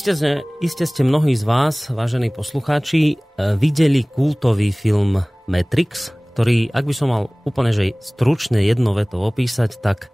Iste, ste, iste ste mnohí z vás, vážení poslucháči, e, videli kultový film Matrix, ktorý, ak by som mal úplne že stručne jedno veto opísať, tak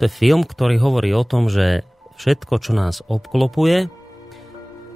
to je film, ktorý hovorí o tom, že všetko, čo nás obklopuje,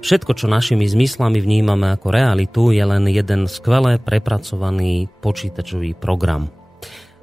všetko, čo našimi zmyslami vnímame ako realitu, je len jeden skvelé prepracovaný počítačový program.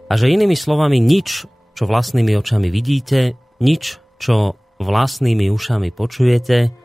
A že inými slovami nič, čo vlastnými očami vidíte, nič, čo vlastnými ušami počujete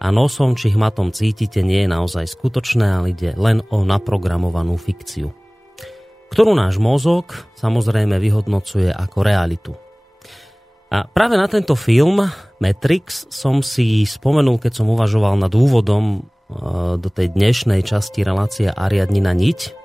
a nosom či hmatom cítite nie je naozaj skutočné, ale ide len o naprogramovanú fikciu, ktorú náš mozog samozrejme vyhodnocuje ako realitu. A práve na tento film Matrix som si spomenul, keď som uvažoval nad úvodom e, do tej dnešnej časti relácie Ariadnina niť,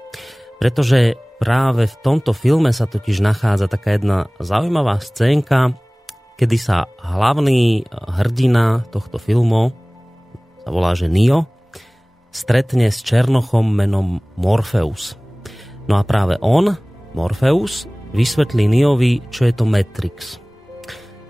pretože práve v tomto filme sa totiž nachádza taká jedna zaujímavá scénka, kedy sa hlavný hrdina tohto filmu, sa volá, že Neo, stretne s Černochom menom Morpheus. No a práve on, Morpheus, vysvetlí Neovi, čo je to Matrix.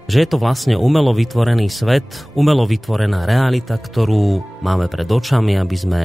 Že je to vlastne umelo vytvorený svet, umelo vytvorená realita, ktorú máme pred očami, aby sme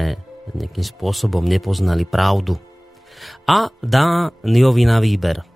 nejakým spôsobom nepoznali pravdu. A dá Neovi na výber.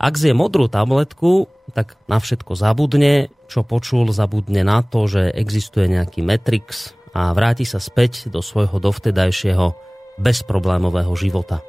Ak zje modrú tabletku, tak na všetko zabudne, čo počul, zabudne na to, že existuje nejaký Matrix a vráti sa späť do svojho dovtedajšieho bezproblémového života.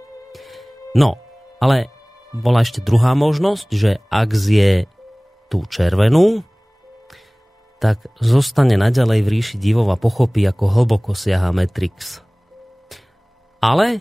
No, ale bola ešte druhá možnosť, že ak zje tú červenú, tak zostane naďalej v ríši divov a pochopí, ako hlboko siaha Matrix. Ale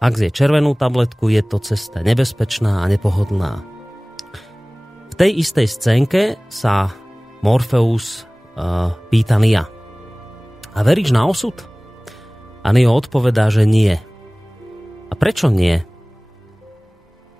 ak zje červenú tabletku, je to cesta nebezpečná a nepohodlná. V tej istej scénke sa Morpheus uh, pýta Nia. A veríš na osud? A Neo odpovedá, že nie. A prečo nie?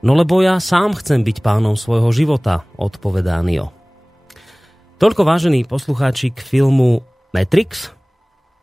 No lebo ja sám chcem byť pánom svojho života, odpovedá Neo. Toľko vážení poslucháči k filmu Matrix.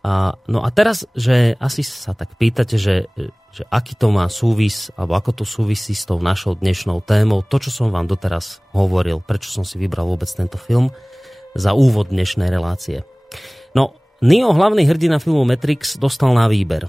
A, no a teraz, že asi sa tak pýtate, že že aký to má súvis, alebo ako to súvisí s tou našou dnešnou témou, to, čo som vám doteraz hovoril, prečo som si vybral vôbec tento film za úvod dnešnej relácie. No, Neo, hlavný hrdina filmu Matrix, dostal na výber.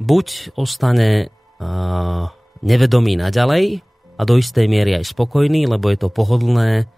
Buď ostane uh, nevedomý naďalej a do istej miery aj spokojný, lebo je to pohodlné,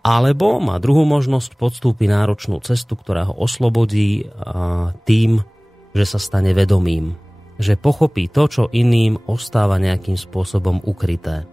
alebo má druhú možnosť, podstúpi náročnú cestu, ktorá ho oslobodí uh, tým, že sa stane vedomým. Že pochopí to, čo iným ostáva nejakým spôsobom ukryté.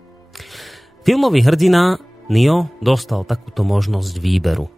Filmový hrdina Neo dostal takúto možnosť výberu.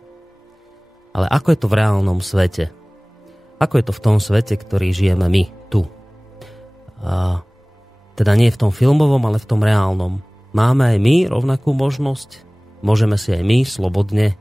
Ale ako je to v reálnom svete? Ako je to v tom svete, ktorý žijeme my, tu? A teda nie v tom filmovom, ale v tom reálnom. Máme aj my rovnakú možnosť? Môžeme si aj my slobodne,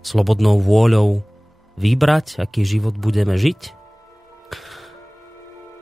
slobodnou vôľou vybrať, aký život budeme žiť?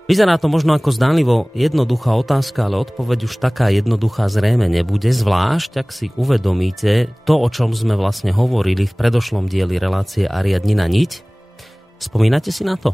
Vyzerá to možno ako zdánlivo jednoduchá otázka, ale odpoveď už taká jednoduchá zrejme nebude, zvlášť ak si uvedomíte to, o čom sme vlastne hovorili v predošlom dieli relácie Ariadnina niť. Spomínate si na to?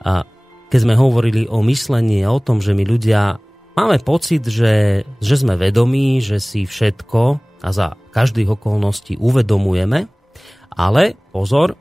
A keď sme hovorili o myslení a o tom, že my ľudia máme pocit, že, že sme vedomí, že si všetko a za každých okolností uvedomujeme, ale pozor,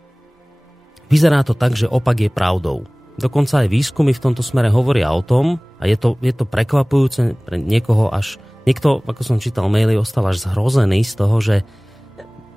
vyzerá to tak, že opak je pravdou Dokonca aj výskumy v tomto smere hovoria o tom, a je to, je to prekvapujúce pre niekoho až, niekto, ako som čítal maily, ostal až zhrozený z toho, že,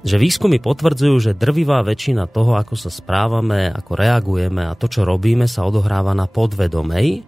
že výskumy potvrdzujú, že drvivá väčšina toho, ako sa správame, ako reagujeme a to, čo robíme, sa odohráva na podvedomej,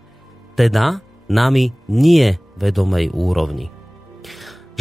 teda nami nie vedomej úrovni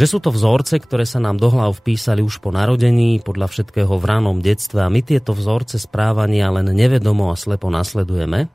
že sú to vzorce, ktoré sa nám do hlav vpísali už po narodení, podľa všetkého v ránom detstve a my tieto vzorce správania len nevedomo a slepo nasledujeme.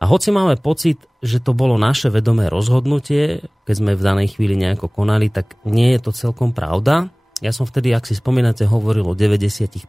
A hoci máme pocit, že to bolo naše vedomé rozhodnutie, keď sme v danej chvíli nejako konali, tak nie je to celkom pravda. Ja som vtedy, ak si spomínate, hovoril o 90%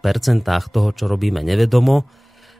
toho, čo robíme nevedomo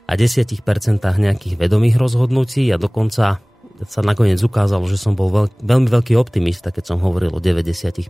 a 10% nejakých vedomých rozhodnutí a dokonca sa nakoniec ukázalo, že som bol veľ, veľmi veľký optimista, keď som hovoril o 90%.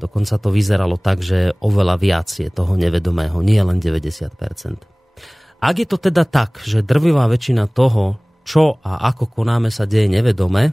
Dokonca to vyzeralo tak, že oveľa viac je toho nevedomého, nie len 90%. Ak je to teda tak, že drvivá väčšina toho, čo a ako konáme sa deje nevedome,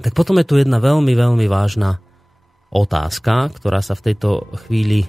tak potom je tu jedna veľmi, veľmi vážna otázka, ktorá sa v tejto chvíli e,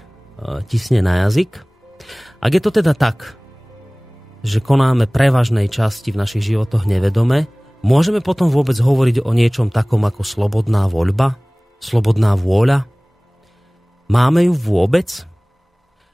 tisne na jazyk. Ak je to teda tak, že konáme prevažnej časti v našich životoch nevedome, môžeme potom vôbec hovoriť o niečom takom ako slobodná voľba? Slobodná vôľa? Máme ju vôbec?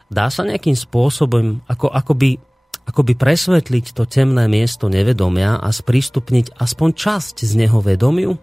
Dá sa nejakým spôsobom ako, akoby, akoby presvetliť to temné miesto nevedomia a sprístupniť aspoň časť z neho vedomiu?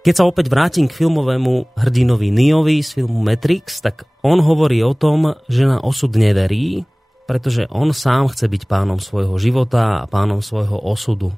Keď sa opäť vrátim k filmovému hrdinovi Niovi z filmu Matrix, tak on hovorí o tom, že na osud neverí, pretože on sám chce byť pánom svojho života a pánom svojho osudu.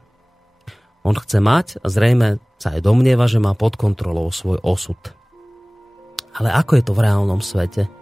On chce mať a zrejme sa aj domnieva, že má pod kontrolou svoj osud. Ale ako je to v reálnom svete?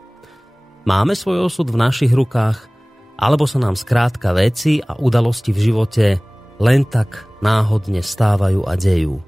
Máme svoj osud v našich rukách, alebo sa nám skrátka veci a udalosti v živote len tak náhodne stávajú a dejú.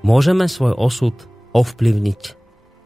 Môžeme svoj osud ovplyvniť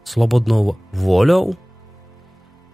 slobodnou vôľou?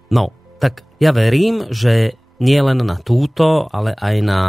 No, tak ja verím, že nie len na túto, ale aj na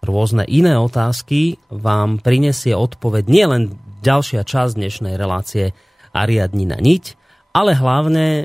rôzne iné otázky vám prinesie odpoveď nielen ďalšia časť dnešnej relácie Ariadni na niť, ale hlavne, e,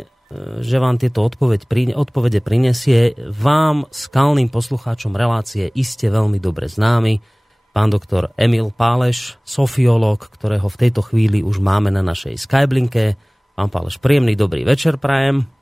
že vám tieto odpoveď, odpovede prinesie vám, skalným poslucháčom relácie, iste veľmi dobre známy, pán doktor Emil Páleš, sofiológ, ktorého v tejto chvíli už máme na našej Skyblinke. Pán Páleš, príjemný dobrý večer prajem.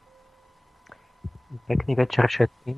Pekný večer všetkým.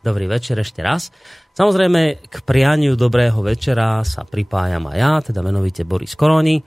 Dobrý večer ešte raz. Samozrejme, k prianiu dobrého večera sa pripájam aj ja, teda menovite Boris Koroni.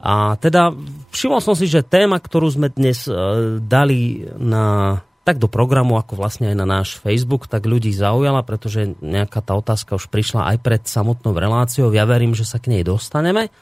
A teda všimol som si, že téma, ktorú sme dnes e, dali na, tak do programu, ako vlastne aj na náš Facebook, tak ľudí zaujala, pretože nejaká tá otázka už prišla aj pred samotnou reláciou. Ja verím, že sa k nej dostaneme.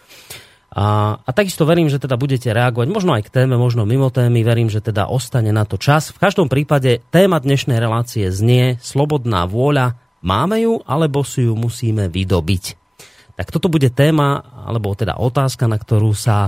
A, a takisto verím, že teda budete reagovať možno aj k téme, možno mimo témy. Verím, že teda ostane na to čas. V každom prípade téma dnešnej relácie znie Slobodná vôľa. Máme ju, alebo si ju musíme vydobiť? Tak toto bude téma, alebo teda otázka, na ktorú sa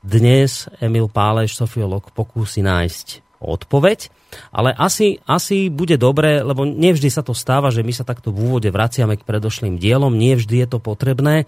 dnes Emil Páleš, sofiolog, pokúsi nájsť odpoveď. Ale asi, asi bude dobre, lebo nevždy sa to stáva, že my sa takto v úvode vraciame k predošlým dielom, nie vždy je to potrebné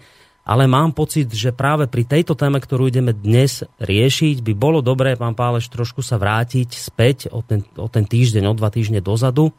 ale mám pocit, že práve pri tejto téme, ktorú ideme dnes riešiť, by bolo dobré, pán Páleš, trošku sa vrátiť späť o ten, o ten týždeň, o dva týždne dozadu,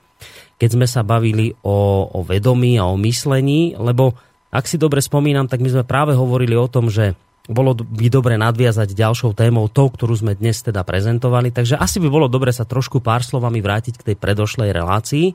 keď sme sa bavili o, o vedomí a o myslení, lebo ak si dobre spomínam, tak my sme práve hovorili o tom, že bolo by dobre nadviazať ďalšou témou, tou, ktorú sme dnes teda prezentovali. Takže asi by bolo dobre sa trošku pár slovami vrátiť k tej predošlej relácii.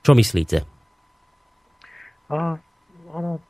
Čo myslíte? O, ono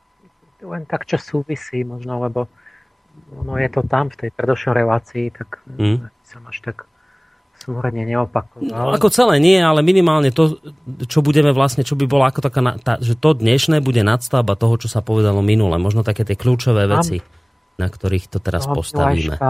len tak, čo súvisí možno, lebo ono je to tam v tej predošlej relácii, tak mm. som až tak súhrne neopakoval. No, ako celé nie, ale minimálne to, čo budeme vlastne, čo by bolo ako taká, tá, že to dnešné bude nadstavba toho, čo sa povedalo minule. Možno také tie kľúčové veci. Na ktorých to teraz no, postavíme.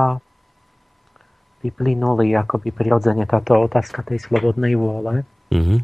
Vyplynuli akoby prirodzene táto otázka tej slobodnej vôle. Mm-hmm.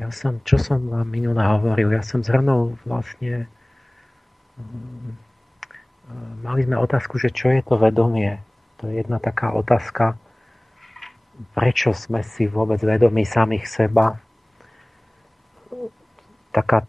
Ja som, čo som vám minule hovoril, ja som zhrnul vlastne mali sme otázku, že čo je to vedomie. To je jedna taká otázka, prečo sme si vôbec vedomí samých seba. Taká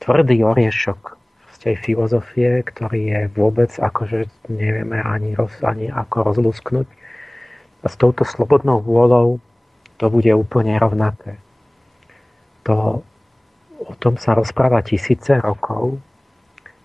tvrdý oriešok tej filozofie, ktorý je vôbec akože nevieme ani, roz, ani ako rozlusknúť. A s touto slobodnou vôľou to bude úplne rovnaké. To, o tom sa rozpráva tisíce rokov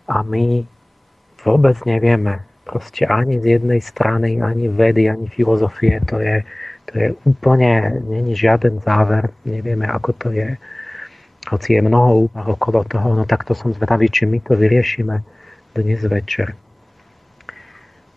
a my vôbec nevieme. Proste ani z jednej strany, ani vedy, ani filozofie. To je, to je úplne, není žiaden záver. Nevieme, ako to je hoci je mnoho úvah okolo toho, no tak to som zvedavý, či my to vyriešime dnes večer.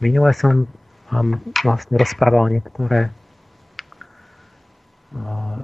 Minule som vám vlastne rozprával niektoré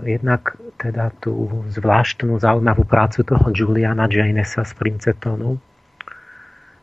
jednak teda tú zvláštnu zaujímavú prácu toho Juliana Janesa z Princetonu,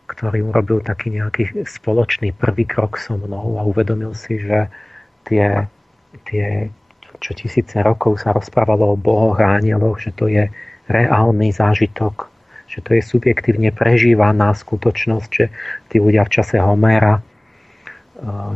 ktorý urobil taký nejaký spoločný prvý krok so mnou a uvedomil si, že tie, tie čo tisíce rokov sa rozprávalo o bohoch a anieloch, že to je reálny zážitok, že to je subjektívne prežívaná skutočnosť, že tí ľudia v čase Homéra, eh,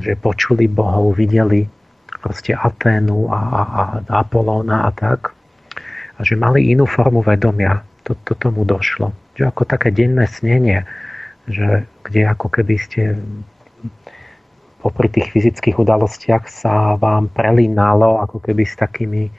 že počuli bohov, videli proste Aténu a, a, a Apolóna a tak. A že mali inú formu vedomia. To, to tomu došlo. Že ako také denné snenie, že kde ako keby ste popri tých fyzických udalostiach sa vám prelínalo ako keby s takými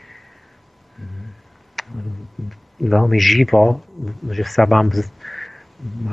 veľmi živo, že sa vám vz,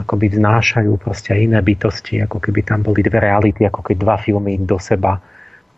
akoby vznášajú proste iné bytosti, ako keby tam boli dve reality, ako keď dva filmy do seba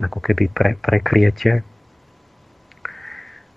ako keby pre, prekriete.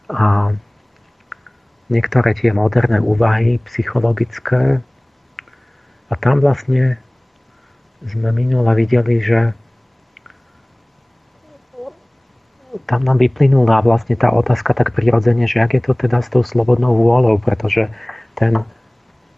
A niektoré tie moderné úvahy psychologické a tam vlastne sme minule videli, že tam nám vyplynula vlastne tá otázka tak prirodzene, že ak je to teda s tou slobodnou vôľou, pretože ten,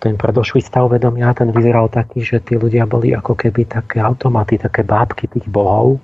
ten predošlý stav vedomia, ten vyzeral taký, že tí ľudia boli ako keby také automaty, také bábky tých bohov.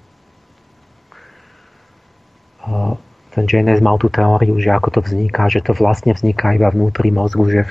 Ten Janes mal tú teóriu, že ako to vzniká, že to vlastne vzniká iba vnútri mozgu, že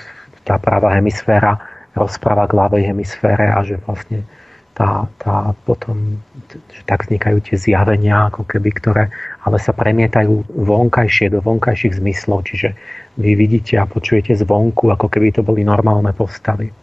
tá práva hemisféra rozpráva k ľavej hemisfére a že vlastne tá, tá potom, že tak vznikajú tie zjavenia, ako keby, ktoré ale sa premietajú vonkajšie, do vonkajších zmyslov, čiže vy vidíte a počujete zvonku, ako keby to boli normálne postavy.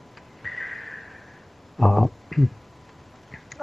A,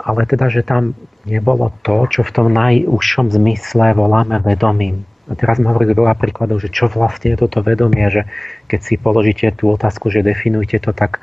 ale teda, že tam nebolo to, čo v tom najúžšom zmysle voláme vedomím. A teraz sme hovorili veľa príkladov, že čo vlastne je toto vedomie, že keď si položíte tú otázku, že definujte to, tak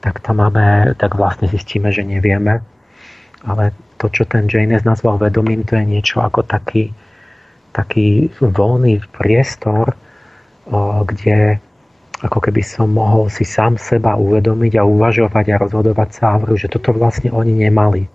tak tam máme, tak vlastne zistíme, že nevieme. Ale to, čo ten Janes nazval vedomím, to je niečo ako taký, taký voľný priestor, kde ako keby som mohol si sám seba uvedomiť a uvažovať a rozhodovať sa že toto vlastne oni nemali.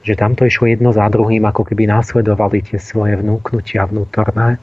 Že tamto išlo jedno za druhým, ako keby následovali tie svoje vnúknutia vnútorné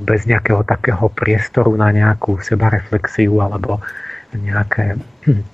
bez nejakého takého priestoru na nejakú sebareflexiu alebo nejaké hm,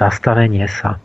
zastavenie sa.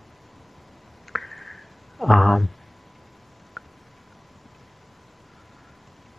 A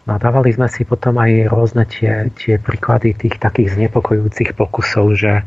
nadávali sme si potom aj rôzne tie, tie príklady tých takých znepokojujúcich pokusov, že,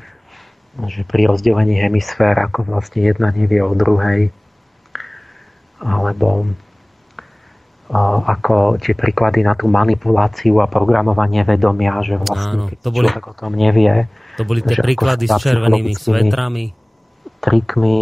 že pri rozdelení hemisfér, ako vlastne jedna nevie o druhej, alebo ako tie príklady na tú manipuláciu a programovanie vedomia, že vlastne Áno, to boli, človek o tom nevie. To boli tie príklady s červenými svetrami. Trikmi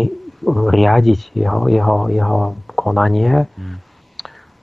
riadiť jeho, jeho, jeho konanie hmm.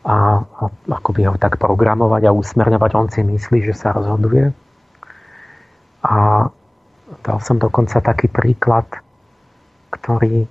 a, a akoby ho tak programovať a usmerňovať. On si myslí, že sa rozhoduje. A dal som dokonca taký príklad, ktorý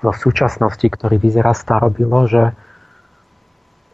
vo súčasnosti, ktorý vyzerá starobilo, že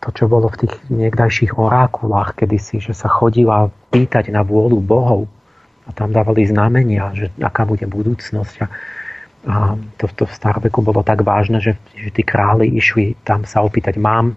to, čo bolo v tých niekdajších orákulách kedysi, že sa chodila pýtať na vôľu bohov a tam dávali znamenia, že aká bude budúcnosť. A, to, to v staroveku bolo tak vážne, že, že tí králi išli tam sa opýtať, mám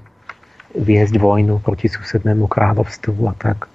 viesť vojnu proti susednému kráľovstvu a tak.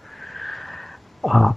A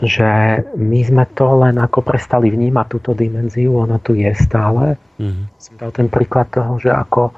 že my sme to len ako prestali vnímať túto dimenziu, ona tu je stále. Mm-hmm. Som dal ten príklad toho, že ako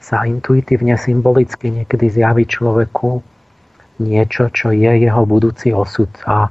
sa intuitívne, symbolicky niekedy zjaví človeku niečo, čo je jeho budúci osud. A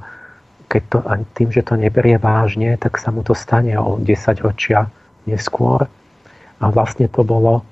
keď to, tým, že to neberie vážne, tak sa mu to stane o 10 ročia neskôr. A vlastne to bolo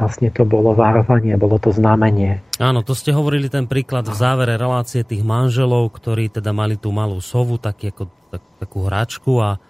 vlastne to bolo varovanie, bolo to znamenie. Áno, to ste hovorili ten príklad v závere relácie tých manželov, ktorí teda mali tú malú sovu, tak, ako, tak, takú hračku a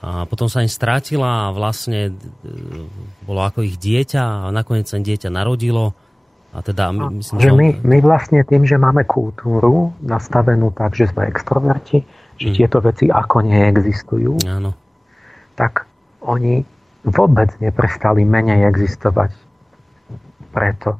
a potom sa im strátila a vlastne e, bolo ako ich dieťa a nakoniec sa dieťa narodilo. A teda my, myslím, že my, my vlastne tým, že máme kultúru nastavenú tak, že sme extroverti, že mm. tieto veci ako neexistujú, Áno. tak oni vôbec neprestali menej existovať. Preto.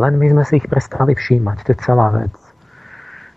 Len my sme si ich prestali všímať, to je celá vec.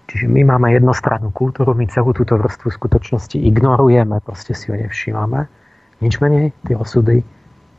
Čiže my máme jednostrannú kultúru, my celú túto vrstvu skutočnosti ignorujeme, proste si ju nevšímame. Nič menej, tie osudy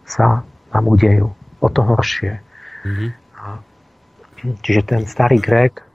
sa nám udejú. O to horšie. Mm-hmm. A, čiže ten starý Grek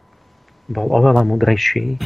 bol oveľa mudrejší,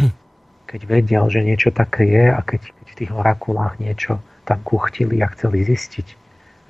keď vedel, že niečo také je a keď, keď v tých orakulách niečo tam kuchtili a chceli zistiť,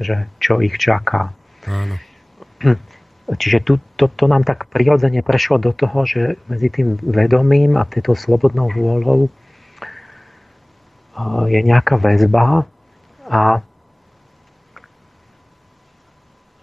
že čo ich čaká. Áno. Čiže tu, to, to nám tak prirodzene prešlo do toho, že medzi tým vedomím a tieto slobodnou vôľou je nejaká väzba a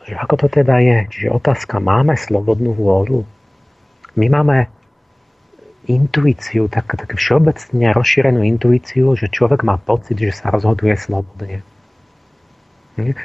že ako to teda je? Čiže otázka, máme slobodnú vôľu? My máme intuíciu, tak, tak všeobecne rozšírenú intuíciu, že človek má pocit, že sa rozhoduje slobodne.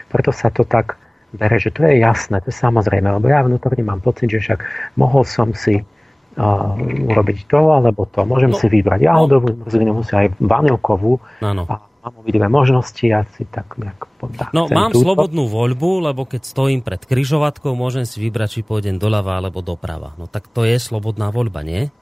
Preto sa to tak bere, že to je jasné, to je samozrejme, lebo ja vnútorne mám pocit, že však mohol som si uh, urobiť to alebo to. Môžem no, si vybrať jahodovú no. zmrzlinu, musím aj vanilkovú. Áno. A mám obidve možnosti, ja si tak nejak tak, No mám túto. slobodnú voľbu, lebo keď stojím pred kryžovatkou, môžem si vybrať, či pôjdem doľava alebo doprava. No tak to je slobodná voľba, nie?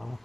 No.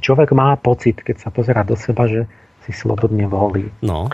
Človek má pocit, keď sa pozera do seba, že si slobodne volí. No.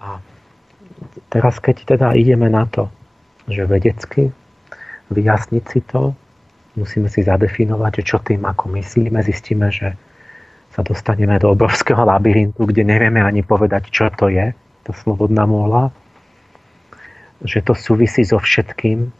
A teraz, keď teda ideme na to, že vedecky vyjasniť si to, musíme si zadefinovať, že čo tým ako myslíme, zistíme, že sa dostaneme do obrovského labyrintu, kde nevieme ani povedať, čo to je, tá slobodná môla, že to súvisí so všetkým.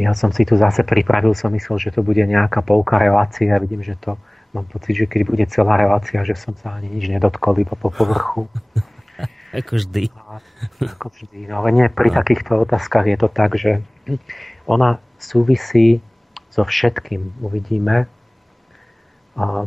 Ja som si tu zase pripravil, som myslel, že to bude nejaká polka relácie a vidím, že to mám pocit, že keď bude celá relácia, že som sa ani nič nedotkol, iba po povrchu. Ako vždy. Ako vždy. No ale nie, pri no. takýchto otázkach je to tak, že ona súvisí so všetkým. Uvidíme. A,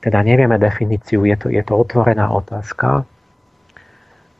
teda nevieme definíciu, je to, je to otvorená otázka.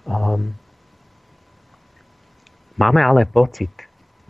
Um, máme ale pocit,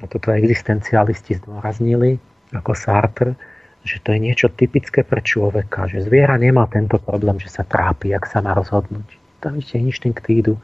a toto existencialisti zdôraznili, ako Sartre, že to je niečo typické pre človeka, že zviera nemá tento problém, že sa trápi, jak sa má rozhodnúť. Tam ešte inštinkty idú,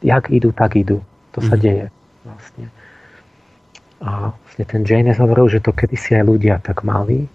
jak idú, tak idú. To sa mm. deje vlastne. A vlastne ten Janes hovoril, že to kedysi aj ľudia tak mali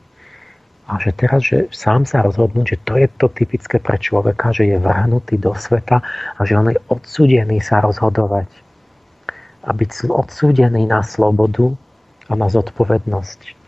a že teraz, že sám sa rozhodnúť, že to je to typické pre človeka, že je vrhnutý do sveta a že on je odsudený sa rozhodovať. A byť odsúdený na slobodu a na zodpovednosť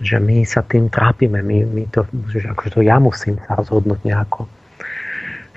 že my sa tým trápime, my, my to, že akože to ja musím sa rozhodnúť nejako.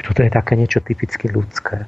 Toto je také niečo typicky ľudské.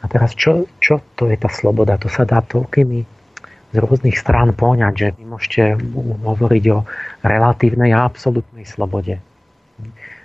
A teraz čo, čo to je tá sloboda? To sa dá toľkými z rôznych strán poňať, že vy môžete hovoriť o relatívnej a absolútnej slobode.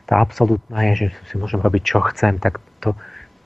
Tá absolútna je, že si môžem robiť, čo chcem, tak to,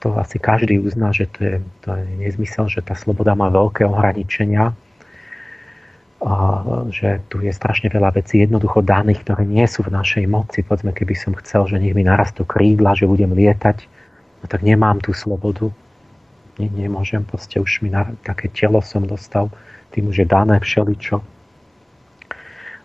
to asi každý uzná, že to je, to je nezmysel, že tá sloboda má veľké ohraničenia že tu je strašne veľa vecí jednoducho daných, ktoré nie sú v našej moci. Povedzme, keby som chcel, že nech mi narastú krídla, že budem lietať, no tak nemám tú slobodu. Nie, nemôžem, proste už mi na, také telo som dostal, tým už je dané všeličo.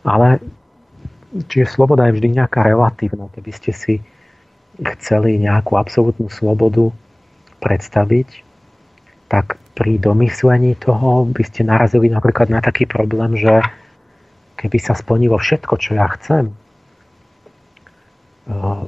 Ale čiže sloboda je vždy nejaká relatívna. Keby ste si chceli nejakú absolútnu slobodu predstaviť, tak pri domyslení toho by ste narazili napríklad na taký problém, že keby sa splnilo všetko, čo ja chcem, eh,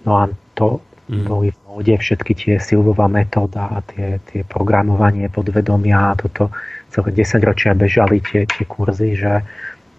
no a to mm. boli v móde všetky tie Silvová metóda a tie, tie programovanie podvedomia a toto celé 10 ročia bežali tie, tie kurzy, že,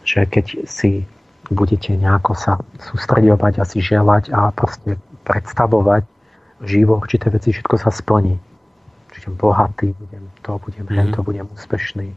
že keď si budete nejako sa sústredovať a si želať a proste predstavovať živo určité veci, všetko sa splní. Budem bohatý, budem to, budem mm. to, budem úspešný.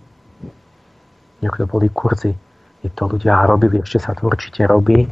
Niekto boli kurzy, je to ľudia robili, ešte sa to určite robí.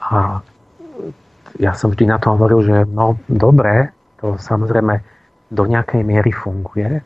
A ja som vždy na to hovoril, že no dobre, to samozrejme do nejakej miery funguje,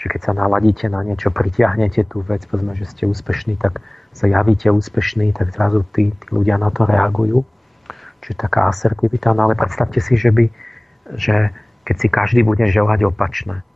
že keď sa naladíte na niečo, pritiahnete tú vec, povedzme, že ste úspešní, tak sa javíte úspešní, tak zrazu tí, tí ľudia na to reagujú. Čiže taká asertivita, no ale predstavte si, že, by, že keď si každý bude želať opačné,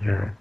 že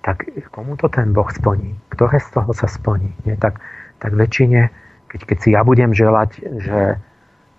tak komu to ten Boh splní? Ktoré z toho sa splní? Nie? Tak, tak väčšine, keď, keď si ja budem želať, že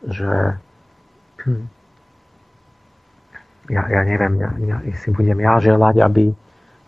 že hm, ja, ja neviem, ja, ja, si budem ja želať, aby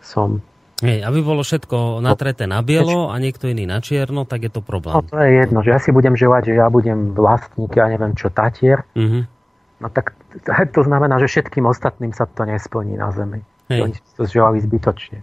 som Hej, aby bolo všetko natreté na bielo a niekto iný na čierno, tak je to problém. No to je jedno, že ja si budem želať, že ja budem vlastník, ja neviem čo, tatier. Uh-huh. No tak to znamená, že všetkým ostatným sa to nesplní na Zemi. Hej. Oni to želali zbytočne.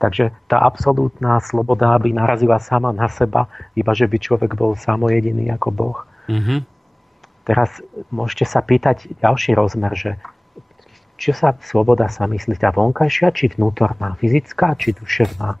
Takže tá absolútna sloboda by narazila sama na seba, iba že by človek bol samojediný ako Boh. Uh-huh. Teraz môžete sa pýtať ďalší rozmer, že čo sa sloboda sa myslí, tá vonkajšia, či vnútorná, fyzická, či duševná.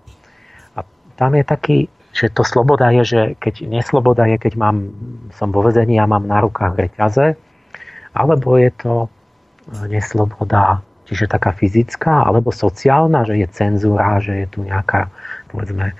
A tam je taký, že to sloboda je, že keď nesloboda je, keď mám, som vo vezení a mám na rukách reťaze, alebo je to e, nesloboda, čiže taká fyzická, alebo sociálna, že je cenzúra, že je tu nejaká, povedzme,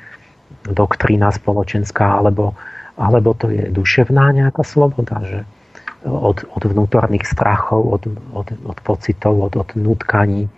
doktrína spoločenská, alebo, alebo to je duševná nejaká sloboda, že, od, od vnútorných strachov, od, od, od pocitov, od, od nutkaní.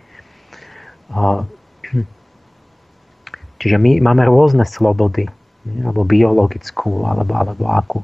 Čiže my máme rôzne slobody, alebo biologickú, alebo, alebo akú.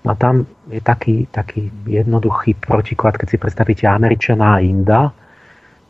No a tam je taký, taký jednoduchý protiklad, keď si predstavíte Američana a Inda,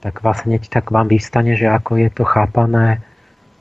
tak vlastne tak vám vystane, že ako je to chápané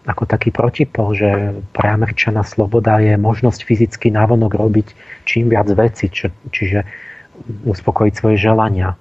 ako taký protipol, že pre Američana sloboda je možnosť fyzicky návonok robiť čím viac veci, čo, čiže uspokojiť svoje želania.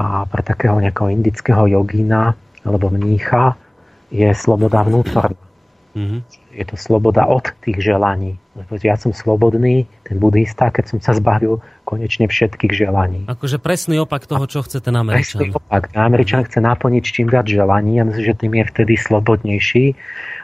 A pre takého nejakého indického jogína alebo mnícha je sloboda vnútorná. Mm-hmm. Je to sloboda od tých želaní. Ja som slobodný, ten budista, keď som sa zbavil konečne všetkých želaní. Akože presný opak toho, čo chce ten Američan. Presný opak. Američan chce naplniť čím viac želaní a myslím, že tým je vtedy slobodnejší.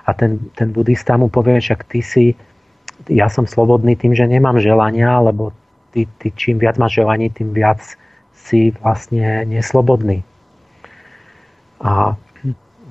A ten, ten budista mu povie, že ty si, ja som slobodný tým, že nemám želania, lebo ty, ty čím viac máš želaní, tým viac si vlastne neslobodný. A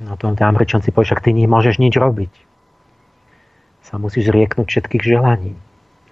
no to Američan si povie, však ty nemôžeš nič robiť. Sa musíš zrieknúť všetkých želaní.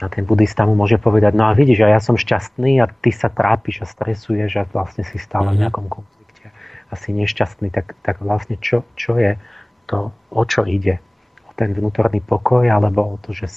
A ten budista mu môže povedať, no a vidíš, a ja som šťastný a ty sa trápiš a stresuješ a vlastne si stále v mhm. nejakom konflikte a si nešťastný, tak, tak vlastne čo, čo je to, o čo ide? O ten vnútorný pokoj alebo o to, že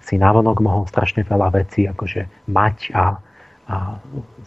si návonok mohol strašne veľa vecí akože mať a, a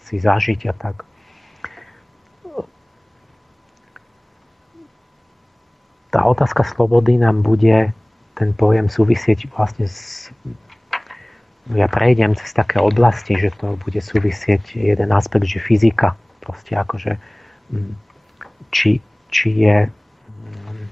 si zažiť a tak. Tá otázka slobody nám bude ten pojem súvisieť vlastne s ja prejdem cez také oblasti, že to bude súvisieť jeden aspekt, že fyzika, proste akože mm, či, či je mm,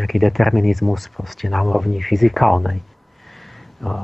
nejaký determinizmus proste na úrovni fyzikálnej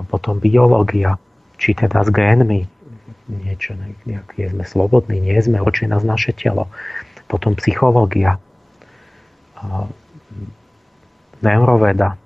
potom biológia, či teda s génmi, niečo, nejaký sme slobodní, nie sme, určite nás naše telo. Potom psychológia, neuroveda,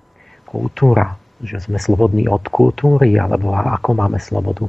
kultúra, že sme slobodní od kultúry, alebo ako máme slobodu.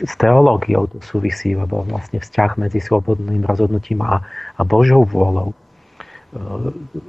S teológiou to súvisí, lebo vlastne vzťah medzi slobodným rozhodnutím a, a Božou vôľou.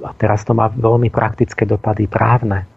A teraz to má veľmi praktické dopady právne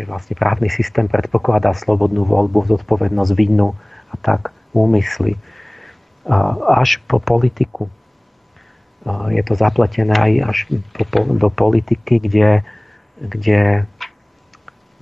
že vlastne právny systém predpokladá slobodnú voľbu, zodpovednosť, vinu a tak úmysly. Až po politiku. je to zapletené aj až do politiky, kde, kde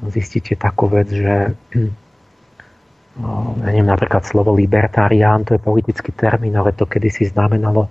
zistíte takú vec, že ja neviem, napríklad slovo libertarián, to je politický termín, ale to kedysi znamenalo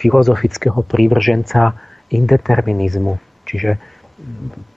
filozofického prívrženca indeterminizmu. Čiže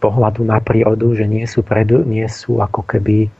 pohľadu na prírodu, že nie sú, predu, nie sú ako keby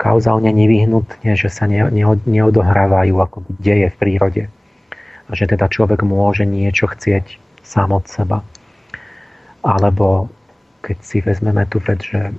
kauzálne nevyhnutne, že sa ne, ne, neodohrávajú ako deje v prírode a že teda človek môže niečo chcieť sám od seba. Alebo keď si vezmeme tú vec, že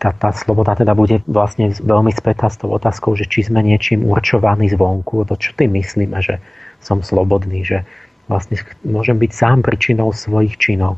tá, tá sloboda teda bude vlastne veľmi spätá s tou otázkou, že či sme niečím určovaní zvonku, lebo čo tým myslíme, že som slobodný, že vlastne môžem byť sám príčinou svojich činov,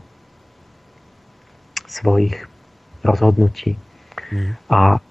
svojich rozhodnutí. Mm. A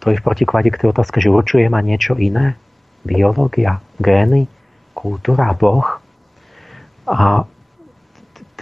to je v protiklade k tej otázke, že určuje ma niečo iné. Biológia, gény, kultúra, Boh. A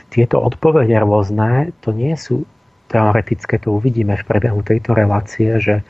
tieto odpovede rôzne, to nie sú teoretické, to uvidíme v prebehu tejto relácie, že,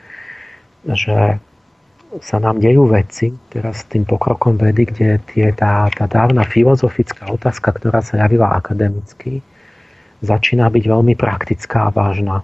že sa nám dejú veci, teraz s tým pokrokom vedy, kde tie, tá, tá dávna filozofická otázka, ktorá sa javila akademicky, začína byť veľmi praktická a vážna.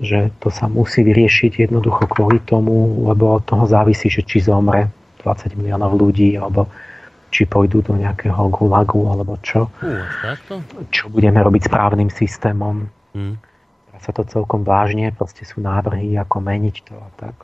Že to sa musí vyriešiť jednoducho kvôli tomu, lebo od toho závisí, že či zomre 20 miliónov ľudí, alebo či pôjdu do nejakého gulagu, alebo čo. Čo budeme robiť správnym systémom. Hmm. sa to celkom vážne, proste sú návrhy, ako meniť to a tak.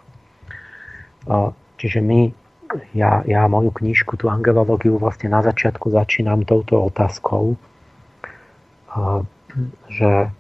Čiže my, ja, ja moju knižku, tú angelológiu vlastne na začiatku začínam touto otázkou, že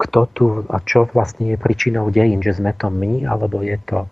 kto tu a čo vlastne je príčinou dejín, že sme to my, alebo je to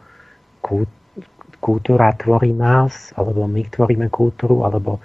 kultúra tvorí nás, alebo my tvoríme kultúru, alebo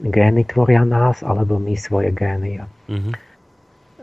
gény tvoria nás, alebo my svoje gény. Mm-hmm.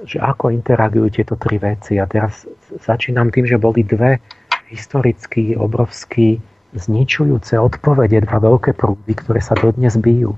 Že ako interagujú tieto tri veci. A teraz začínam tým, že boli dve historicky obrovsky zničujúce odpovede, dva veľké prúdy, ktoré sa dodnes bijú.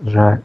Že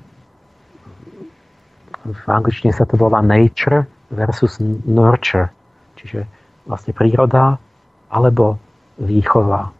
v angličtine sa to volá nature versus nurture, čiže vlastne príroda alebo výchova.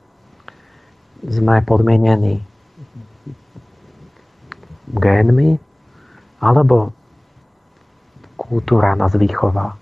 Sme podmienení génmi alebo kultúra nás výchova.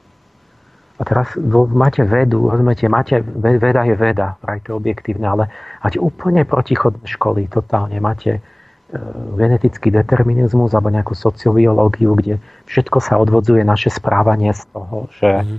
A teraz máte vedu, rozumiete, máte, veda je veda, vraj to objektívne, ale máte úplne protichodné školy, totálne. Máte E, genetický determinizmus alebo nejakú sociobiológiu, kde všetko sa odvodzuje naše správanie z toho, že, mm.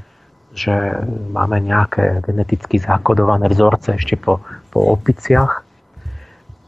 že máme nejaké geneticky zakodované vzorce ešte po, po opiciach.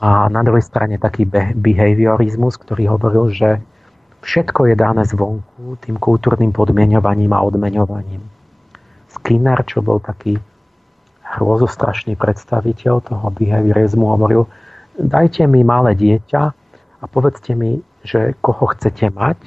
A na druhej strane taký behaviorizmus, ktorý hovoril, že všetko je dané zvonku tým kultúrnym podmienovaním a odmeňovaním. Skinner, čo bol taký hrôzostrašný predstaviteľ toho behaviorizmu, hovoril, dajte mi malé dieťa a povedzte mi, že koho chcete mať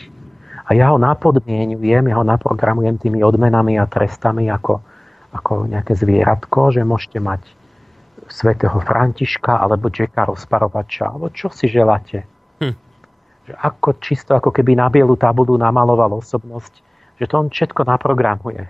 a ja ho napodmienujem, ja ho naprogramujem tými odmenami a trestami ako, ako nejaké zvieratko, že môžete mať svätého Františka alebo Jacka rozparovača, alebo čo si želáte. Hm. Že ako, čisto ako keby na bielu tabulu namaloval osobnosť, že to on všetko naprogramuje.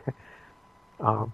A,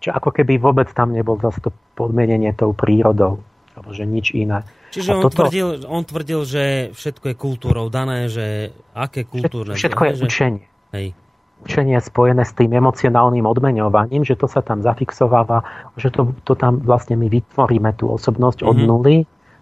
čo ako keby vôbec tam nebol zase to podmienenie tou prírodou alebo že nič iné. Čiže on, toto... tvrdil, on tvrdil, že všetko je kultúrou dané, že aké kultúrne... Všetko je že... učenie. Hej. Učenie je spojené s tým emocionálnym odmeňovaním, že to sa tam zafixováva, že to, to tam vlastne my vytvoríme tú osobnosť mm-hmm. od mhm. nuly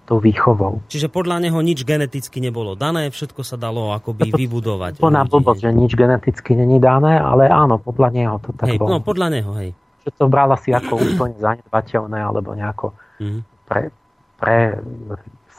tou výchovou. Čiže podľa neho nič geneticky nebolo dané, všetko sa dalo akoby to, vybudovať. Plná blbosť, že nič geneticky není dané, ale áno, podľa neho to tak hej, bolo. No, podľa neho, hej. Že to brala si ako úplne zanedbateľné, alebo nejako mm-hmm. pre, pre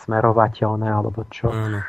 smerovateľné alebo čo. Áno.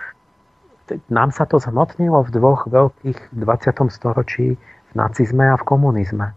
Nám sa to zmotnilo v dvoch veľkých 20. storočí v nacizme a v komunizme. E,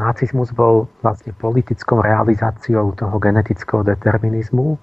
nacizmus bol vlastne politickou realizáciou toho genetického determinizmu,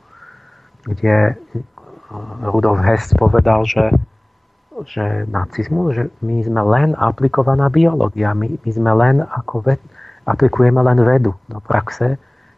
kde e, Rudolf Hess povedal, že, že nacizmus, že my sme len aplikovaná biológia, my, my sme len ako ved, aplikujeme len vedu do praxe,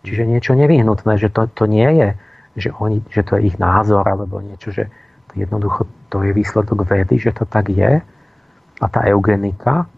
Čiže niečo nevyhnutné, že to, to nie je, že, oni, že to je ich názor alebo niečo, že jednoducho to je výsledok vedy, že to tak je. A tá eugenika,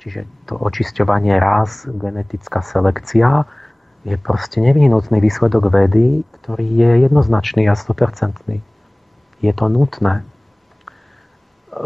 čiže to očisťovanie raz, genetická selekcia, je proste nevyhnutný výsledok vedy, ktorý je jednoznačný a 100%. Je to nutné.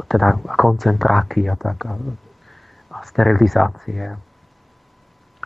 Teda koncentráky a tak. A, a sterilizácie.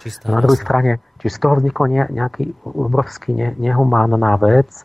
Čistá na druhej strane, či z toho vznikol nejaký obrovský ne, nehumánna vec,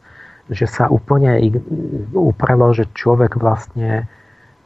že sa úplne uprelo, že človek vlastne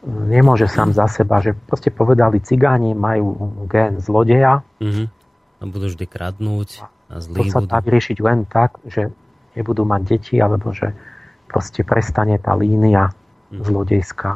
nemôže sám za seba, že proste povedali, cigáni majú gen zlodeja. Mm-hmm. A budú vždy kradnúť a zlí To sa dá vyriešiť len tak, že nebudú mať deti, alebo že proste prestane tá línia mm-hmm. zlodejská.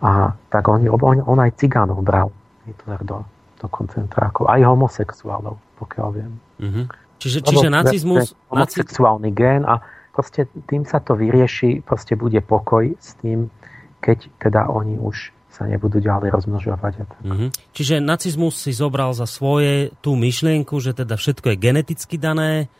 A tak on, on, on aj cigánov bral Hitler do, do koncentrákov. Aj homosexuálov, pokiaľ viem. Mm-hmm. Čiže, čiže Lebo, nacizmus... Homosexuálny gen a proste tým sa to vyrieši, proste bude pokoj s tým, keď teda oni už sa nebudú ďalej rozmnožovať. Mm-hmm. Čiže nacizmus si zobral za svoje tú myšlienku, že teda všetko je geneticky dané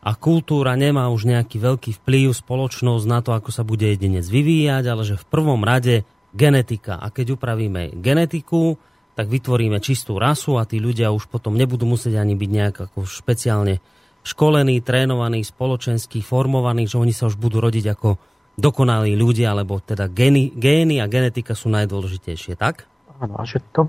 a kultúra nemá už nejaký veľký vplyv spoločnosť na to, ako sa bude jedinec vyvíjať, ale že v prvom rade genetika. A keď upravíme genetiku, tak vytvoríme čistú rasu a tí ľudia už potom nebudú musieť ani byť nejak ako špeciálne školení, trénovaní, spoločensky formovaní, že oni sa už budú rodiť ako dokonalí ľudia, alebo teda gény, gény a genetika sú najdôležitejšie, tak? Áno, a že to,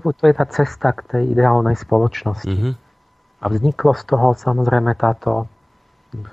to je tá cesta k tej ideálnej spoločnosti. Mm-hmm. A vzniklo z toho samozrejme táto,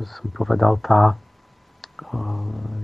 som povedal, tá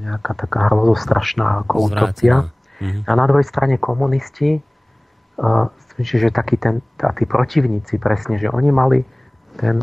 nejaká taká hrozostrašná ako utopia. Mm-hmm. A na druhej strane komunisti, uh, že taký ten, a tí protivníci presne, že oni mali ten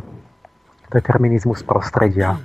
determinizmus prostredia.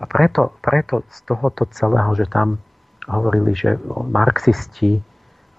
A preto, preto z tohoto celého, že tam hovorili, že marxisti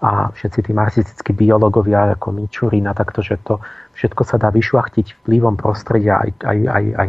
a všetci tí marxistickí biológovia ako Mičurina, takto, že to všetko sa dá vyšľachtiť vplyvom prostredia, aj, aj, aj, aj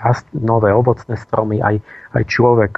rast nové ovocné stromy, aj, aj človek.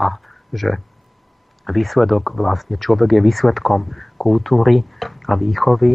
A že výsledok vlastne, človek je výsledkom kultúry a výchovy,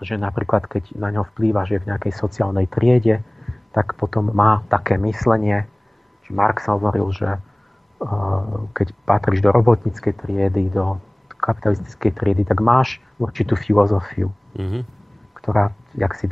že napríklad keď na ňo vplýva, že je v nejakej sociálnej triede, tak potom má také myslenie, že Marx hovoril, že eh, keď patríš do robotníckej triedy, do kapitalistickej triedy, tak máš určitú filozofiu, mm-hmm. ktorá, jak si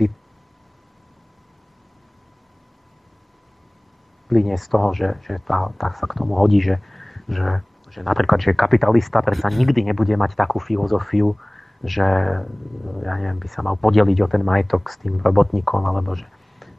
vyplynie z toho, že, že tá, tá sa k tomu hodí, že, že, že napríklad, že kapitalista predsa nikdy nebude mať takú filozofiu, že ja neviem, by sa mal podeliť o ten majetok s tým robotníkom, alebo že,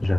že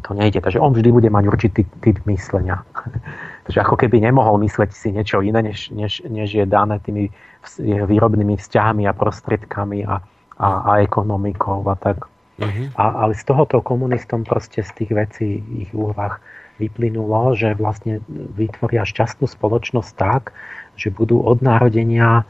to nejde. Takže on vždy bude mať určitý typ myslenia. Takže ako keby nemohol mysleť si niečo iné, než, než, než je dané tými výrobnými vzťahmi a prostriedkami a, a, a ekonomikou a tak. Uh-huh. A, ale z tohoto komunistom proste z tých vecí ich úvah vyplynulo, že vlastne vytvoria šťastnú spoločnosť tak, že budú od narodenia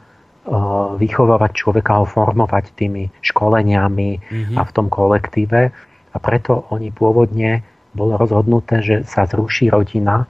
vychovávať človeka, ho formovať tými školeniami uh-huh. a v tom kolektíve a preto oni pôvodne bolo rozhodnuté, že sa zruší rodina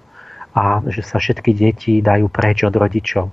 a že sa všetky deti dajú preč od rodičov.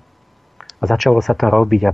A začalo sa to robiť a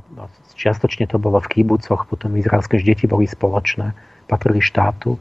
čiastočne to bolo v kýbucoch, potom izraelské deti boli spoločné, patrili štátu.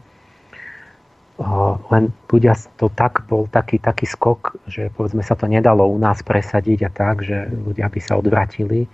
Len ľudia, to tak bol taký, taký skok, že povedzme sa to nedalo u nás presadiť a tak, že ľudia by sa odvratili,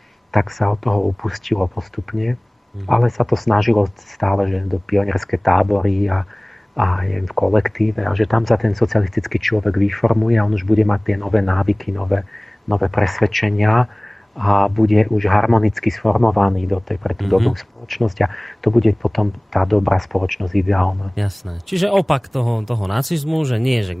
tak sa od toho upustilo postupne. Mm. Ale sa to snažilo stále, že do pionierské tábory a, a je v kolektíve a že tam sa ten socialistický človek vyformuje a on už bude mať tie nové návyky, nové, nové presvedčenia a bude už harmonicky sformovaný do tej pre tú mm-hmm. dobrú spoločnosť a to bude potom tá dobrá spoločnosť ideálna. Jasné. Čiže opak toho, toho nacizmu, že nie je že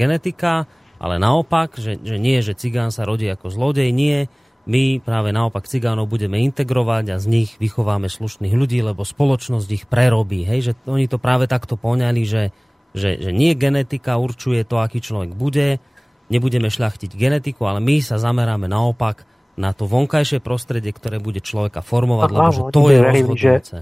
genetika, ale naopak, že, že nie že cigán sa rodí ako zlodej, nie, my práve naopak cigánov budeme integrovať a z nich vychováme slušných ľudí, lebo spoločnosť ich prerobí. Hej? Že oni to práve takto poňali, že, že, že nie genetika určuje to, aký človek bude, nebudeme šľachtiť genetiku, ale my sa zameráme naopak na to vonkajšie prostredie, ktoré bude človeka formovať, lebo že to je rozhodujúce.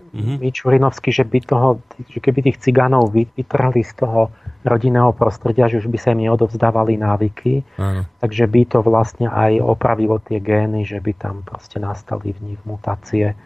Že. Čurinovský, že by toho, že keby tých cigánov vytrhli z toho rodinného prostredia, že už by sa im neodovzdávali návyky, Áno. takže by to vlastne aj opravilo tie gény, že by tam proste nastali v nich mutácie,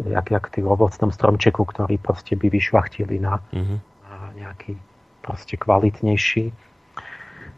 jak, jak tým ovocnom stromčeku, ktorý proste by vyšlachtili na, uh-huh. na nejaký proste kvalitnejší.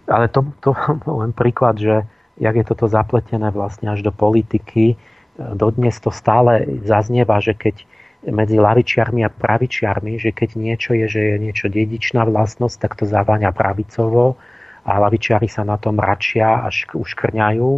Ale to, to len príklad, že jak je toto zapletené vlastne až do politiky. Dodnes to stále zaznieva, že keď medzi lavičiarmi a pravičiarmi, že keď niečo je, že je niečo dedičná vlastnosť, tak to zaváňa pravicovo a lavičiari sa na tom račia až uškrňajú.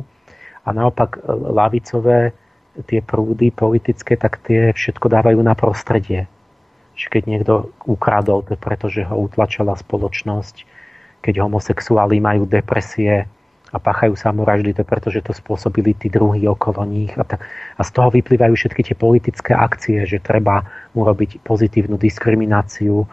A naopak e, lavicové tie prúdy politické, tak tie všetko dávajú na prostredie. Že keď niekto ukradol, to pretože ho utlačala spoločnosť, keď homosexuáli majú depresie, a páchajú samovraždy, to pretože to spôsobili tí druhí okolo nich. A, tak, a z toho vyplývajú všetky tie politické akcie, že treba urobiť pozitívnu diskrimináciu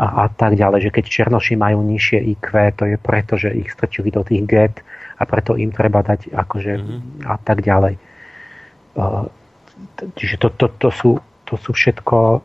a, a tak ďalej. Že keď Černoši majú nižšie IQ, to je preto, že ich strčili do tých get a preto im treba dať akože mm-hmm. a tak ďalej. Čiže to, to, to, sú, to sú všetko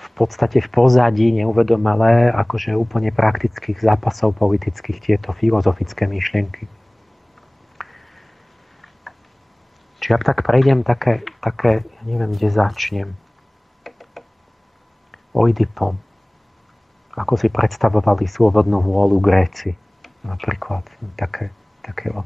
v podstate v pozadí neuvedomelé akože úplne praktických zápasov politických tieto filozofické myšlienky. Čiže ja tak prejdem také, také, ja neviem, kde začnem. Oidipom. Ako si predstavovali slobodnú vôľu Gréci. Napríklad také, také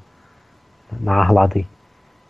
náhľady.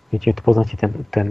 Viete, poznáte ten, ten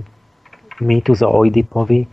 mýtus o Oidipovi.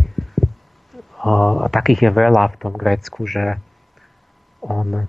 A takých je veľa v tom Grécku, že on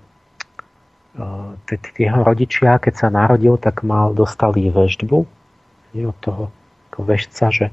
jeho rodičia, keď sa narodil, tak mal, dostali veždbu od toho vešca, že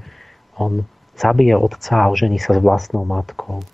on zabije otca a ožení sa s vlastnou matkou.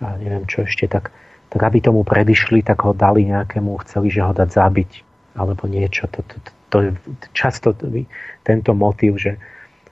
A neviem čo ešte, tak, tak aby tomu predišli, tak ho dali nejakému, chceli, že ho dať zabiť alebo niečo. To, to, to, to je často tento motív, že,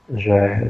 že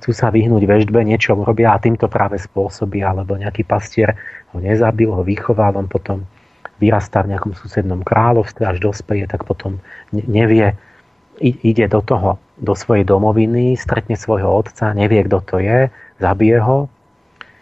chcú sa vyhnúť väždbe, niečo robia a týmto práve spôsobí, alebo nejaký pastier ho nezabil, ho vychoval, on potom vyrastá v nejakom susednom kráľovstve, až dospeje, tak potom nevie, ide do toho, do svojej domoviny, stretne svojho otca, nevie, kto to je, zabije ho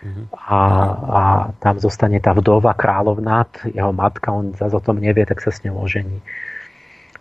mhm. a, a tam zostane tá vdova kráľovná, jeho matka, on zase o tom nevie, tak sa s ňou ožení.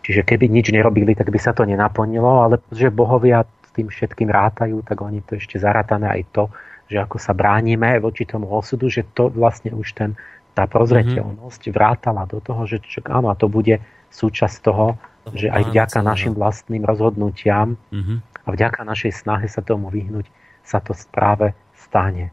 Čiže keby nič nerobili, tak by sa to nenaplnilo, ale že bohovia s tým všetkým rátajú, tak oni to ešte zarátané aj to, že ako sa bránime voči tomu osudu, že to vlastne už ten, tá prozreteľnosť mm-hmm. vrátala do toho, že čo, áno, a to bude súčasť toho, že aj vďaka našim vlastným rozhodnutiam uh-huh. a vďaka našej snahe sa tomu vyhnúť, sa to práve stane.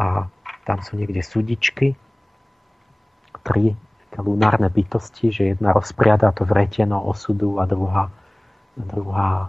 A tam sú niekde sudičky, tri lunárne bytosti, že jedna rozpriada to vreteno osudu a druhá, druhá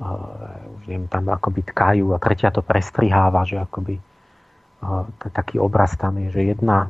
uh, už neviem, tam akoby tkajú a tretia to prestriháva, že akoby uh, taký obraz tam je, že jedna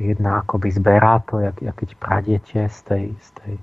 jedna akoby zberá to, jak, jak keď pradete z, tej, z, tej,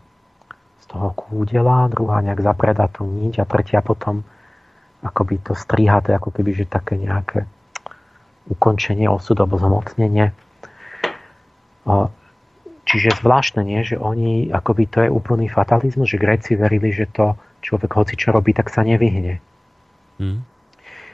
z toho kúdela, druhá nejak zapredá tú niť a tretia potom akoby to striha, to je ako keby, že také nejaké ukončenie osudu alebo zhmotnenie. Čiže zvláštne, nie? že oni, akoby to je úplný fatalizmus, že Gréci verili, že to človek hoci čo robí, tak sa nevyhne. Hmm.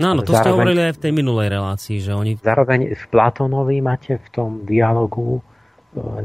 No áno, to zároveň, ste hovorili aj v tej minulej relácii, že oni... Zároveň v Platónovi máte v tom dialogu e,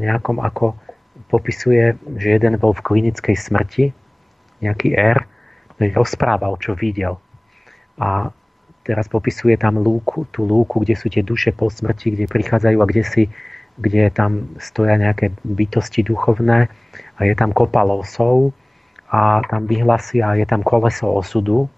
nejakom ako popisuje, že jeden bol v klinickej smrti, nejaký R, ktorý rozprával, čo videl. A teraz popisuje tam lúku, tú lúku, kde sú tie duše po smrti, kde prichádzajú a kde si kde tam stoja nejaké bytosti duchovné a je tam kopa losov a tam vyhlasia a je tam koleso osudu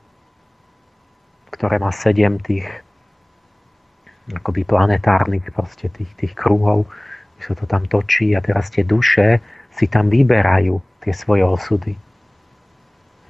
ktoré má sedem tých akoby planetárnych proste tých, tých kruhov, že sa to tam točí a teraz tie duše si tam vyberajú tie svoje osudy.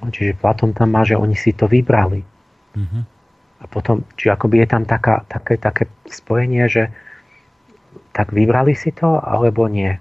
No, čiže Platón tam má, že oni si to vybrali. Mm-hmm. A potom, či akoby je tam taká, také, také spojenie, že tak vybrali si to, alebo nie.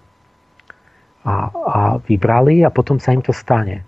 A, a vybrali a potom sa im to stane.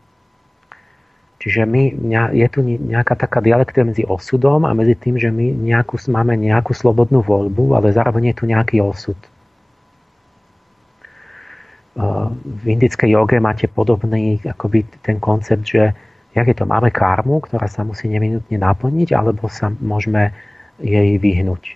Čiže my, je tu nejaká taká dialektia medzi osudom a medzi tým, že my nejakú, máme nejakú slobodnú voľbu, ale zároveň je tu nejaký osud. V indickej joge máte podobný akoby ten koncept, že jak je to, máme karmu, ktorá sa musí neminutne naplniť, alebo sa môžeme jej vyhnúť.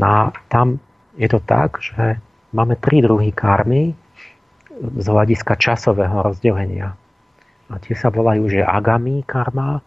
No a tam je to tak, že máme tri druhy karmy z hľadiska časového rozdelenia. A tie sa volajú, že agami karma,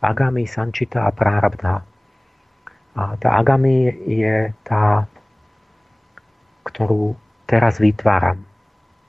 agami sančita a prarabdha. A tá agami je tá, ktorú teraz vytváram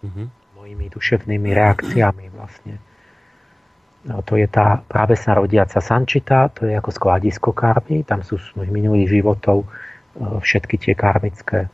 mm-hmm. mojimi duševnými reakciami vlastne. No, to je tá práve sa rodiaca sančita, to je ako skladisko karmy, tam sú z minulých životov e, všetky tie karmické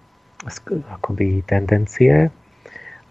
akoby tendencie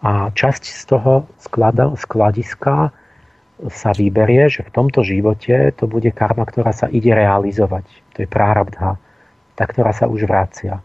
a časť z toho sklada, skladiska sa vyberie, že v tomto živote to bude karma, ktorá sa ide realizovať. To je prárabdha, tá, ktorá sa už vracia.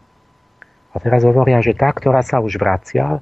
A teraz hovoria, že tá, ktorá sa už vracia,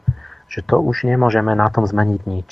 že to už nemôžeme na tom zmeniť nič.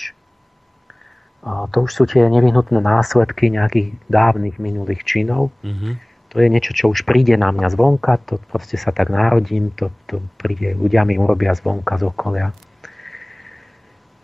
A to už sú tie nevyhnutné následky nejakých dávnych minulých činov. Mm-hmm. To je niečo, čo už príde na mňa zvonka, to proste sa tak narodím, to, to príde, ľudia mi urobia zvonka z okolia.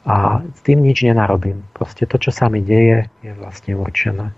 A s tým nič nenarobím. Proste to, čo sa mi deje, je vlastne určené.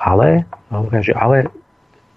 Ale, že ale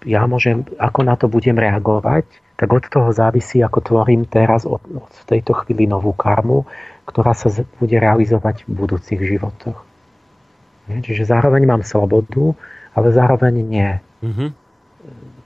ja môžem, ako na to budem reagovať, tak od toho závisí, ako tvorím teraz od, od tejto chvíli novú karmu, ktorá sa bude realizovať v budúcich životoch. Čiže zároveň mám slobodu, ale zároveň nie. Mm-hmm.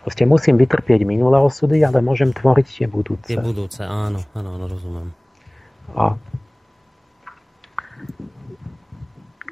Proste musím vytrpieť minulé osudy, ale môžem tvoriť tie budúce. Tie budúce, áno, áno, áno rozumiem. A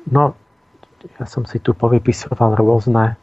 no, ja som si tu povypisoval rôzne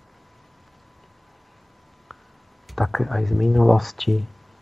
také aj z minulosti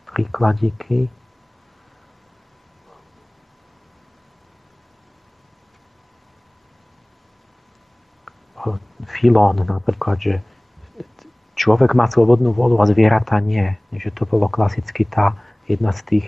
príkladíky. Filón napríklad, že človek má slobodnú volu a zvieratá nie. Že to bolo klasicky tá jedna z tých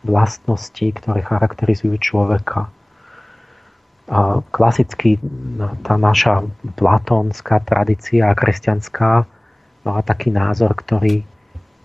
vlastností, ktoré charakterizujú človeka. Klasicky tá naša platónska tradícia kresťanská mala taký názor, ktorý,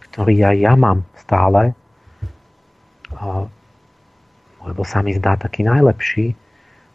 ktorý aj ja mám stále, lebo sa mi zdá taký najlepší,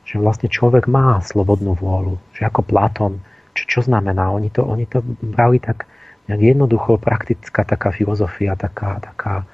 že vlastne človek má slobodnú vôľu. Že ako Platón, čo, čo znamená? Oni to, oni to brali tak jednoducho, praktická taká filozofia, taká, taká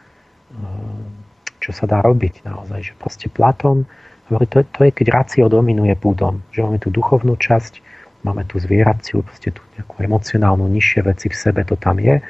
čo sa dá robiť naozaj. Že proste Platón hovorí, to, to je, keď racio dominuje púdom. Že máme tú duchovnú časť, máme tú zvieraciu, proste tú nejakú emocionálnu, nižšie veci v sebe, to tam je,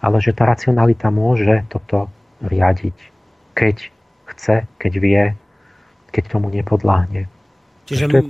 ale že tá racionalita môže toto riadiť, keď chce, keď vie, keď tomu nepodláhne. Čiže... To, je,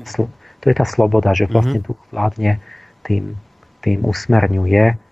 to je tá sloboda, že vlastne mm-hmm. duch vládne tým, tým usmerňuje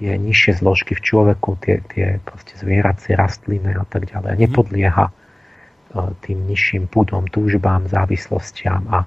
tie nižšie zložky v človeku, tie, tie proste zvieracie, rastliny a tak ďalej. Mhm. Nepodlieha eh, tým nižším púdom, túžbám, závislostiam a,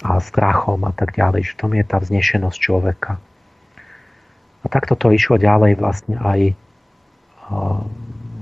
a strachom a tak ďalej. Že tom je tá vznešenosť človeka. A takto to išlo ďalej vlastne aj uh,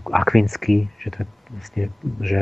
Akvinsky, že, to je vlastne, že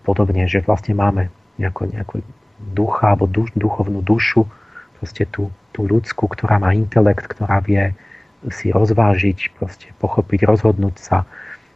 podobne, že vlastne máme nejakú, nejakú ducha alebo duš, duchovnú dušu, proste tú, tú ľudskú, ktorá má intelekt, ktorá vie si rozvážiť, proste pochopiť, rozhodnúť sa.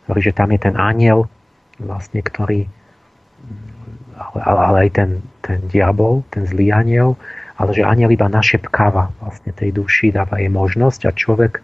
Hovorí, že tam je ten aniel, vlastne, ktorý, ale, ale aj ten, ten diabol, ten zlý aniel, ale že aniel iba našepkáva vlastne tej duši, dáva jej možnosť a človek e,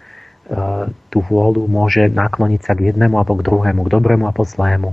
tú vôľu môže nakloniť sa k jednému alebo k druhému, k dobrému a zlému.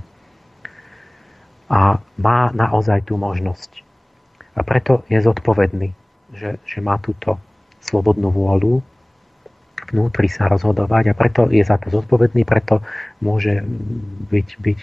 A má naozaj tú možnosť. A preto je zodpovedný že, že má túto slobodnú vôľu vnútri sa rozhodovať a preto je za to zodpovedný, preto môže byť, byť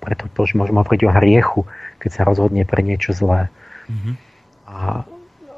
preto môžeme hovoriť o hriechu, keď sa rozhodne pre niečo zlé. Mm-hmm. A,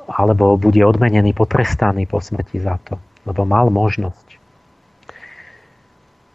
alebo bude odmenený, potrestaný po smrti za to, lebo mal možnosť.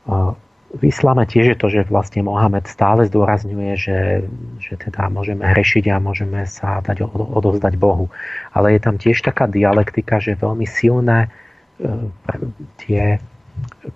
A, v islame tiež je to, že vlastne Mohamed stále zdôrazňuje, že, že teda môžeme hrešiť a môžeme sa dať odovzdať Bohu. Ale je tam tiež taká dialektika, že veľmi silné e, tie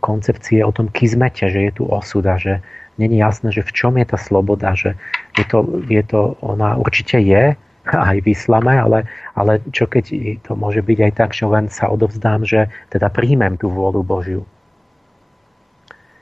koncepcie o tom kizmete, že je tu osuda, že není jasné, že v čom je tá sloboda, že je to, je to ona určite je, aj v islame, ale, ale čo keď to môže byť aj tak, že len sa odovzdám, že teda príjmem tú vôľu Božiu.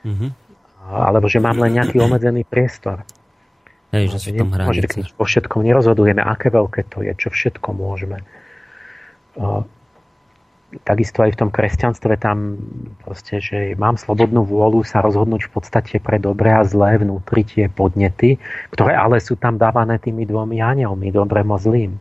Mm-hmm alebo že mám len nejaký obmedzený priestor. Hej, že sú tam hranice. Keď o všetkom nerozhodujeme, aké veľké to je, čo všetko môžeme. Takisto aj v tom kresťanstve tam proste, že mám slobodnú vôľu sa rozhodnúť v podstate pre dobré a zlé vnútri tie podnety, ktoré ale sú tam dávané tými dvomi anielmi, dobrým a zlým.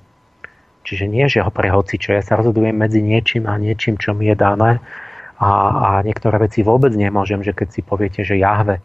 Čiže nie, že ho pre hoci, čo ja sa rozhodujem medzi niečím a niečím, čo mi je dané a, a niektoré veci vôbec nemôžem, že keď si poviete, že Jahve e,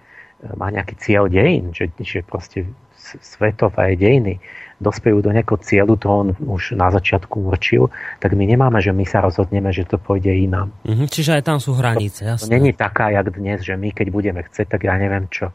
má nejaký cieľ dejín, že, že proste svetové dejiny dospejú do nejakého cieľu, to on už na začiatku určil, tak my nemáme, že my sa rozhodneme, že to pôjde inám. Mm-hmm, čiže aj tam sú hranice, jasné. To není taká, jak dnes, že my keď budeme chcieť, tak ja neviem čo.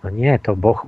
No nie, to Boh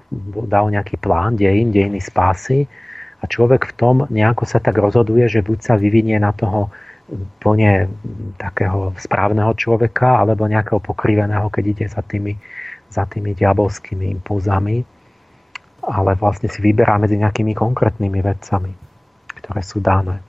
dal nejaký plán dejín, dejiny spásy a človek v tom nejako sa tak rozhoduje, že buď sa vyvinie na toho plne takého správneho človeka alebo nejakého pokriveného, keď ide za tými, za tými diabolskými impulzami ale vlastne si vyberá medzi nejakými konkrétnymi vecami, ktoré sú dané.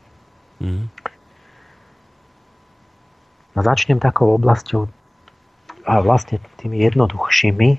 Mm. No začnem takou oblasťou a vlastne tými jednoduchšími,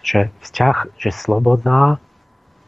že vzťah, že slobodná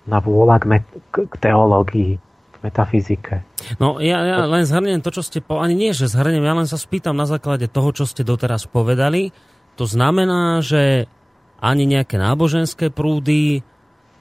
na vôľa k, met- k teológii, metafyzike. No ja, ja len zhrniem to, čo ste po... Ani nie, že zhrniem, ja len sa spýtam na základe toho, čo ste doteraz povedali. To znamená, že ani nejaké náboženské prúdy,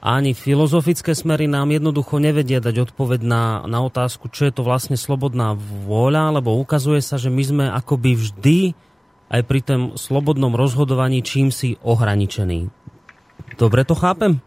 ani filozofické smery nám jednoducho nevedia dať odpoveď na, na otázku, čo je to vlastne slobodná vôľa, lebo ukazuje sa, že my sme akoby vždy aj pri tom slobodnom rozhodovaní čím si ohraničení. Dobre to chápem?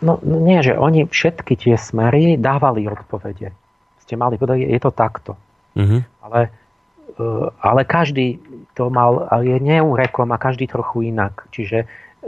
No, no nie, že oni všetky tie smery dávali odpovede. Ste mali povedať, je to takto. Uh-huh. Ale, uh, ale každý to mal, je neurekom a každý trochu inak. Čiže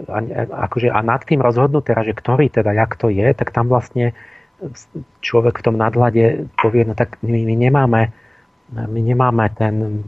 a, akože, a nad tým rozhodnúť teraz, že ktorý teda, jak to je, tak tam vlastne človek v tom nadhľade povie, no tak my, my nemáme my nemáme ten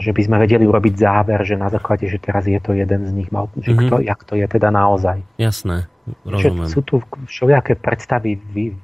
že by sme vedeli urobiť záver, že na základe, že teraz je to jeden z nich, mal, že mm-hmm. kto, jak to je teda naozaj. Jasné, rozumiem. Že sú tu všelijaké predstavy vy,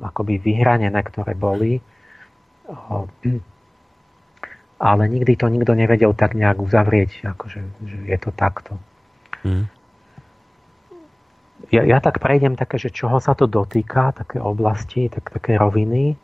akoby vyhranené, ktoré boli ale nikdy to nikto nevedel tak nejak uzavrieť, akože, že je to takto. Mm. Ja, ja tak prejdem také, že čoho sa to dotýka, také oblasti, tak, také roviny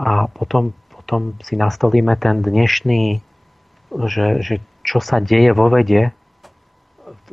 a potom, potom si nastolíme ten dnešný, že, že čo sa deje vo vede,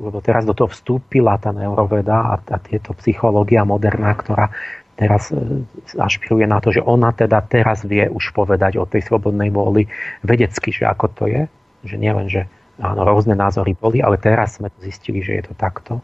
lebo teraz do toho vstúpila tá neuroveda a, a tieto psychológia moderná, ktorá teraz e, ašpiruje na to, že ona teda teraz vie už povedať o tej slobodnej vôli vedecky, že ako to je. Že nielen, že áno, rôzne názory boli, ale teraz sme zistili, že je to takto.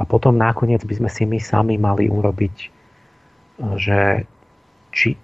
A potom nakoniec by sme si my sami mali urobiť, e, že či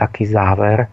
taký záver,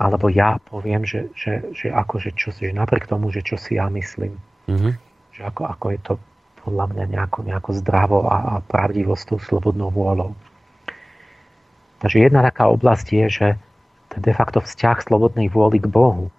alebo ja poviem, že, že, že, ako, že, čo, že napriek tomu, že čo si ja myslím. Mm-hmm. Že ako, ako je to podľa mňa nejako, nejako zdravo a, a pravdivo s tou slobodnou vôľou. Takže jedna taká oblasť je, že to je de facto vzťah slobodnej vôly k Bohu.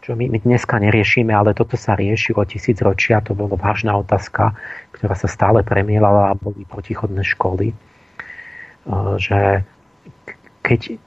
Čo my, my dneska neriešime, ale toto sa riešilo tisíc ročia, to bolo vážna otázka, ktorá sa stále premielala a boli protichodné školy. E, že keď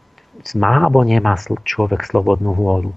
má alebo nemá človek slobodnú vôľu.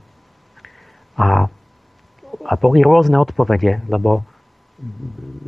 A, a boli rôzne odpovede, lebo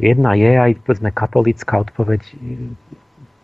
jedna je aj povedzme katolická odpoveď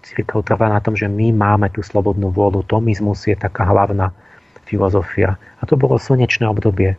církev trvá na tom, že my máme tú slobodnú vôľu. Tomizmus je taká hlavná filozofia. A to bolo slnečné obdobie.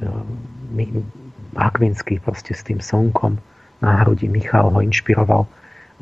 Ehm, Akvinský proste s tým slnkom na hrudi Michal ho inšpiroval.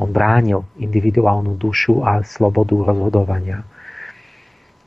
On bránil individuálnu dušu a slobodu rozhodovania.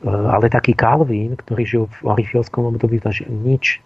Ehm, ale taký Calvin, ktorý žil v orifielskom období, že nič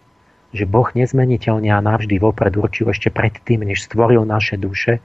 že Boh nezmeniteľne a navždy vopred určil ešte predtým, než stvoril naše duše,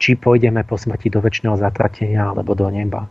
či pôjdeme po smrti do väčšného zatratenia alebo do neba.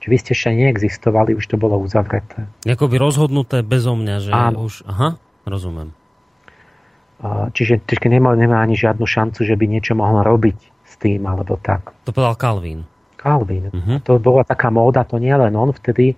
Či vy ste ešte neexistovali, už to bolo uzavreté. Ako by rozhodnuté bezo mňa, že Áno. už... Aha, rozumiem. Čiže, čiže nemá, nemá ani žiadnu šancu, že by niečo mohol robiť tým, alebo tak. To povedal Calvin. Calvin. Uh-huh. To bola taká móda, to nie len on vtedy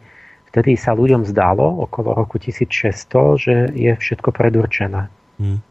Vtedy sa ľuďom zdalo, okolo roku 1600, že je všetko predurčené. Hmm.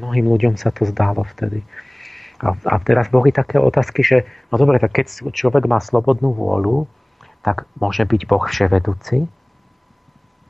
Mnohým ľuďom sa to zdalo vtedy. A, a teraz boli také otázky, že no dobre, tak keď človek má slobodnú vôľu, tak môže byť Boh vševedúci,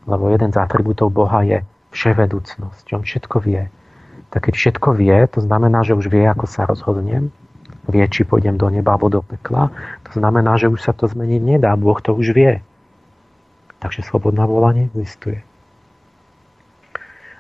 lebo jeden z atribútov Boha je vševedúcnosť, on všetko vie. Tak keď všetko vie, to znamená, že už vie, ako sa rozhodnem, vie, či pôjdem do neba alebo do pekla, to znamená, že už sa to zmeniť nedá, Boh to už vie. Takže slobodná vôľa neexistuje.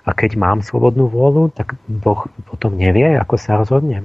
A keď mám slobodnú vôľu, tak Boh potom nevie, ako sa rozhodnem.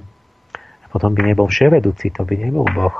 A potom by nebol vševedúci, to by nebol Boh.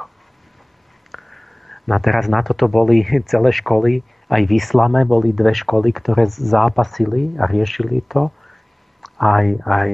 No a teraz na toto boli celé školy, aj v islame boli dve školy, ktoré zápasili a riešili to. Aj, aj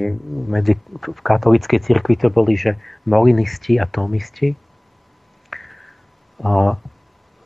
medzi, v katolíckej cirkvi to boli, že molinisti a tomisti.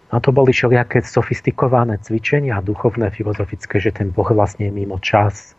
Na to boli všelijaké sofistikované cvičenia, duchovné, filozofické, že ten Boh vlastne je mimo čas,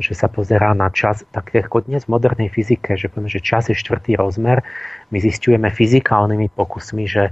že sa pozerá na čas, tak ako dnes v modernej fyzike, že povieme, že čas je štvrtý rozmer, my zistujeme fyzikálnymi pokusmi, že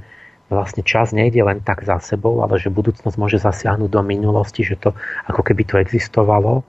vlastne čas nejde len tak za sebou, ale že budúcnosť môže zasiahnuť do minulosti, že to ako keby to existovalo,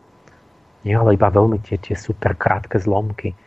nie, ale iba veľmi tie, tie super krátke zlomky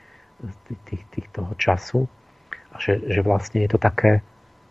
tých, tých, toho času a že, že vlastne je to také,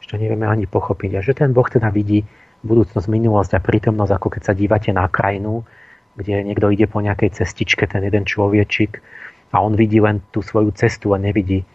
že to nevieme ani pochopiť a že ten Boh teda vidí budúcnosť, minulosť a prítomnosť, ako keď sa dívate na krajinu, kde niekto ide po nejakej cestičke, ten jeden človečik a on vidí len tú svoju cestu a nevidí,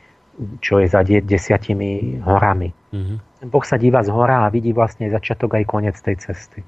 čo je za desiatimi horami. Mm-hmm. Boh sa díva z hora a vidí vlastne začiatok aj koniec tej cesty.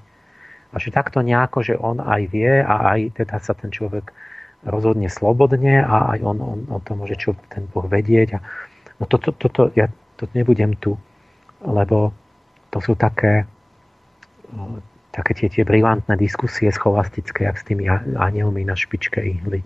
A že takto nejako, že on aj vie a aj teda sa ten človek rozhodne slobodne a aj on, on, on to môže čo ten Boh vedieť. A, no toto, to, to, ja to nebudem tu, lebo to sú také také tie, tie brilantné diskusie scholastické, jak s tými anielmi na špičke ihly.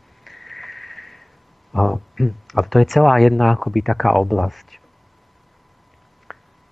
Ale to je celá jedna akoby taká oblasť.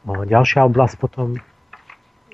Ďalšia oblasť potom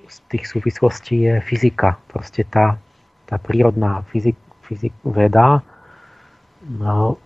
z tých súvislostí je fyzika. Proste tá, tá prírodná fyzik, fyzik veda, no,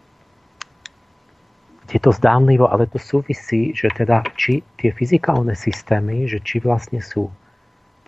je to zdánlivo, ale to súvisí, že teda či tie fyzikálne systémy, že či vlastne sú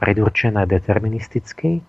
predurčené deterministicky,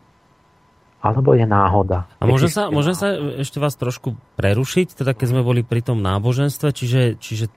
alebo je náhoda. A môže sa, môže sa ešte vás trošku prerušiť, teda keď sme boli pri tom náboženstve, čiže, čiže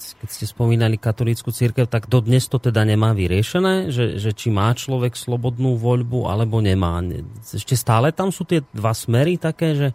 keď, ste spomínali katolícku církev, tak dodnes to teda nemá vyriešené, že, že či má človek slobodnú voľbu, alebo nemá. Ešte stále tam sú tie dva smery také, že,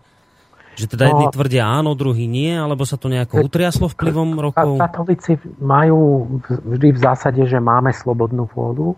že teda jedni no, tvrdia áno, druhý nie, alebo sa to nejako utriaslo vplyvom rokov? Katolíci majú vždy v zásade, že máme slobodnú vôľu,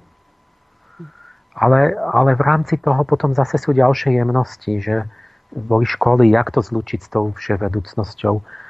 ale, ale v rámci toho potom zase sú ďalšie jemnosti, že boli školy, jak to zlučiť s tou vševedúcnosťou.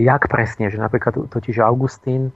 Jak presne, že napríklad totiž Augustín,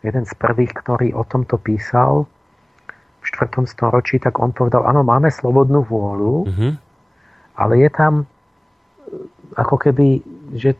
jeden z prvých, ktorý o tomto písal v 4. storočí, tak on povedal, áno, máme slobodnú vôľu, mm-hmm. ale je tam ako keby, že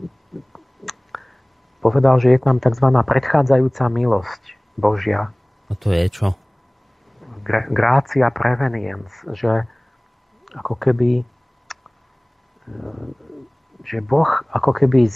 povedal, že je tam tzv. predchádzajúca milosť Božia. A to je čo? grácia preveniens, že ako keby e, že Boh ako keby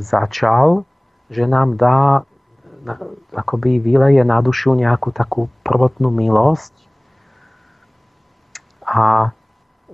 začal, že nám dá akoby vyleje na dušu nejakú takú prvotnú milosť a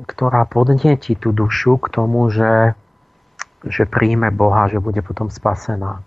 ktorá podnieti tú dušu k tomu, že, že príjme Boha, že bude potom spasená.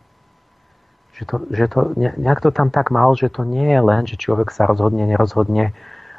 Že to, že to, nejak to tam tak mal, že to nie je len, že človek sa rozhodne, nerozhodne,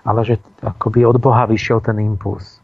ale že akoby od Boha vyšiel ten impuls.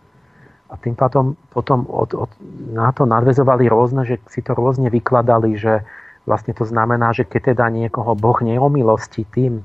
A tým pádom potom od, od, na to nadvezovali rôzne, že si to rôzne vykladali, že vlastne to znamená, že keď teda niekoho Boh neomilostí tým,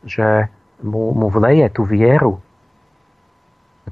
že mu, mu vleje tú vieru,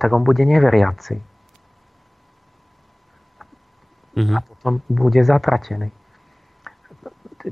tak on bude neveriaci. Mm-hmm. A potom bude zatratený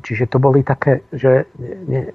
čiže to boli také, že ne,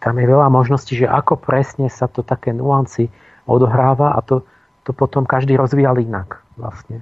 tam je veľa možností, že ako presne sa to také nuancy odohráva a to, to potom každý rozvíjal inak vlastne.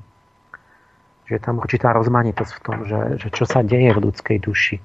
Že tam určitá rozmanitosť v tom, že, že čo sa deje v ľudskej duši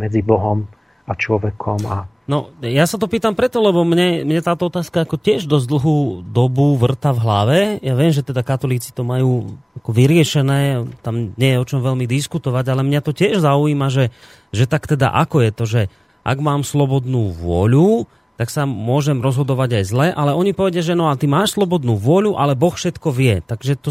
medzi Bohom a človekom a No, ja sa to pýtam preto, lebo mne, mne táto otázka ako tiež dosť dlhú dobu vrta v hlave. Ja viem, že teda katolíci to majú ako vyriešené, tam nie je o čom veľmi diskutovať, ale mňa to tiež zaujíma, že, že tak teda ako je to, že ak mám slobodnú vôľu, tak sa môžem rozhodovať aj zle, ale oni povedia, že no a ty máš slobodnú vôľu, ale Boh všetko vie. Takže to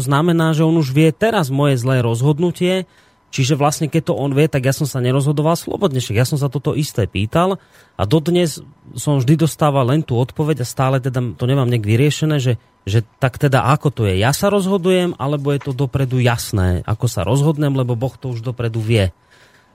znamená, že on už vie teraz moje zlé rozhodnutie, Čiže vlastne keď to on vie, tak ja som sa nerozhodoval slobodne, ja som sa toto isté pýtal a dodnes som vždy dostával len tú odpoveď a stále teda to nemám nejak vyriešené, že, že tak teda ako to je, ja sa rozhodujem, alebo je to dopredu jasné, ako sa rozhodnem, lebo Boh to už dopredu vie.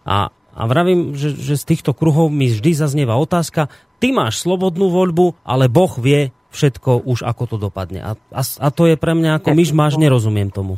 A, a vravím, že, že z týchto kruhov mi vždy zaznieva otázka, ty máš slobodnú voľbu, ale Boh vie všetko už, ako to dopadne. A, a, a to je pre mňa ako myš máš, nerozumiem tomu.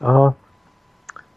Uh,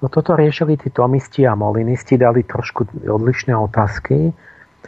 No toto riešili tí tomisti a molinisti, dali trošku odlišné otázky,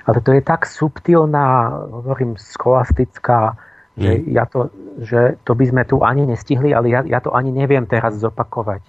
ale to je tak subtilná, hovorím, skolastická Že, mm. ja to, že to by sme tu ani nestihli, ale ja, ja to ani neviem teraz zopakovať.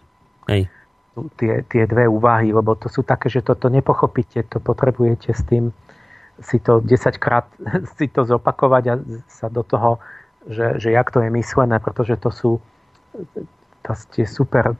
Hej. Tie, tie dve úvahy, lebo to sú také, že toto nepochopíte, to potrebujete s tým si to 10 krát si to zopakovať a sa do toho, že, že jak to je myslené, pretože to sú tie super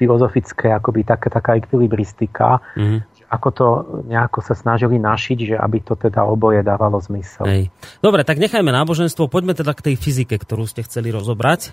filozofické, akoby taká, taká ekvilibristika, mm-hmm ako to nejako sa snažili našiť, že aby to teda oboje dávalo zmysel. Hej. Dobre, tak nechajme náboženstvo, poďme teda k tej fyzike, ktorú ste chceli rozobrať.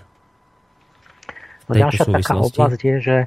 No ďalšia taká oblasť je, že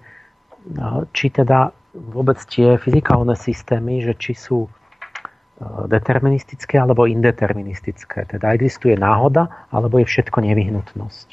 či teda vôbec tie fyzikálne systémy, že či sú e, deterministické alebo indeterministické. Teda existuje náhoda, alebo je všetko nevyhnutnosť.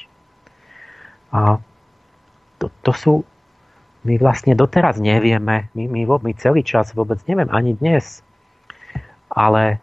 A to, to sú my vlastne doteraz nevieme, my, my, my celý čas vôbec neviem, ani dnes. Ale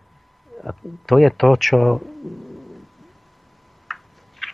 to je to, čo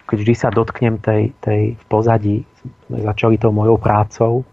keď vždy sa dotknem tej, tej v pozadí, sme začali tou mojou prácou,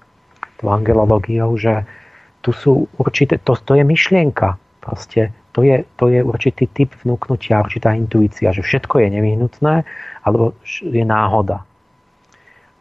tou angelológiou, že tu sú určité, to, to je myšlienka, proste to je, to je určitý typ vnúknutia, určitá intuícia, že všetko je nevyhnutné, alebo je náhoda.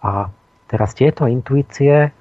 A teraz tieto intuície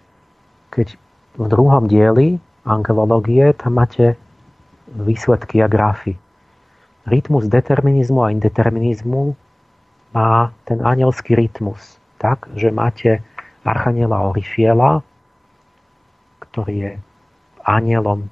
keď v druhom dieli angelológie tam máte výsledky a grafy. Rytmus determinizmu a indeterminizmu má ten anielský rytmus. Tak, že máte Archaniela Orifiela, ktorý je anielom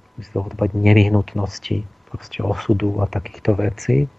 nevyhnutnosti, proste osudu a takýchto vecí.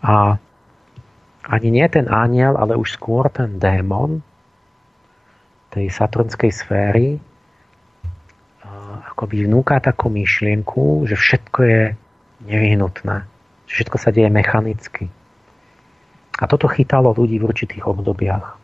A ani nie ten aniel, ale už skôr ten démon, tej saturnskej sféry akoby vnúka takú myšlienku, že všetko je nevyhnutné. Že všetko sa deje mechanicky. A toto chytalo ľudí v určitých obdobiach.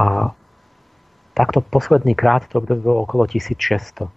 A takto posledný krát to bolo okolo 1600.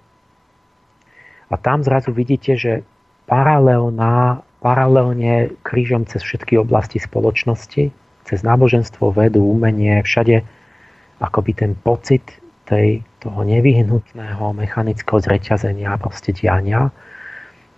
A tam zrazu vidíte, že paralelná, paralelne krížom cez všetky oblasti spoločnosti, cez náboženstvo, vedu, umenie, všade akoby ten pocit tej, toho nevyhnutného mechanického zreťazenia proste diania.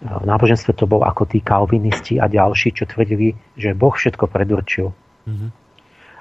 V náboženstve to bol ako tí kalvinisti a ďalší, čo tvrdili, že Boh všetko predurčil. Mm-hmm.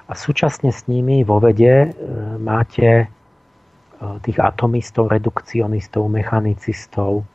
A súčasne s nimi vo vede e, máte e, tých atomistov, redukcionistov, mechanicistov,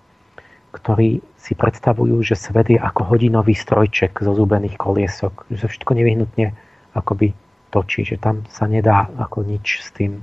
ktorí si predstavujú, že svet je ako hodinový strojček zo zubených koliesok. Že sa všetko nevyhnutne akoby točí, že tam sa nedá ako nič s tým e,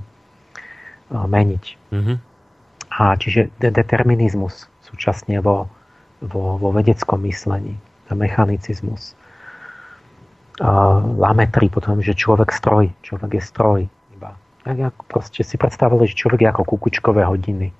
meniť. Mm-hmm. A čiže de- determinizmus súčasne vo, vo, vo vedeckom myslení, mechanicizmus. Lametri potom, že človek stroj, človek je stroj. Iba. Ja proste si predstavili, že človek je ako kukučkové hodiny.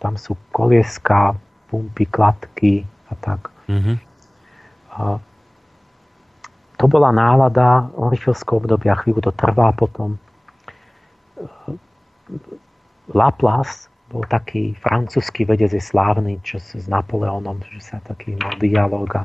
Tam sú kolieska, pumpy, kladky a tak. Mm-hmm. A to bola nálada orifilského obdobia, chvíľu to trvá potom. Laplace bol taký francúzsky vedec je slávny, čo s Napoleónom, že sa taký mal dialog a,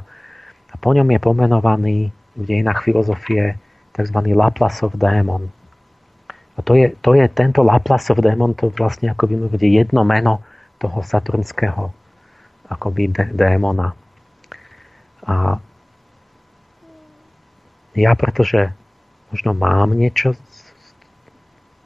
a po ňom je pomenovaný v dejinách filozofie tzv. Laplaceov démon. A to je, to je tento Laplaceov démon, to vlastne ako by jedno meno toho saturnského akoby démona. A ja pretože možno mám niečo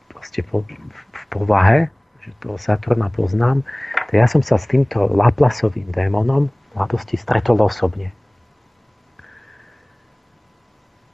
proste po, v povahe, že toho Saturna poznám, to ja som sa s týmto Laplasovým démonom mladosti stretol osobne.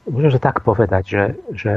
Môžem to tak povedať, že, že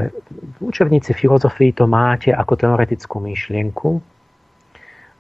v učebnici filozofii to máte ako teoretickú myšlienku,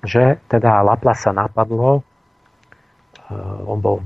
že teda Laplasa napadlo, eh, on bol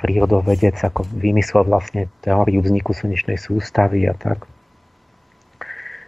prírodovedec ako vymyslel vlastne teóriu vzniku slnečnej sústavy a tak.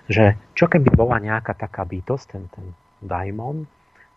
Že čo keby bola nejaká taká bytosť, ten, ten daimon,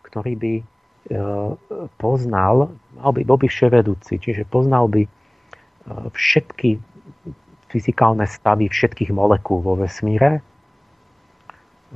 ktorý by e, poznal, mal by, bol by vševedúci, čiže poznal by e, všetky fyzikálne stavy všetkých molekúl vo vesmíre e,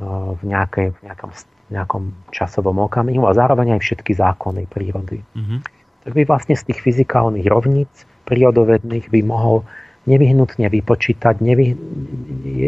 v, nejakej, v nejakom, nejakom časovom okamihu a zároveň aj všetky zákony prírody. Mm-hmm tak by vlastne z tých fyzikálnych rovníc prírodovedných by mohol nevyhnutne vypočítať nevy,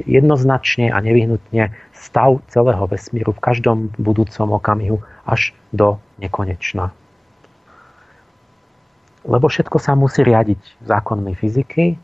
jednoznačne a nevyhnutne stav celého vesmíru v každom budúcom okamihu až do nekonečna. Lebo všetko sa musí riadiť zákonmi fyziky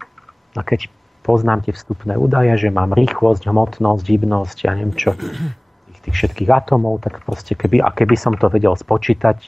A keď poznám tie vstupné údaje, že mám rýchlosť, hmotnosť, hybnosť, ja neviem čo, tých, tých všetkých atómov, tak proste keby, a keby som to vedel spočítať,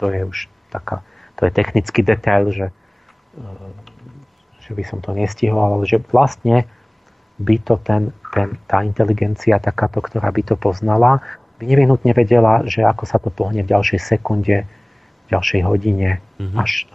to je už taká, to je technický detail, že, e, že by som to nestihol, ale že vlastne by to ten, ten, tá inteligencia takáto, ktorá by to poznala, by nevyhnutne vedela, že ako sa to pohne v ďalšej sekunde, v ďalšej hodine, mm-hmm. až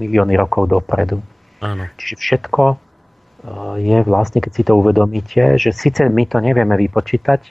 milióny rokov dopredu. Áno. Čiže všetko je vlastne, keď si to uvedomíte, že síce my to nevieme vypočítať,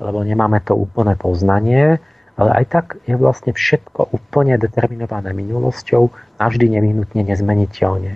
lebo nemáme to úplné poznanie, ale aj tak je vlastne všetko úplne determinované minulosťou, navždy nevyhnutne nezmeniteľne.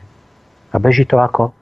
A beží to ako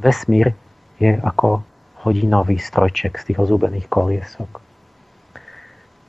vesmír, je ako hodinový strojček z tých ozúbených koliesok.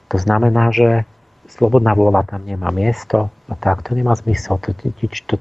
To znamená, že slobodná vôľa tam nemá miesto a tak to nemá zmysel. To, to, to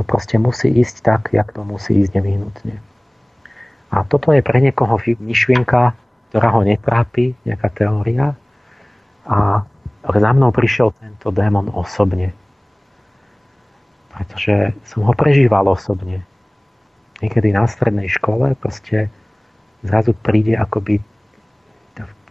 proste musí ísť tak, jak to musí ísť nevyhnutne. A toto je pre niekoho myšlienka, ktorá ho netrápi, nejaká teória. A za mnou prišiel tento démon osobne. Pretože som ho prežíval osobne niekedy na strednej škole proste zrazu príde akoby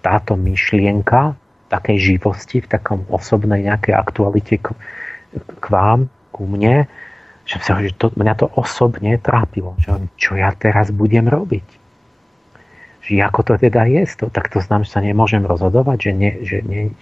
táto myšlienka takej živosti, v takom osobnej nejakej aktualite k, k vám, ku mne, že, že to, mňa to osobne trápilo. Že, čo ja teraz budem robiť? Že ako to teda je? To, tak to znamená, že sa nemôžem rozhodovať, že, nie, že nie,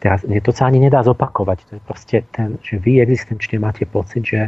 teraz, nie, to sa ani nedá zopakovať. To je proste ten, že vy existenčne máte pocit, že,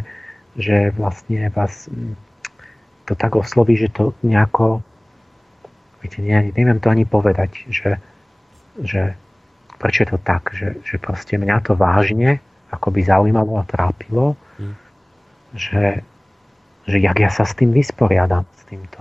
že vlastne vás to tak osloví, že to nejako, viete, ne, neviem to ani povedať, že, že prečo je to tak, že, že proste mňa to vážne ako by zaujímalo a trápilo, hmm. Že, že jak ja sa s tým vysporiadam, s týmto.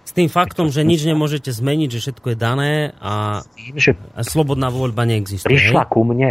S tým faktom, že nič nemôžete zmeniť, že všetko je dané a, tým, že a slobodná voľba neexistuje. Prišla hej? ku mne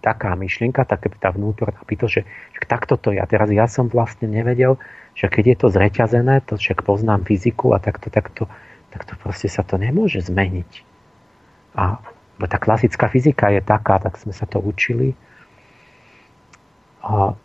taká myšlienka, taká tá vnútorná pýto, že, že takto to je. A teraz ja som vlastne nevedel, že keď je to zreťazené, to však poznám fyziku a takto, takto, takto proste sa to nemôže zmeniť. A tá klasická fyzika je taká, tak sme sa to učili. A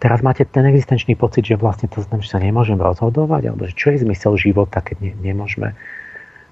teraz máte ten existenčný pocit, že vlastne to znamená, že sa nemôžem rozhodovať, alebo že čo je zmysel života, keď ne, nemôžeme.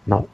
No,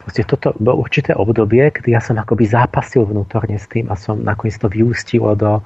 proste toto bolo určité obdobie, kedy ja som akoby zápasil vnútorne s tým a som nakoniec to vyústilo do,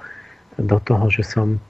do toho, že som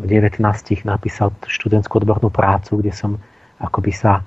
v 19 napísal študentskú odbornú prácu, kde som akoby sa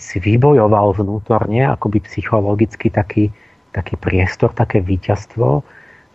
si vybojoval vnútorne, akoby psychologicky taký, taký priestor, také víťazstvo,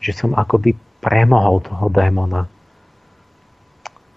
že som akoby premohol toho démona.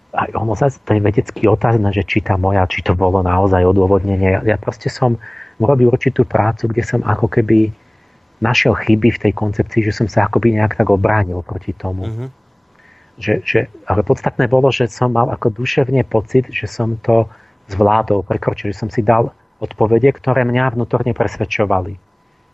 A ono sa to je vedecký otázne, že či tá moja, či to bolo naozaj odôvodnenie. Ja proste som urobil určitú prácu, kde som ako keby našiel chyby v tej koncepcii, že som sa akoby nejak tak obránil proti tomu. Mm-hmm že, že, ale podstatné bolo, že som mal ako duševne pocit, že som to zvládol, prekročil, že som si dal odpovede, ktoré mňa vnútorne presvedčovali,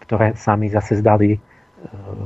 ktoré sa mi zase zdali e,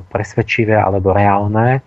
presvedčivé alebo reálne,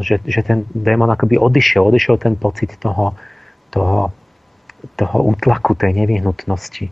že, že ten démon akoby odišiel, odišiel ten pocit toho, toho, toho útlaku, tej nevyhnutnosti.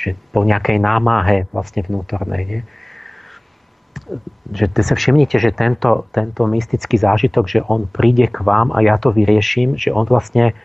Čiže po nejakej námahe vlastne vnútornej. Nie? že sa všimnite, že tento, tento mystický zážitok, že on príde k vám a ja to vyrieším, že on vlastne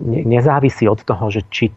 nezávisí od toho, že či,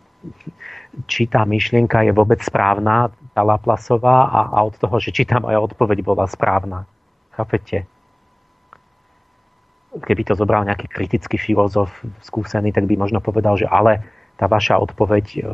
či tá myšlienka je vôbec správna, tá Laplasová, a, a od toho, že či tá moja odpoveď bola správna. Chápete? Keby to zobral nejaký kritický filozof skúsený, tak by možno povedal, že ale tá vaša odpoveď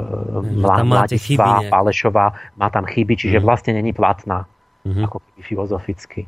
Mladistvá, Pálešová má tam chyby, čiže mm. vlastne není platná mm-hmm. ako keby filozoficky.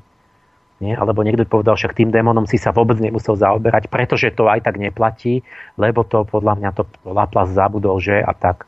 Nie? Alebo niekto povedal, však tým démonom si sa vôbec nemusel zaoberať, pretože to aj tak neplatí, lebo to podľa mňa to Laplace zabudol, že a tak.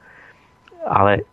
Ale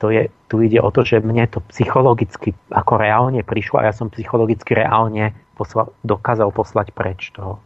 to je, tu ide o to, že mne to psychologicky ako reálne prišlo a ja som psychologicky reálne poslal, dokázal poslať preč toho.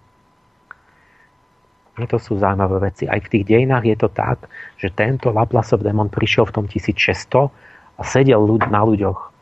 To sú zaujímavé veci. Aj v tých dejinách je to tak, že tento Laplaceov démon prišiel v tom 1600 a sedel ľud na ľuďoch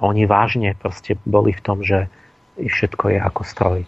oni vážne proste boli v tom, že všetko je ako stroj.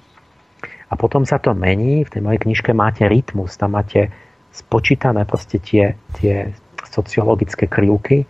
A potom sa to mení, v tej mojej knižke máte rytmus, tam máte spočítané proste tie, tie sociologické krivky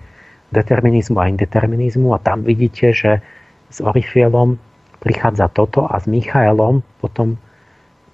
determinizmu a indeterminizmu a tam vidíte, že s Orifielom prichádza toto a s Michaelom potom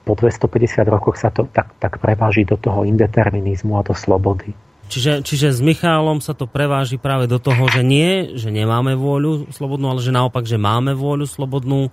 po 250 rokoch sa to tak, tak preváži do toho indeterminizmu a do slobody. Čiže, čiže s Michálom sa to preváži práve do toho, že nie, že nemáme vôľu slobodnú, ale že naopak, že máme vôľu slobodnú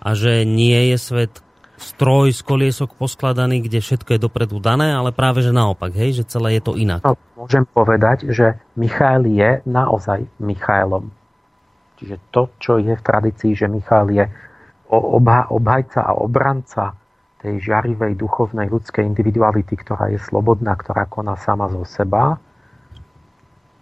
a že nie je svet stroj z koliesok poskladaný, kde všetko je dopredu dané, ale práve že naopak, hej, že celé je to inak. No, môžem povedať, že Michal je naozaj Michailom. Čiže to, čo je v tradícii, že Michal je obha, obhajca a obranca tej žarivej duchovnej ľudskej individuality, ktorá je slobodná, ktorá koná sama zo seba,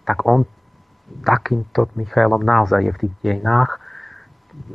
tak on takýmto Michailom naozaj je v tých dejinách,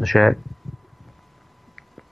že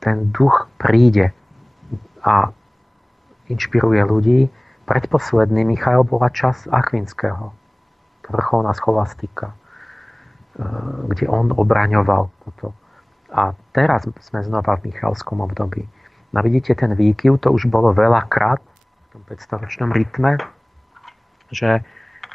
ten duch príde a inšpiruje ľudí. Predposledný Michail bola čas Akvinského, vrcholná scholastika, kde on obraňoval toto. A teraz sme znova v Michalskom období. No vidíte ten výkyv, to už bolo veľakrát v tom 500-ročnom rytme, že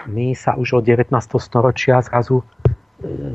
my sa už od 19. storočia zrazu e,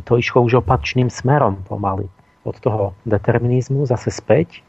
to išlo už opačným smerom pomaly. Od toho determinizmu zase späť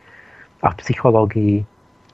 a v psychológii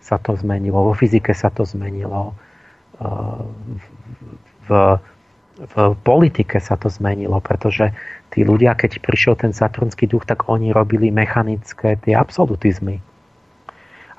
sa to zmenilo, vo fyzike sa to zmenilo, e, v, v politike sa to zmenilo, pretože tí ľudia, keď prišiel ten saturnský duch, tak oni robili mechanické tie absolutizmy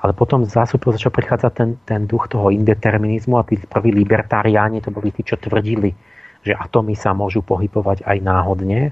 ale potom zásupu začal prichádzať ten, ten duch toho indeterminizmu a tí prví libertáriáni to boli tí, čo tvrdili, že atómy sa môžu pohybovať aj náhodne.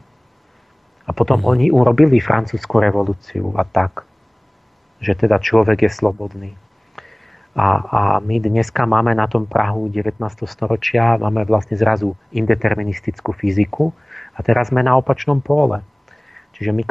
A potom mm. oni urobili francúzsku revolúciu a tak, že teda človek je slobodný. A, a my dneska máme na tom Prahu 19. storočia, máme vlastne zrazu indeterministickú fyziku a teraz sme na opačnom pole. Čiže my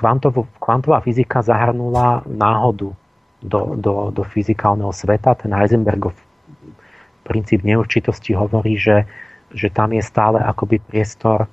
kvantová fyzika zahrnula náhodu do, do, do fyzikálneho sveta. Ten Heisenbergov princíp neurčitosti hovorí, že, že tam je stále akoby priestor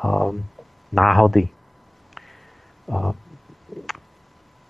um, náhody. Um,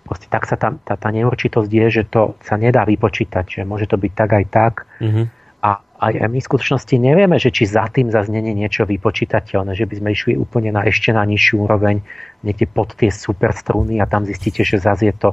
proste tak sa tam, tá, tá neurčitosť je, že to sa nedá vypočítať, že môže to byť tak aj tak. Mm-hmm. A aj my v skutočnosti nevieme, že či za tým zaznenie niečo vypočítateľné, že by sme išli úplne na ešte na nižšiu úroveň, niekde pod tie super struny a tam zistíte, že zase je to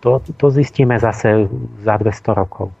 to, to zistíme zase za 200 rokov.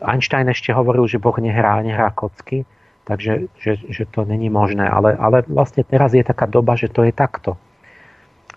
Einstein ešte hovoril, že Boh nehrá, nehrá kocky, takže že, že to není možné. Ale, ale vlastne teraz je taká doba, že to je takto.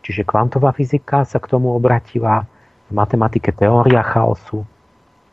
Čiže kvantová fyzika sa k tomu obratila, v matematike teória chaosu,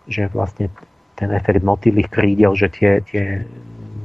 že vlastne ten efekt motýlých krídel, že tie, tie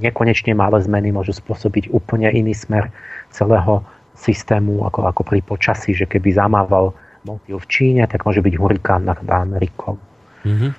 nekonečne malé zmeny môžu spôsobiť úplne iný smer celého systému, ako, ako pri počasí, že keby zamával motil v Číne, tak môže byť hurikán nad Amerikou. Mm-hmm.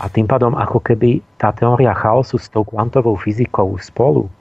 A tým pádom, ako keby tá teória chaosu s tou kvantovou fyzikou spolu e,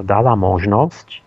dala možnosť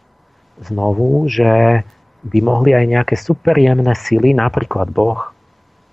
znovu, že by mohli aj nejaké superjemné sily, napríklad Boh,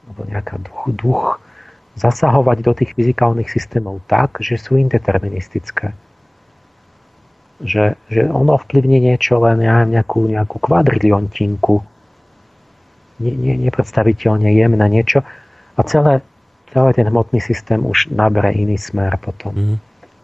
alebo nejaká duch, duch zasahovať do tých fyzikálnych systémov tak, že sú indeterministické. Že, že ono vplyvne niečo len ja nejakú, nejakú kvadriliontinku ne, ne, nepredstaviteľne jemné niečo a celé, celý ten hmotný systém už nabere iný smer potom. Mm.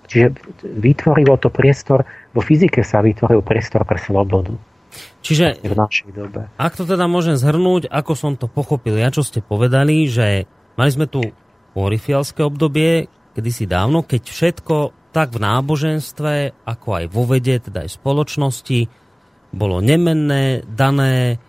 Čiže vytvorilo to priestor, vo fyzike sa vytvoril priestor pre slobodu. Čiže, v našej dobe. ak to teda môžem zhrnúť, ako som to pochopil, ja čo ste povedali, že mali sme tu orifialské obdobie, kedysi dávno, keď všetko tak v náboženstve, ako aj vo vede, teda aj v spoločnosti, bolo nemenné, dané,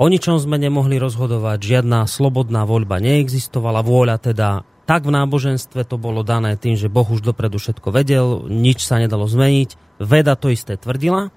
O ničom sme nemohli rozhodovať, žiadna slobodná voľba neexistovala, vôľa teda tak v náboženstve to bolo dané tým, že Boh už dopredu všetko vedel, nič sa nedalo zmeniť, veda to isté tvrdila.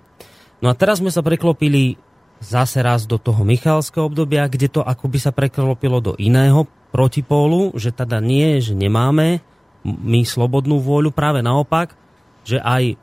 No a teraz sme sa preklopili zase raz do toho Michalského obdobia, kde to akoby sa preklopilo do iného protipólu, že teda nie, že nemáme my slobodnú vôľu, práve naopak, že aj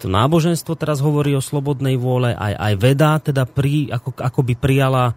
to náboženstvo teraz hovorí o slobodnej vôle, aj, aj veda teda pri, ako, ako by prijala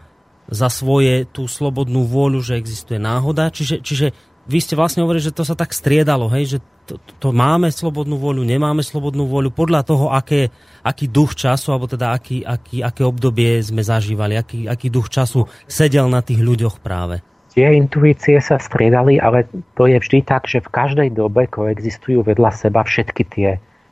za svoje tú slobodnú vôľu, že existuje náhoda. Čiže, čiže vy ste vlastne hovorili, že to sa tak striedalo, hej, že to, to máme slobodnú vôľu, nemáme slobodnú vôľu podľa toho, aké, aký duch času, alebo teda aký, aký, aké obdobie sme zažívali, aký, aký duch času sedel na tých ľuďoch práve. Tie intuície sa striedali, ale to je vždy tak, že v každej dobe koexistujú vedľa seba všetky tie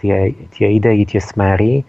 tie, tie idei, tie smery,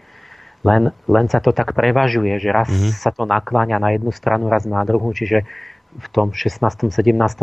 len, len sa to tak prevažuje, že raz mm-hmm. sa to nakláňa na jednu stranu, raz na druhú, čiže v tom 16. 17.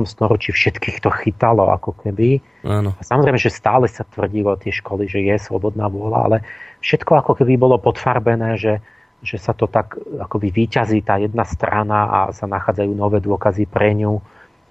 storočí všetkých to chytalo ako keby. Áno. A samozrejme, že stále sa tvrdilo tie školy, že je slobodná vôľa, ale všetko ako keby bolo podfarbené, že, že sa to tak akoby výťazí tá jedna strana a sa nachádzajú nové dôkazy pre ňu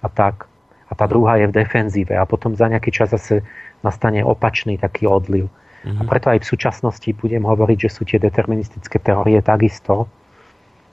a tak. A tá druhá je v defenzíve a potom za nejaký čas zase nastane opačný taký odliv. Mm-hmm. A preto aj v súčasnosti budem hovoriť, že sú tie deterministické teórie takisto,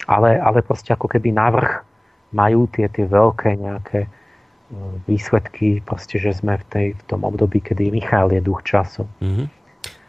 ale, ale proste ako keby návrh majú tie, tie veľké nejaké e, výsledky, proste, že sme v, tej, v tom období, kedy Michal je duch času. Mm-hmm.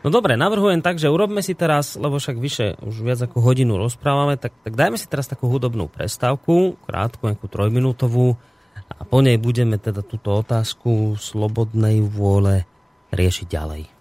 No dobre, navrhujem tak, že urobme si teraz, lebo však vyše už viac ako hodinu rozprávame, tak, tak dajme si teraz takú hudobnú prestávku, krátku, nejakú trojminútovú a po nej budeme teda túto otázku slobodnej vôle riešiť ďalej.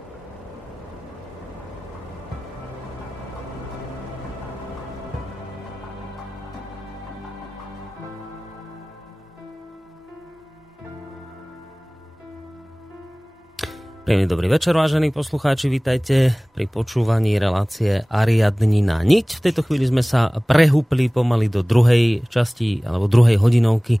Príjemný dobrý večer, vážení poslucháči, vítajte pri počúvaní relácie Ariadnina niť. V tejto chvíli sme sa prehúpli pomaly do druhej časti alebo druhej hodinovky e,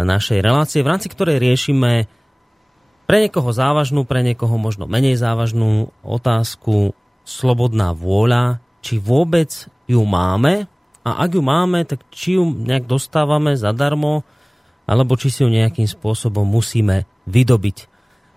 našej relácie, v rámci ktorej riešime pre niekoho závažnú, pre niekoho možno menej závažnú otázku slobodná vôľa, či vôbec ju máme a ak ju máme, tak či ju nejak dostávame zadarmo, alebo či si ju nejakým spôsobom musíme vydobiť.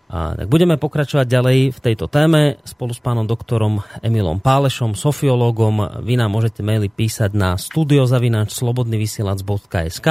A tak budeme pokračovať ďalej v tejto téme spolu s pánom doktorom Emilom Pálešom, sofiológom. Vy nám môžete maily písať na studiozavinač.slobodnyvysielac.sk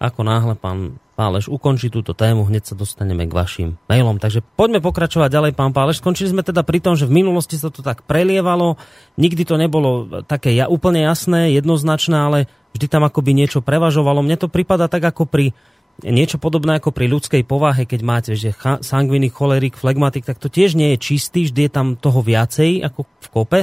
Ako náhle pán Páleš ukončí túto tému, hneď sa dostaneme k vašim mailom. Takže poďme pokračovať ďalej, pán Páleš. Skončili sme teda pri tom, že v minulosti sa to tak prelievalo, nikdy to nebolo také ja, úplne jasné, jednoznačné, ale vždy tam akoby niečo prevažovalo. Mne to prípada tak ako pri niečo podobné ako pri ľudskej povahe, keď máte že sangvinik, cholerik, flegmatik, tak to tiež nie je čistý, vždy je tam toho viacej ako v kope,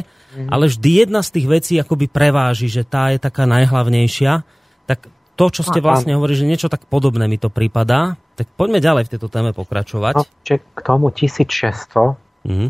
mm. ale vždy jedna z tých vecí akoby preváži, že tá je taká najhlavnejšia. Tak to, čo ste vlastne hovorili, že niečo tak podobné mi to prípadá, tak poďme ďalej v tejto téme pokračovať. No, k tomu 1600 mm.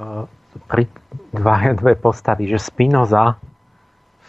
uh, pri dva, dve postavy, že Spinoza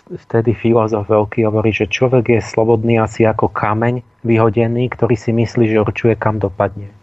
vtedy filozof veľký hovorí, že človek je slobodný asi ako kameň vyhodený, ktorý si myslí, že určuje, kam dopadne.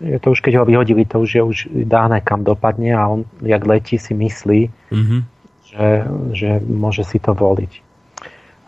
je to už keď ho vyhodili, to už je už dáne kam dopadne a on, jak letí, si myslí, mm-hmm. že, že môže si to voliť.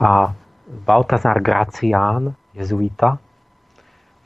A Baltazar Gracián, jezuita,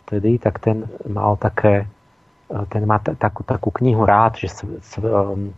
vtedy, tak ten mal také, ten má takú, takú knihu rád, že s, s, um,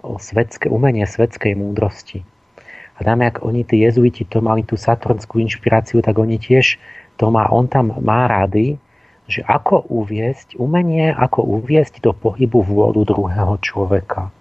o svetské, umenie svetskej múdrosti. A dáme, ak oni, tí jezuiti, to mali tú saturnskú inšpiráciu, tak oni tiež to má, on tam má rády, že ako uviesť, umenie, ako uviesť do pohybu vôľu druhého človeka.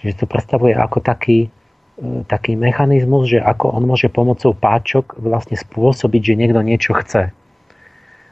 Čiže to predstavuje ako taký, e, taký mechanizmus, že ako on môže pomocou páčok vlastne spôsobiť, že niekto niečo chce.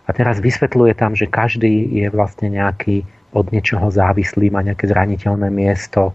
A teraz vysvetľuje tam, že každý je vlastne nejaký od niečoho závislý, má nejaké zraniteľné miesto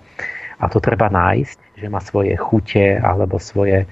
a to treba nájsť, že má svoje chute alebo svoje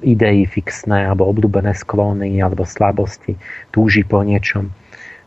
idei fixné alebo obľúbené sklony alebo slabosti, túži po niečom.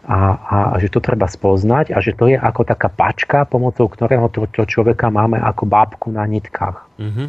A, a, a že to treba spoznať a že to je ako taká pačka, pomocou ktorého to, to človeka máme ako bábku na nitkách. Mm-hmm.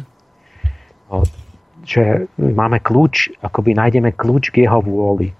No, že máme kľúč, akoby nájdeme kľúč k jeho vôli.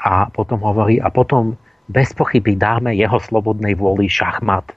A potom hovorí, a potom bez pochyby dáme jeho slobodnej vôli šachmat.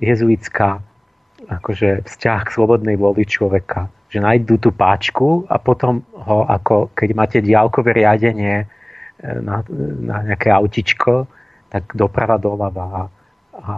Jezuitská akože vzťah k slobodnej vôli človeka. Že nájdú tú páčku a potom ho, ako keď máte diálkové riadenie e, na, na nejaké autičko, tak doprava doľava. A, a,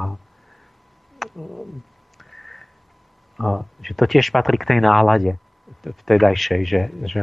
a, že to tiež patrí k tej nálade vtedajšej, že, že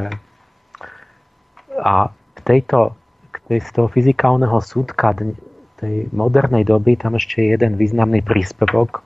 a k tejto, k tej, z toho fyzikálneho súdka tej modernej doby tam ešte je jeden významný príspevok,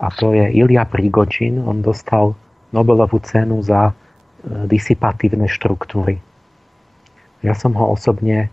a to je Ilia Prigočin. On dostal Nobelovú cenu za e, disipatívne štruktúry. Ja som ho osobne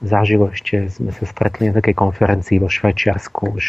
zažil ešte, sme sa stretli na takej konferencii vo Švajčiarsku už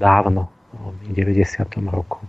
dávno, v 90. roku.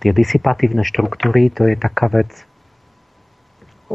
Tie disipatívne štruktúry, to je taká vec,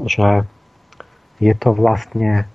že je to vlastne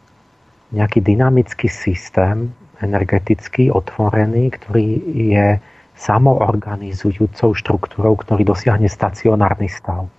nejaký dynamický systém, energeticky otvorený, ktorý je samoorganizujúcou štruktúrou, ktorý dosiahne stacionárny stav.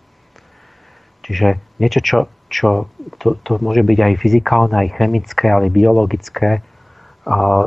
Čiže niečo, čo, čo to, to môže byť aj fyzikálne, aj chemické, ale biologické, uh,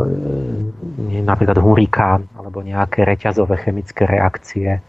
napríklad hurikán, alebo nejaké reťazové chemické reakcie,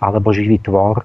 alebo živý tvor,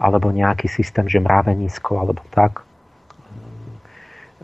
alebo nejaký systém, že mravenisko, alebo tak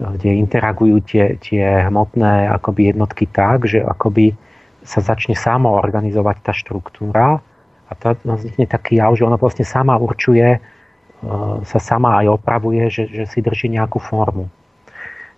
kde interagujú tie, tie hmotné akoby jednotky tak, že akoby sa začne samo organizovať tá štruktúra a to vznikne taký jav, že ona vlastne sama určuje, e, sa sama aj opravuje, že, že si drží nejakú formu.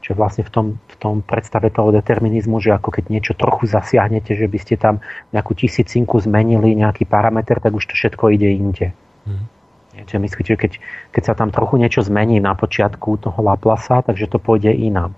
Čiže vlastne v tom, v tom predstave toho determinizmu, že ako keď niečo trochu zasiahnete, že by ste tam nejakú tisícinku zmenili, nejaký parameter, tak už to všetko ide inde. Mm. Čiže myslíte, keď, keď sa tam trochu niečo zmení na počiatku toho Laplasa, takže to pôjde inám.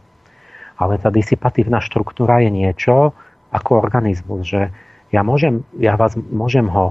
Ale tá disipatívna štruktúra je niečo ako organizmus, že ja, môžem, ja vás môžem ho,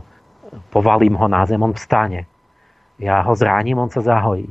povalím ho na zem, on vstane. Ja ho zránim, on sa zahojí.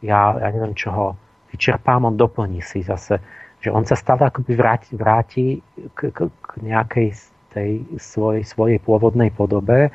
Ja, ja neviem, čo ho vyčerpám, on doplní si zase. Že on sa stále akoby vráti, vráti k, k, k nejakej tej svoj, svojej pôvodnej podobe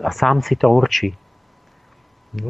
a sám si to určí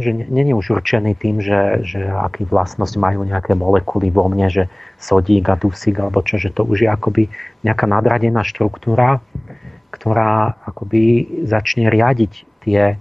že není už určený tým, že, že aký vlastnosť majú nejaké molekuly vo mne, že sodík a dusík alebo čo, že to už je akoby nejaká nadradená štruktúra, ktorá akoby začne riadiť tie,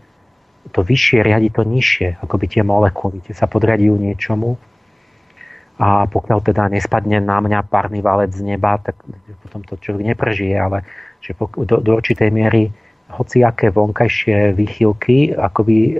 to vyššie riadi to nižšie, akoby tie molekuly, tie sa podriadujú niečomu. A pokiaľ teda nespadne na mňa párny valec z neba, tak potom to človek neprežije, ale že do, do určitej miery hociaké vonkajšie výchylky akoby e,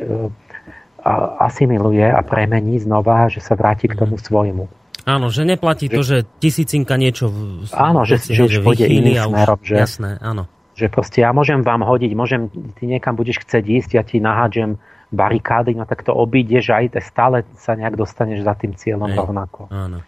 asimiluje a premení znova, že sa vráti k mhm. tomu svojmu. Áno, že neplatí to, že tisícinka niečo... V, áno, že, že už pôjde iným smerom. Že, jasné, áno. Že proste ja môžem vám hodiť, môžem, ty niekam budeš chcieť ísť, ja ti nahádžem barikády, no tak to obídeš aj stále sa nejak dostaneš za tým cieľom Ej, rovnako. Áno.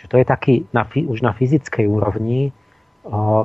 Čiže to je taký na, už na fyzickej úrovni o,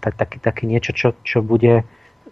tak, taký, taký niečo, čo, čo bude,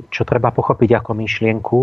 čo treba pochopiť ako myšlienku,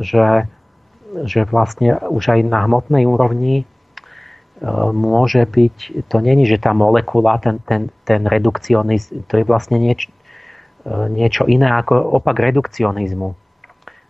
že že vlastne už aj na hmotnej úrovni e, môže byť, to není, že tá molekula, ten, ten, ten redukcionizm, to je vlastne nieč, e, niečo iné ako opak redukcionizmu.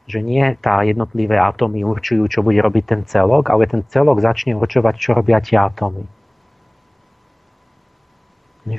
že nie tá jednotlivé atómy určujú, čo bude robiť ten celok, ale ten celok začne určovať, čo robia tie atómy.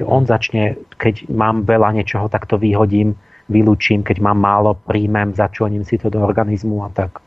On začne, keď mám veľa niečoho, tak to vyhodím, vylúčim, keď mám málo, príjmem, začlením si to do organizmu a tak.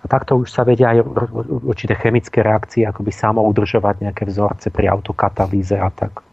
A takto už sa vedia aj určité chemické reakcie, akoby samo udržovať nejaké vzorce pri autokatalýze a tak.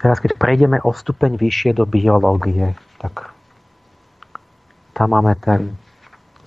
Teraz, keď prejdeme o stupeň vyššie do biológie, tak tam máme ten,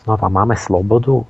znova máme slobodu,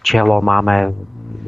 čelo máme,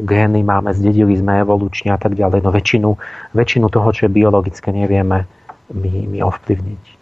gény máme, zdedili sme evolučne a tak ďalej. No väčšinu, väčšinu toho, čo je biologické, nevieme my, my ovplyvniť.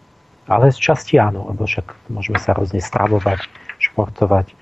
Ale z časti áno, lebo však môžeme sa rôzne stravovať, športovať.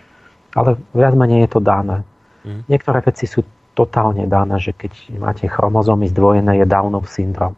Ale viac menej je to dané. Mm. Niektoré veci sú totálne dané, že keď máte chromozómy zdvojené, je Downov syndrom.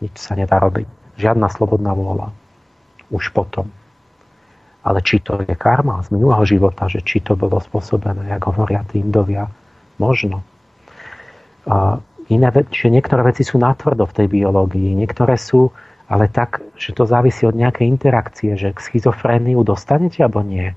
Nič sa nedá robiť. Žiadna slobodná vôľa. Už potom. Ale či to je karma z minulého života, že či to bolo spôsobené, ako hovoria tí Indovia, možno. A iné, že niektoré veci sú natvrdo v tej biológii, niektoré sú ale tak, že to závisí od nejakej interakcie, že k schizofréniu dostanete alebo nie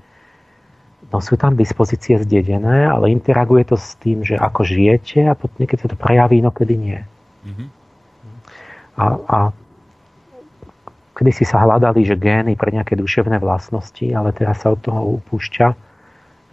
No sú tam dispozície zdedené, ale interaguje to s tým, že ako žijete a potom niekedy sa to prejaví, no kedy nie. Mm-hmm. A, a kedy si sa hľadali, že gény pre nejaké duševné vlastnosti, ale teraz sa od toho upúšťa,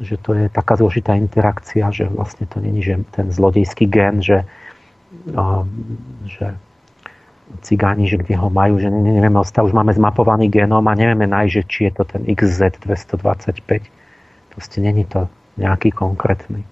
že to je taká zložitá interakcia, že vlastne to není že ten zlodejský gén, že, že cigáni, že kde ho majú, že nevieme, už máme zmapovaný génom a nevieme nájsť, či je to ten XZ225 Proste není to nejaký konkrétny,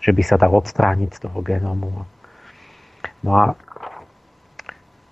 že by sa dal odstrániť z toho genómu. No a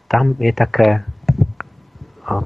tam je také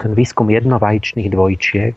ten výskum jednovajčných dvojčiek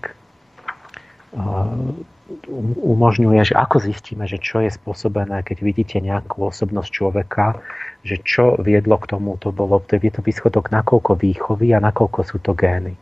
umožňuje, že ako zistíme, že čo je spôsobené, keď vidíte nejakú osobnosť človeka, že čo viedlo k tomu, to bolo, to je to výschodok nakoľko výchovy a nakoľko sú to gény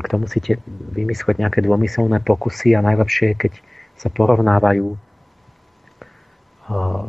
tak to musíte vymyslieť nejaké dvomyselné pokusy a najlepšie je, keď sa porovnávajú uh,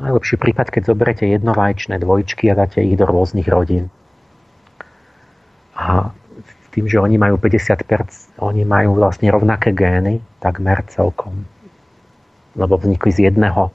najlepší prípad, keď zoberete jednovajčné dvojčky a dáte ich do rôznych rodín. A tým, že oni majú 50%, oni majú vlastne rovnaké gény, takmer celkom. Lebo vznikli z jedného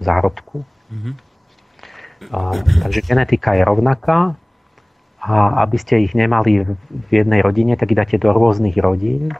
zárodku. Mm-hmm. A, takže genetika je rovnaká a aby ste ich nemali v jednej rodine, tak ich dáte do rôznych rodín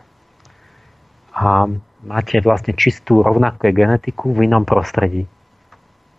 a máte vlastne čistú rovnakú genetiku v inom prostredí.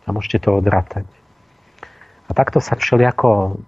A môžete to odratať. A takto sa všelijako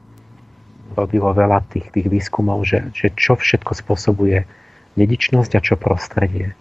robilo veľa tých, tých výskumov, že, že čo všetko spôsobuje dedičnosť a čo prostredie.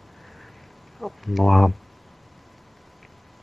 No a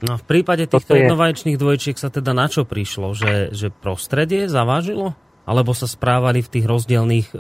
No v prípade týchto je... jednovaječných dvojčiek sa teda na čo prišlo? Že, že prostredie zavážilo? alebo sa správali v tých rozdielných e,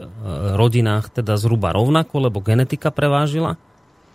rodinách teda zhruba rovnako, lebo genetika prevážila?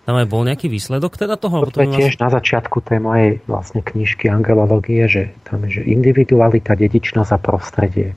Tam aj bol nejaký výsledok teda toho? To je tiež na začiatku tej mojej vlastne knižky angelológie, že tam je, že individualita, dedičnosť a prostredie.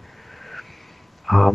A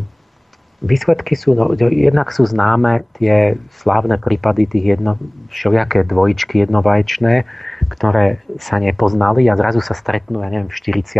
výsledky sú, no, jednak sú známe tie slávne prípady tých jedno, všelijaké dvojičky jednovaječné, ktoré sa nepoznali a zrazu sa stretnú, ja neviem, v 40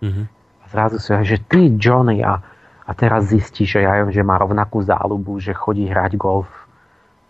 mm-hmm zrazu si že ty Johnny a, a teraz zistí, že, ja, že má rovnakú záľubu, že chodí hrať golf,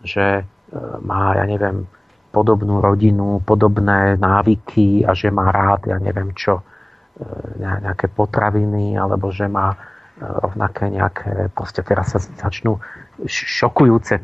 že e, má, ja neviem, podobnú rodinu, podobné návyky a že má rád, ja neviem čo, e, nejaké potraviny, alebo že má rovnaké nejaké, proste teraz sa začnú šokujúce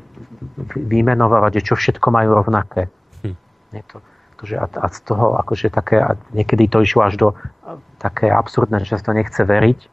vymenovať, že čo všetko majú rovnaké. Hm. Je to, akože a, a z toho akože také, a niekedy to išlo až do také absurdné, že sa to nechce veriť, e,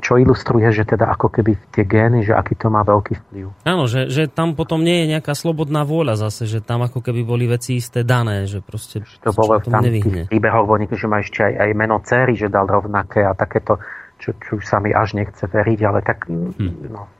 čo ilustruje, že teda ako keby tie gény, že aký to má veľký vplyv. Áno, že, že tam potom nie je nejaká slobodná vôľa zase, že tam ako keby boli veci isté dané, že proste že to bolo v tam tých príbehoch, že má ešte aj, aj meno céry, že dal rovnaké a takéto, čo, čo už sa mi až nechce veriť, ale tak hm. no.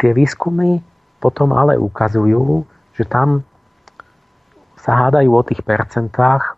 Tie výskumy potom ale ukazujú, že tam sa hádajú o tých percentách,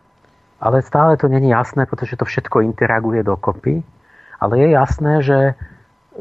ale stále to není jasné, pretože to všetko interaguje dokopy. Ale je jasné, že,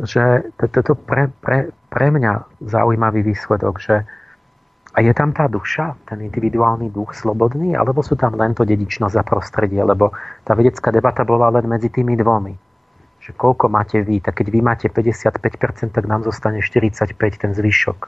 že toto pre, pre, pre mňa zaujímavý výsledok, že a je tam tá duša, ten individuálny duch slobodný, alebo sú tam len to dedičnosť za prostredie, lebo tá vedecká debata bola len medzi tými dvomi. že koľko máte vy, tak keď vy máte 55%, tak nám zostane 45 ten zvyšok.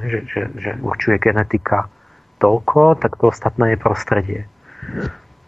Že, že, že určuje genetika toľko, tak to ostatné je prostredie.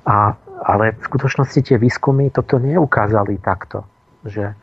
A, ale v skutočnosti tie výskumy toto neukázali takto. Že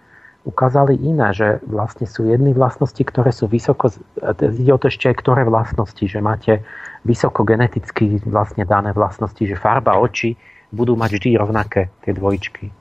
ukázali iné, že vlastne sú jedny vlastnosti, ktoré sú vysoko, ide o to ešte aj ktoré vlastnosti, že máte vysoko geneticky vlastne dané vlastnosti, že farba očí budú mať vždy rovnaké tie dvojčky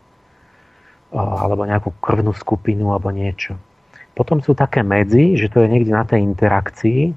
alebo nejakú krvnú skupinu alebo niečo. Potom sú také medzi, že to je niekde na tej interakcii.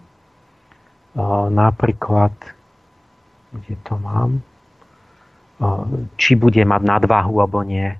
Napríklad, kde to mám, či bude mať nadvahu alebo nie.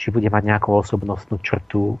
Či bude mať nejakú osobnostnú črtu.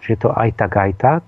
Že je to aj tak, aj tak.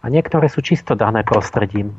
A niektoré sú čisto dané prostredím.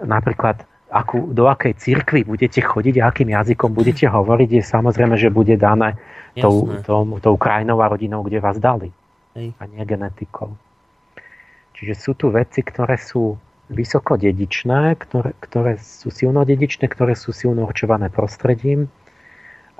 Napríklad akú, do akej cirkvi budete chodiť a akým jazykom budete hovoriť, je samozrejme, že bude dané tou, tou, tou krajinou a rodinou, kde vás dali. Hej. A nie genetikou. Čiže sú tu veci, ktoré sú vysoko dedičné, ktoré, ktoré sú silno dedičné, ktoré sú silno určované prostredím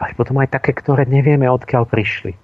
a potom aj také, ktoré nevieme odkiaľ prišli.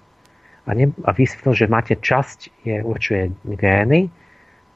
A, ne, a vysvetlil, že máte časť, je určuje gény,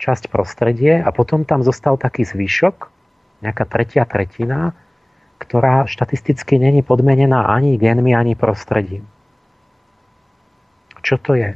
časť prostredie a potom tam zostal taký zvyšok, nejaká tretia tretina, ktorá štatisticky není podmenená ani genmi, ani prostredím. Čo to je?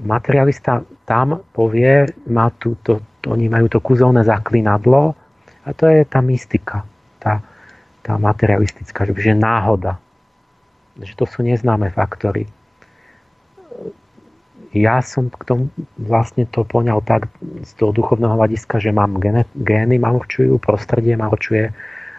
Materialista tam povie, má tú, to, to, oni majú to kúzelné zaklinadlo a to je tá mystika, tá, tá materialistická, že náhoda. Že to sú neznáme faktory ja som k tomu vlastne to poňal tak z toho duchovného hľadiska, že mám gény ma určujú, prostredie ma určuje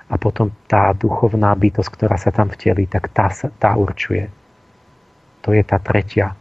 a potom tá duchovná bytosť, ktorá sa tam vtelí, tak tá, tá určuje. To je tá tretia,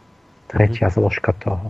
tretia mm. zložka toho.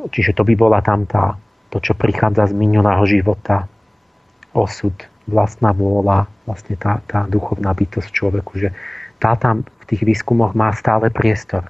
Čiže to by bola tam tá, to, čo prichádza z minulého života, osud, vlastná vôľa, vlastne tá, tá duchovná bytosť človeku, že tá tam v tých výskumoch má stále priestor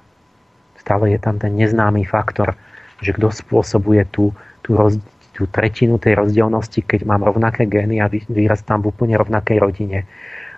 stále je tam ten neznámy faktor, že kto spôsobuje tú, tú, roz, tú tretinu tej rozdielnosti, keď mám rovnaké gény a vyrastám v úplne rovnakej rodine.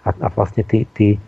A, a vlastne tí, tí,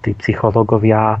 tí psychológovia eh,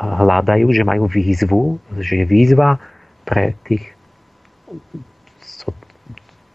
hľadajú, že majú výzvu, že je výzva pre tých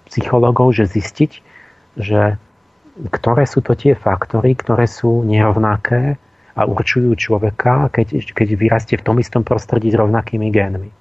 psychológov, že zistiť, že ktoré sú to tie faktory, ktoré sú nerovnaké a určujú človeka, keď, keď vyrastie v tom istom prostredí s rovnakými génmi.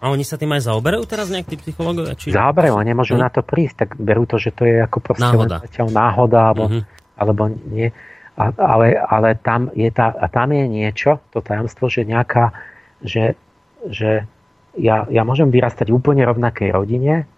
A oni sa tým aj zaoberajú teraz nejak tí psychológovia? Či... Zaoberajú a nemôžu hm? na to prísť, tak berú to, že to je ako proste náhoda, náhoda alebo, uh-huh. alebo nie. A, ale, ale tam, je tá, a tam je niečo, to tajomstvo, že nejaká, že, že ja, ja môžem vyrastať v úplne rovnakej rodine,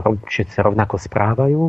všetci sa rovnako správajú,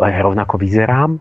aj rovnako vyzerám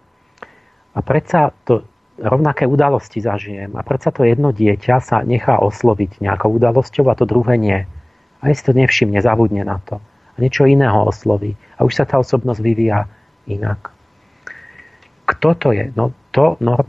a predsa to, rovnaké udalosti zažijem. A predsa to jedno dieťa sa nechá osloviť nejakou udalosťou a to druhé nie. A si to nevšimne, zabudne na to. A niečo iného osloví. A už sa tá osobnosť vyvíja inak. Kto to je? No to, no,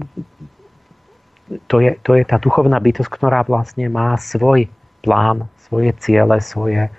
to, je, to je tá duchovná bytosť, ktorá vlastne má svoj plán, svoje ciele, svoje,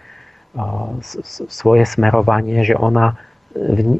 svoje smerovanie, že ona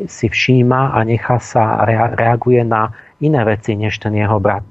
si všíma a nechá sa, reaguje na iné veci, než ten jeho brat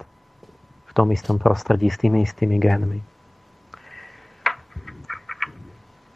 v tom istom prostredí s tými istými génmi.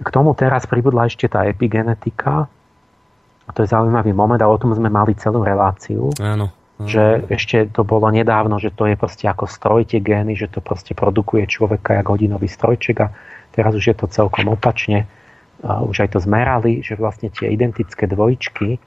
K tomu teraz pribudla ešte tá epigenetika. A to je zaujímavý moment a o tom sme mali celú reláciu. Áno. Že ešte to bolo nedávno, že to je proste ako stroj tie gény, že to proste produkuje človeka ako hodinový strojček a teraz už je to celkom opačne. Už aj to zmerali, že vlastne tie identické dvojičky,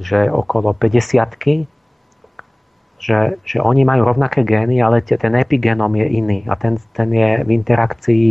že okolo 50 že, že oni majú rovnaké gény, ale ten epigenom je iný a ten, ten je v interakcii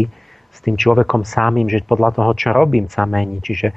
s tým človekom samým, že podľa toho, čo robím, sa mení. Čiže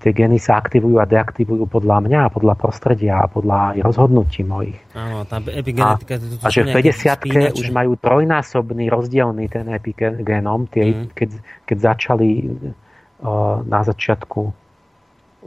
tie gény sa aktivujú a deaktivujú podľa mňa, a podľa prostredia a podľa aj rozhodnutí mojich. Áno, tá epigenetika... A, a že v 50 už majú trojnásobný rozdielný ten epigenom, tie, mm. keď, keď začali uh, na začiatku,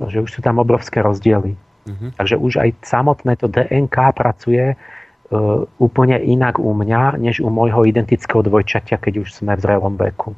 že už sú tam obrovské rozdiely. Uh-huh. Takže už aj samotné to DNK pracuje uh, úplne inak u mňa, než u môjho identického dvojčatia, keď už sme v zrelom veku.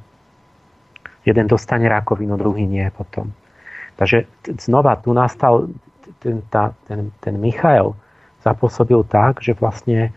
Jeden dostane rakovinu, druhý nie potom. Takže znova tu nastal ten, tá, ten, ten Michael, zapôsobil tak, že vlastne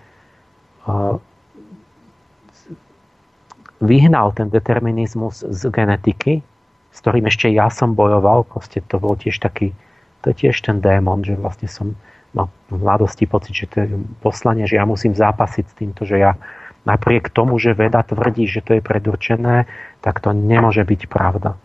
vyhnal ten determinizmus z genetiky, s ktorým ešte ja som bojoval. Proste to bol tiež taký, to je tiež ten démon, že vlastne som mal v mladosti pocit, že to je poslanie, že ja musím zápasiť s týmto, že ja napriek tomu, že veda tvrdí, že to je predurčené, tak to nemôže byť pravda.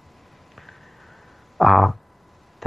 A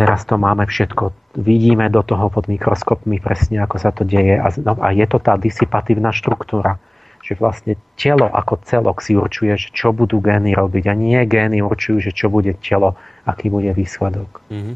teraz to máme všetko. Vidíme do toho pod mikroskopmi presne, ako sa to deje. A, no, a je to tá disipatívna štruktúra že vlastne telo ako celok si určuje, že čo budú gény robiť a nie gény určujú, že čo bude telo, aký bude výsledok. Mm-hmm.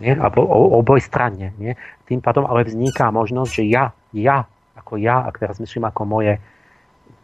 Nie? A o, oboj stranne. Nie? Tým pádom ale vzniká možnosť, že ja, ja, ako ja, ak teraz myslím ako moje,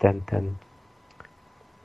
ten, ten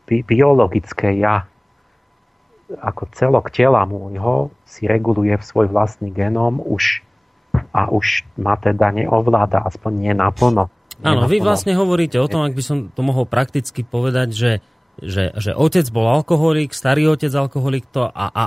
bi- biologické ja, ako celok tela môjho si reguluje v svoj vlastný genóm už a už ma teda neovláda, aspoň nie naplno. Áno, vy vlastne hovoríte o tom, ak by som to mohol prakticky povedať, že, že, že otec bol alkoholik, starý otec alkoholik to a, a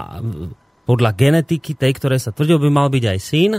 podľa genetiky tej, ktoré sa tvrdil, by mal byť aj syn,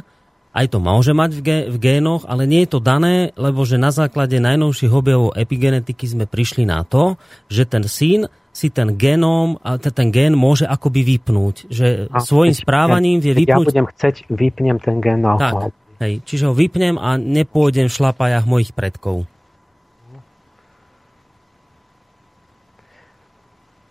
aj to môže mať v, gé, v génoch, ale nie je to dané, lebo že na základe najnovších objavov epigenetiky sme prišli na to, že ten syn si ten genóm, a ten gén môže akoby vypnúť. Že a, svojim správaním vie vypnúť... Ja budem chceť, vypnem ten gén na tak, Hej, čiže ho vypnem a nepôjdem v šlapajach mojich predkov.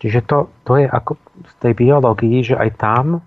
Čiže to, to je ako v tej biológii, že aj tam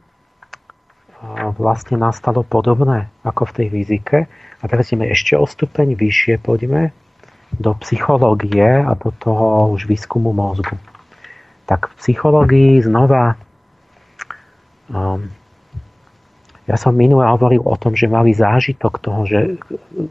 vlastne nastalo podobné ako v tej fyzike. A teraz ideme ešte o stupeň vyššie, poďme do psychológie a do toho už výskumu mozgu. Tak v psychológii znova um, ja som minule hovoril o tom, že mali zážitok toho, že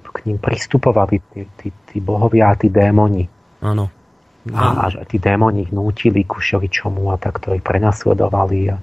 k ním pristupovali tí, tí, tí bohovia a tí démoni. Áno. A, a že tí démoni ich nútili ku šeličomu a takto ich prenasledovali. A,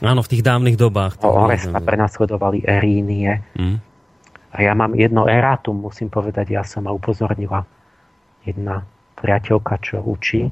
Áno, v tých dávnych dobách. Oresta prenasledovali Erínie. Mm. A ja mám jedno erátum, musím povedať, ja som ma upozornila jedna priateľka, čo učí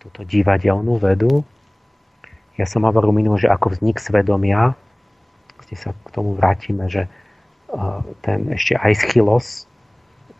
túto divadelnú vedu. Ja som hovoril minul, že ako vznik svedomia ešte sa k tomu vrátime, že ten ešte Aeschylus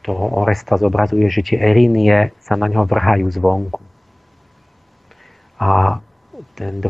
toho Oresta zobrazuje, že tie erinie sa na ňo vrhajú zvonku. A, ten,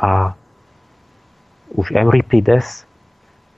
a už Euripides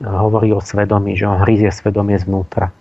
hovorí o svedomí, že on hryzie svedomie zvnútra.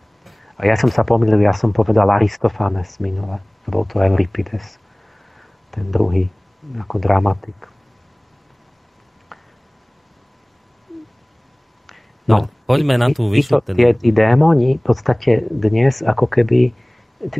A ja som sa pomýlil, ja som povedal Aristofanes minule. Bol to Euripides, ten druhý, ako dramatik. No, no poďme na tú vyššiu. Teda. Tie, tí démoni v podstate dnes ako keby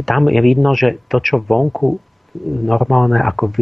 tam je vidno, že to, čo vonku normálne ako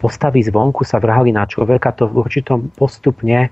postavy zvonku sa vrhali na človeka, to v určitom postupne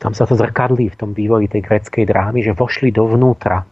tam sa to zrkadlí v tom vývoji tej greckej drámy, že vošli dovnútra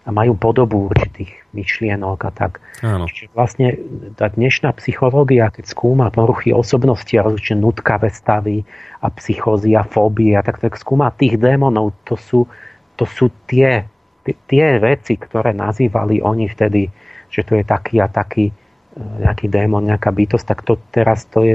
a majú podobu určitých myšlienok a tak. Áno. Čiže vlastne tá dnešná psychológia, keď skúma poruchy osobnosti a rozličné nutkavé stavy a psychózy a fóbie a tak, tak skúma tých démonov, to sú, to sú tie, tie veci, ktoré nazývali oni vtedy, že to je taký a taký e, nejaký démon, nejaká bytosť, tak to teraz to je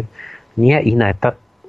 nie iné.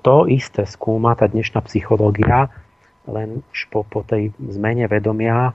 To isté skúma tá dnešná psychológia, len už po, po tej zmene vedomia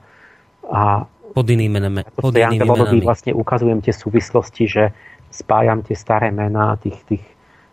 a pod inými, pod inými menami. vlastne ukazujem tie súvislosti, že spájam tie staré mená tých, tých,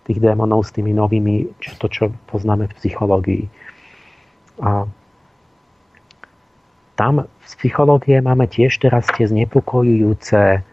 tých démonov s tými novými, čo, to, čo poznáme v psychológii. A tam v psychológie máme tiež teraz tie znepokojujúce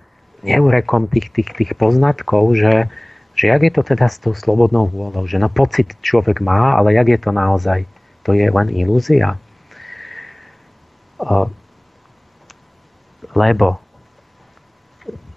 neurekom tých, tých, tých poznatkov, že, že jak je to teda s tou slobodnou vôľou, že no pocit človek má, ale jak je to naozaj? To je len ilúzia lebo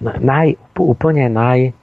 naj, úplne naj,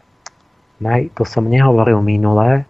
naj, to som nehovoril minule,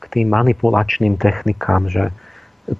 k tým manipulačným technikám, že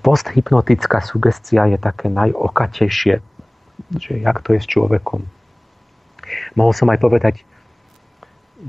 posthypnotická sugestia je také najokatejšie, že jak to je s človekom. Mohol som aj povedať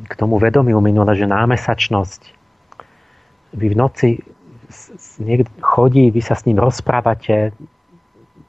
k tomu vedomiu minule, že námesačnosť. Vy v noci niekto chodí, vy sa s ním rozprávate,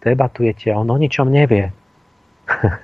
debatujete, on o ničom nevie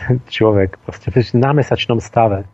ten človek proste v námesačnom stave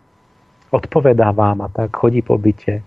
odpovedá vám a tak chodí po byte.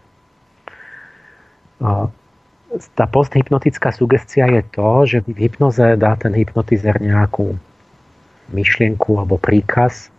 Tá posthypnotická sugestia je to, že v hypnoze dá ten hypnotizer nejakú myšlienku alebo príkaz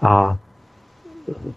a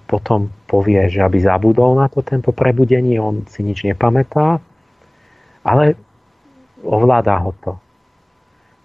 potom povie, že aby zabudol na to ten po prebudení, on si nič nepamätá, ale ovládá ho to.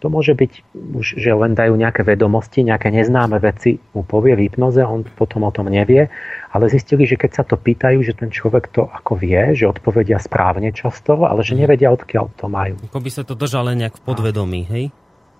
To môže byť už, že len dajú nejaké vedomosti, nejaké neznáme veci mu povie v hypnoze, on potom o tom nevie, ale zistili, že keď sa to pýtajú, že ten človek to ako vie, že odpovedia správne často, ale že nevedia, odkiaľ to majú. Ako by sa to držalo nejak v podvedomí, hej?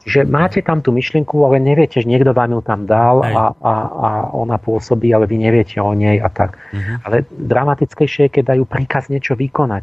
Že máte tam tú myšlienku, ale neviete, že niekto vám ju tam dal a, a, a ona pôsobí, ale vy neviete o nej a tak. Uh-huh. Ale dramatickejšie je, keď dajú príkaz niečo vykonať.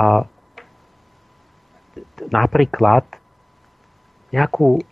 A napríklad nejakú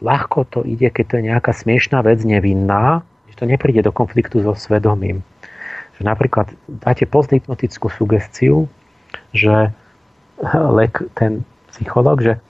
ľahko to ide, keď to je nejaká smiešná vec, nevinná, že to nepríde do konfliktu so svedomím. Že napríklad dáte posthypnotickú sugestiu, že lek, ten psycholog, že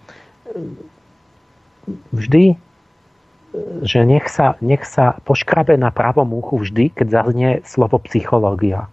vždy že nech sa, nech sa poškrabe na pravom uchu vždy, keď zaznie slovo psychológia.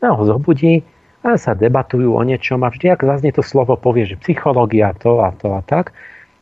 No, ho zobudí, a sa debatujú o niečom a vždy, ak zaznie to slovo, povie, že psychológia to a to a tak,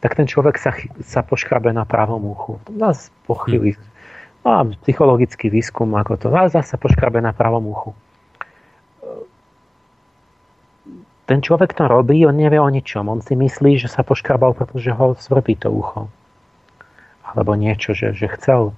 tak ten človek sa, sa poškrabe na pravom uchu. Nás po chvíli, no, psychologický výskum, ako to, a zase poškrabe na pravom uchu. Ten človek to robí, on nevie o ničom. On si myslí, že sa poškrabal, pretože ho svrbí to ucho. Alebo niečo, že, že chcel.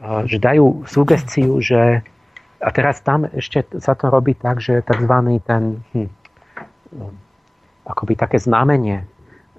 Že dajú sugestiu, že a teraz tam ešte sa to robí tak, že tzv. ten hm, akoby také znamenie,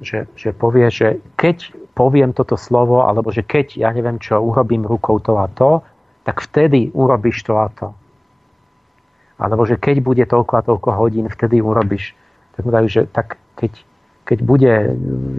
že, že povie, že keď poviem toto slovo, alebo že keď, ja neviem čo, urobím rukou to a to, tak vtedy urobíš to a to. Alebo že keď bude toľko a toľko hodín, vtedy urobíš. Tak mu dajú, že tak keď, keď bude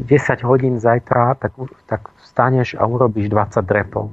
10 hodín zajtra, tak, tak vstaneš a urobíš 20 drepov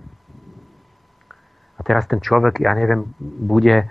a teraz ten človek, ja neviem, bude,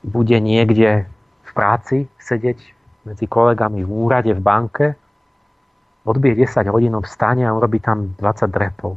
bude niekde v práci sedieť medzi kolegami v úrade, v banke, odbije 10 hodín, vstane a urobí tam 20 drepov.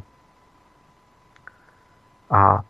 A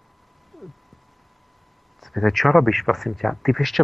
čo robíš, prosím ťa? Ty vieš čo,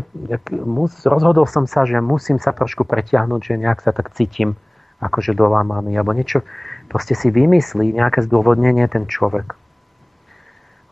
mus, rozhodol som sa, že musím sa trošku pretiahnuť, že nejak sa tak cítim akože dolámaný, alebo niečo. Proste si vymyslí nejaké zdôvodnenie ten človek.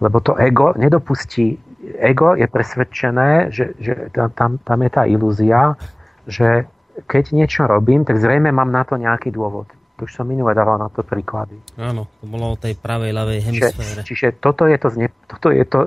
Lebo to ego nedopustí. Ego je presvedčené, že, že tam, tam je tá ilúzia, že keď niečo robím, tak zrejme mám na to nejaký dôvod. To už som minule dával na to príklady. Áno, to bolo o tej pravej, ľavej hemisfére. Čiže, čiže toto je to, zne, toto je to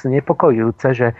znepokojujúce, že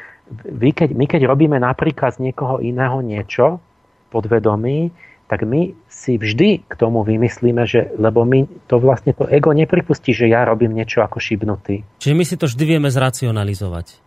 vy keď, my keď robíme napríklad z niekoho iného niečo podvedomí, tak my si vždy k tomu vymyslíme, že, lebo my to vlastne to ego nepripustí, že ja robím niečo ako šibnutý. Čiže my si to vždy vieme zracionalizovať.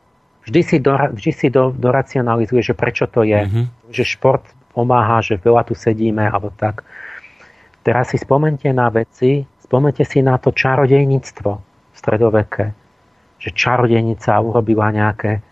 Vždy si, do, vždy si do, doracionalizuje, že prečo to je. Uh-huh. Že šport pomáha, že veľa tu sedíme, alebo tak. Teraz si spomente na veci, spomente si na to čarodejníctvo v stredoveké. Že čarodejnica urobila nejaké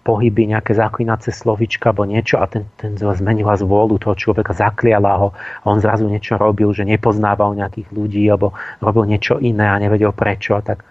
pohyby, nejaké zaklinace slovička alebo niečo a ten, ten zmenila z vôľu toho človeka, zakliala ho a on zrazu niečo robil, že nepoznával nejakých ľudí alebo robil niečo iné a nevedel prečo. A tak.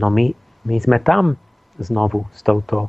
No my, my sme tam znovu s touto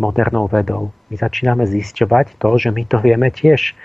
modernou vedou. My začíname zisťovať to, že my to vieme tiež.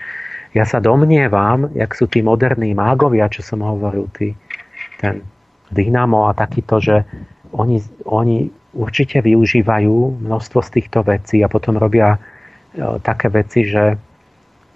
Ja sa domnievam, jak sú tí moderní mágovia, čo som hovoril, tí, ten Dynamo a takýto, že oni, oni určite využívajú množstvo z týchto vecí a potom robia e, také veci, že,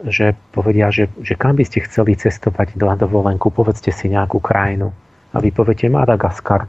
že povedia, že, že kam by ste chceli cestovať na dovolenku, povedzte si nejakú krajinu. A vy poviete Madagaskar.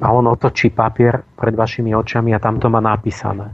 A on otočí papier pred vašimi očami a tam to má napísané.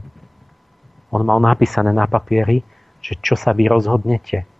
On mal napísané na papieri, že čo sa vy rozhodnete.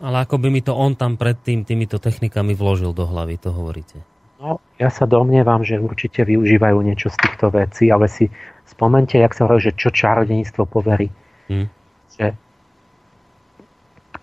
Ale ako by mi to on tam predtým týmito technikami vložil do hlavy, to hovoríte. No, ja sa domnievam, že určite využívajú niečo z týchto vecí, ale si spomente, jak sa hovorí, že čo čarodenstvo poverí. Hmm. Že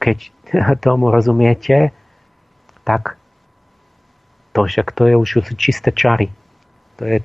keď tomu rozumiete, tak to však to je už čisté čary. To je,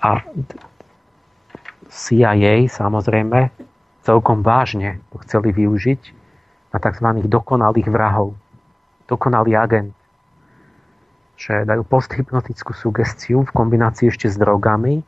a CIA samozrejme celkom vážne to chceli využiť na tzv. dokonalých vrahov. Dokonalý agent že dajú posthypnotickú sugestiu v kombinácii ešte s drogami,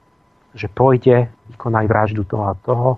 že pôjde, vykonaj vraždu toho a toho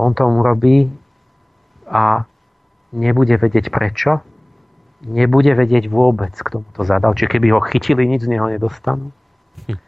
on to urobí a nebude vedieť prečo, nebude vedieť vôbec, kto mu to zadal. Čiže keby ho chytili, nič z neho nedostanú. Hm.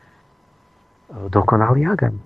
Dokonalý agent.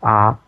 A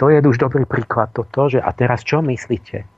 to je už dobrý príklad toto, že a teraz čo myslíte?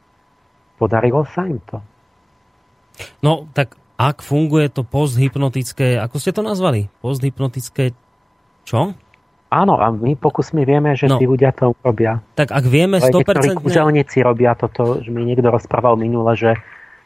Podarilo sa im to? No, tak ak funguje to posthypnotické, ako ste to nazvali? Posthypnotické čo? Áno, a my pokusmi vieme, že no, tí ľudia to urobia. Tak ak vieme 100%... Niektorí kúzelníci robia toto, že mi niekto rozprával minule, že,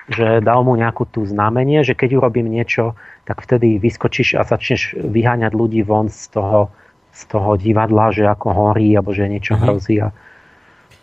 že dal mu nejakú tú znamenie, že keď urobím niečo, tak vtedy vyskočíš a začneš vyháňať ľudí von z toho, z toho divadla, že ako horí, alebo že niečo uh-huh. hrozí. A,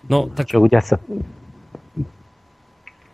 no, tak... Že ľudia sa...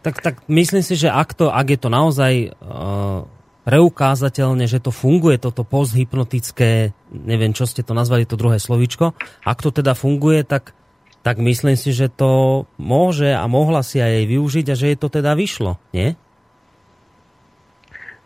Tak, tak myslím si, že ak, to, ak je to naozaj uh, preukázateľne, že to funguje, toto posthypnotické, neviem, čo ste to nazvali, to druhé slovíčko, ak to teda funguje, tak, tak myslím si, že to môže a mohla si aj jej využiť a že jej to teda vyšlo, nie?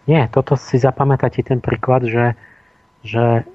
Nie, toto si zapamätáte ten príklad, že, že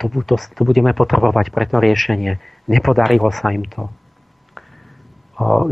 to, to, to budeme potrebovať pre to riešenie. Nepodarilo sa im to.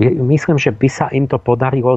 Myslím, že by sa im to podarilo,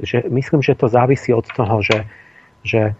že myslím, že to závisí od toho, že, že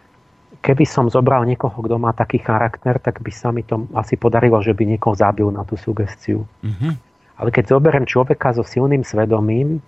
keby som zobral niekoho, kto má taký charakter, tak by sa mi to asi podarilo, že by niekoho zabil na tú sugestiu. Mm-hmm. Ale keď zoberiem človeka so silným svedomím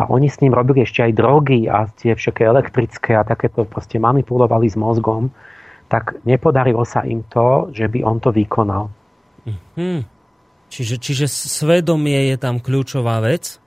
a oni s ním robili ešte aj drogy a tie všetké elektrické a takéto proste manipulovali s mozgom, tak nepodarilo sa im to, že by on to vykonal. Mm-hmm. Čiže, čiže svedomie je tam kľúčová vec?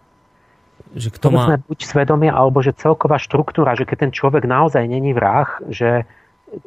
Že kto má... buď svedomie, alebo že celková štruktúra, že keď ten človek naozaj není vrah, že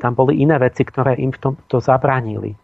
tam boli iné veci, ktoré im v tomto zabránili.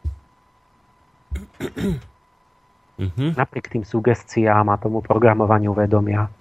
Mm-hmm. Napriek tým sugestiám a tomu programovaniu vedomia.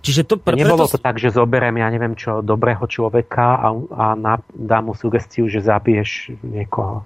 Čiže to pre, Nebolo to tak, že zoberiem, ja neviem čo, dobrého človeka a, a na, dám mu sugestiu, že zabiješ niekoho.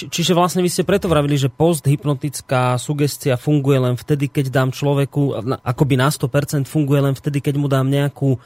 Či, čiže vlastne vy ste preto vravili, že posthypnotická sugestia funguje len vtedy, keď dám človeku, akoby na 100% funguje len vtedy, keď mu dám nejakú e,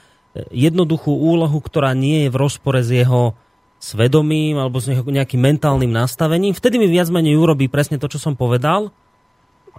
jednoduchú úlohu, ktorá nie je v rozpore s jeho svedomím alebo s nejakým mentálnym nastavením. Vtedy mi viac menej urobí presne to, čo som povedal.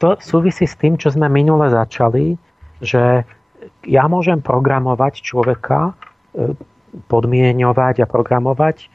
To súvisí s tým, čo sme minule začali, že ja môžem programovať človeka, e, podmienovať a programovať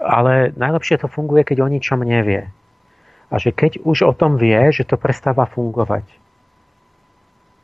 ale najlepšie to funguje, keď o ničom nevie. A že keď už o tom vie, že to prestáva fungovať.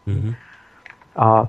Mm-hmm. A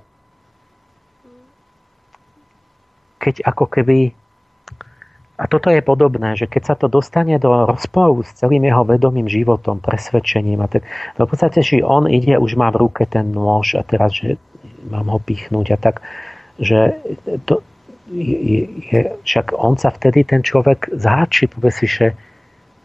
keď ako keby... A toto je podobné, že keď sa to dostane do rozporu s celým jeho vedomým životom, presvedčením, a tak, to v podstate, že on ide, už má v ruke ten nôž a teraz, že mám ho pichnúť a tak, že to, je, je, však on sa vtedy, ten človek záči, povie si, že,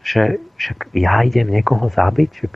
že však ja idem niekoho zabiť, však,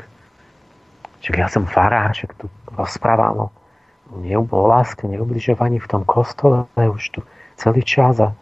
však ja som farár, však tu rozprávam o, o láske, neubližovaní v tom kostole už tu celý čas a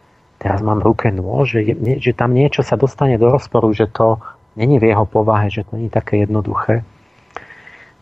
teraz mám v ruke nôž, že, že tam niečo sa dostane do rozporu, že to není v jeho povahe, že to nie je také jednoduché.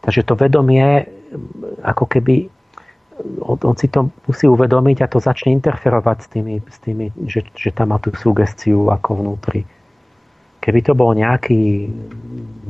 Takže to vedomie ako keby on, on si to musí uvedomiť a to začne interferovať s tými, s tými že, že tam má tú sugestiu ako vnútri. Keby to bol nejaký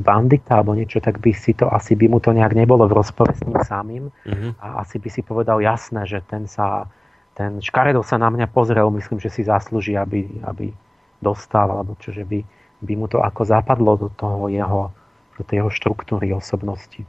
bandit alebo niečo, tak by si to asi by mu to nejak nebolo v rozpore s ním samým mm-hmm. a asi by si povedal jasné, že ten sa ten škaredo sa na mňa pozrel, myslím, že si zaslúži, aby, aby dostal, alebo čo, že by, by mu to ako zapadlo do toho jeho, do tej jeho štruktúry osobnosti.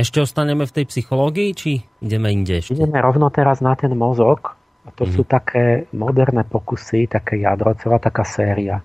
Ešte ostaneme v tej psychológii, či ideme inde ešte? Ideme rovno teraz na ten mozog. A to mm. sú také moderné pokusy, také jadro, celá taká séria,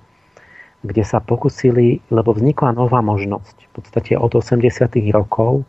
kde sa pokusili, lebo vznikla nová možnosť. V podstate od 80. rokov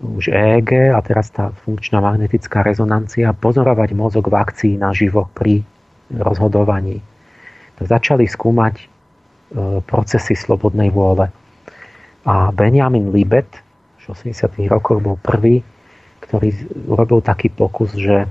už EEG a teraz tá funkčná magnetická rezonancia pozorovať mozog v akcii naživo pri rozhodovaní. Tak začali skúmať e, procesy slobodnej vôle. A Benjamin Libet, 80. rokoch bol prvý, ktorý urobil taký pokus, že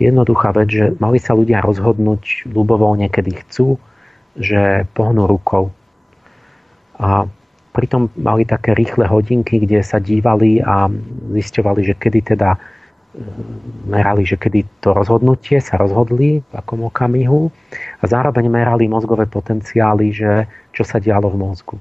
jednoduchá vec, že mali sa ľudia rozhodnúť ľubovoľne, kedy chcú, že pohnú rukou. A pritom mali také rýchle hodinky, kde sa dívali a zisťovali, že kedy teda merali, že kedy to rozhodnutie sa rozhodli v akom okamihu a zároveň merali mozgové potenciály, že čo sa dialo v mozgu.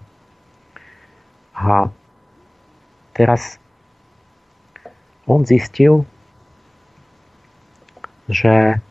A teraz on zistil, že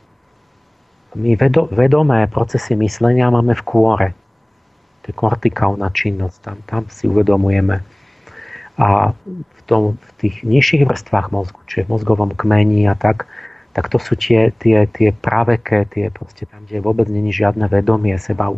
my vedo, vedomé procesy myslenia máme v kôre. To je kortikálna činnosť, tam, tam si uvedomujeme. A v, tom, v tých nižších vrstvách mozgu, čiže v mozgovom kmeni a tak, tak to sú tie, tie, tie praveké, tie proste tam, kde vôbec není žiadne vedomie seba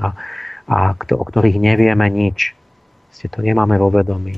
a, a kto, o ktorých nevieme nič. Proste to nemáme vo vedomí.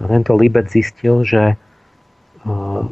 No, tento Libec zistil, že uh,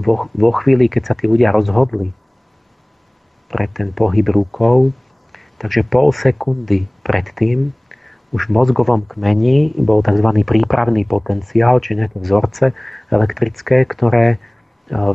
vo, vo chvíli, keď sa tí ľudia rozhodli pre ten pohyb rukou, takže pol sekundy predtým už v mozgovom kmeni bol tzv. prípravný potenciál, či nejaké vzorce elektrické, ktoré e,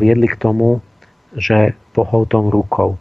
viedli k tomu, že pohol tom rukou. E,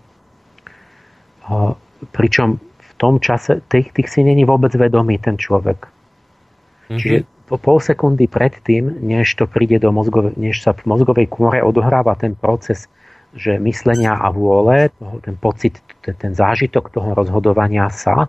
pričom v tom čase tých, tých si není vôbec vedomý ten človek. Mm-hmm. Čiže pol sekundy predtým, než to príde do mozgove, než sa v mozgovej kôre odohráva ten proces že myslenia a vôle, ten pocit, ten zážitok toho rozhodovania sa,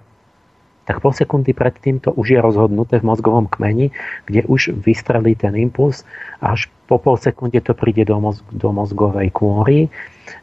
tak pol sekundy predtým to už je rozhodnuté v mozgovom kmeni, kde už vystrelí ten impuls a až po pol sekunde to príde do, mozg- do mozgovej kôry,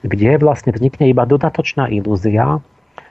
kde vlastne vznikne iba dodatočná ilúzia,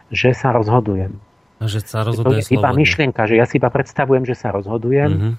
že sa rozhodujem. Že sa rozhoduje to je iba myšlienka, že ja si iba predstavujem, že sa rozhodujem, mm-hmm.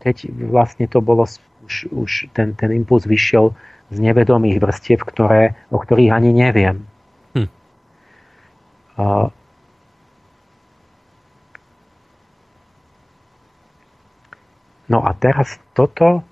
Keď vlastne to bolo už, už ten, ten impuls vyšiel z nevedomých vrstiev, ktoré, o ktorých ani neviem. Hm. No a teraz toto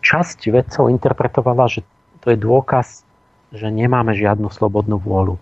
časť vedcov interpretovala, že to je dôkaz, že nemáme žiadnu slobodnú vôľu.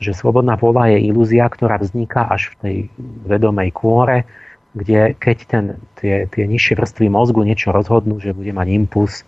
Že slobodná vôľa je ilúzia, ktorá vzniká až v tej vedomej kôre, kde keď ten, tie, tie nižšie vrstvy mozgu niečo rozhodnú, že bude mať impuls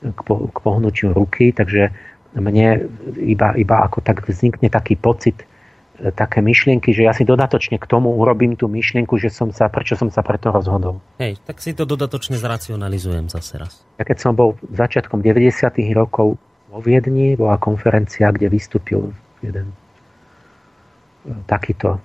k, po, k pohnutiu ruky, takže mne iba, iba ako tak vznikne taký pocit, E, také myšlienky, že ja si dodatočne k tomu urobím tú myšlienku, že som sa, prečo som sa preto rozhodol. Hej, tak si to dodatočne zracionalizujem zase raz. Ja keď som bol začiatkom 90. rokov vo Viedni, bola konferencia, kde vystúpil jeden e, takýto e,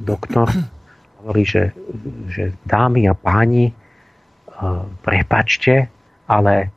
doktor, hovorí, že, že dámy a páni, prepačte, ale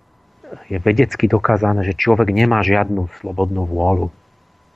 je vedecky dokázané, že človek nemá žiadnu slobodnú vôľu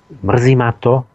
Mrzí ma to,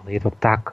ale je to tak.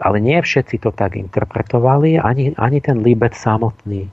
Ale nie všetci to tak interpretovali, ani, ani ten Líbec samotný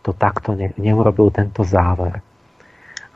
to takto ne, neurobil tento záver.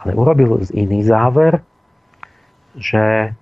Ale urobil iný záver, že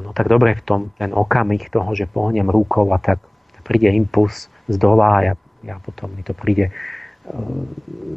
no tak dobre v tom ten okamih toho, že pohnem rukou a tak príde impuls z dola a ja, ja potom mi to príde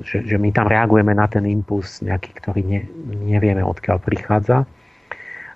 že, že my tam reagujeme na ten impuls nejaký, ktorý ne, nevieme odkiaľ prichádza,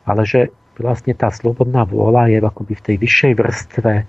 ale že vlastne tá slobodná vôľa je akoby v tej vyššej vrstve, e,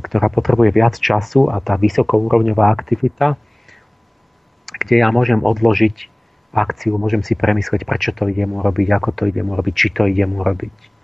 ktorá potrebuje viac času a tá vysokourovňová aktivita, kde ja môžem odložiť akciu, môžem si premyslieť, prečo to idem urobiť, ako to idem urobiť, či to idem urobiť.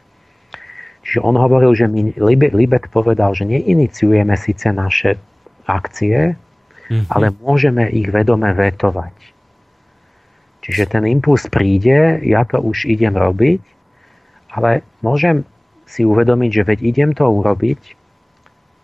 Čiže on hovoril, že my, Libet povedal, že neiniciujeme síce naše akcie, mm-hmm. ale môžeme ich vedome vetovať. Čiže ten impuls príde, ja to už idem robiť, ale môžem si uvedomiť, že veď idem to urobiť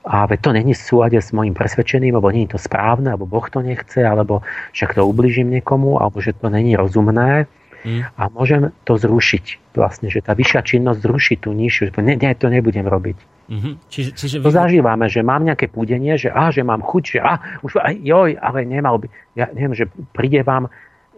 a veď to není v súlade s mojim presvedčením, alebo nie je to správne, alebo Boh to nechce, alebo však to ubližím niekomu, alebo že to není rozumné. Mm. A môžem to zrušiť. Vlastne, že tá vyššia činnosť zruší tú nižšiu. Ne, ne, to nebudem robiť. Mm-hmm. Čiže, čiže vy... To zažívame, že mám nejaké púdenie, že, á, že mám chuť, že á, už, aj, joj, ale nemal by. Ja neviem, že príde vám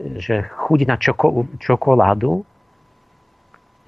že chuť na čoko, čokoládu,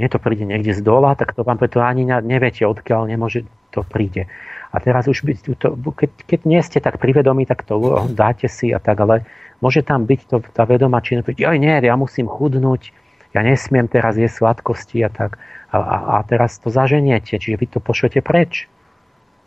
nie to príde niekde z dola, tak to vám preto ani neviete, odkiaľ nemôže to príde. A teraz už by to, keď, keď nie ste tak privedomí, tak to dáte si a tak, ale môže tam byť to, tá vedomá činnosť, že nie, ja musím chudnúť, ja nesmiem teraz jesť sladkosti a tak. A, a, a teraz to zaženiete, čiže vy to pošlete preč.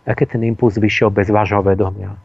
Aké ten impuls vyšiel bez vášho vedomia.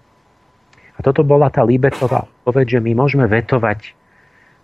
A toto bola tá Libetová odpoveď, že my môžeme vetovať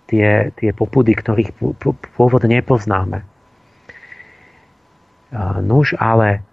tie, tie popudy, ktorých pôvod nepoznáme. Nuž, ale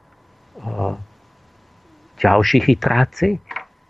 ďalší chytráci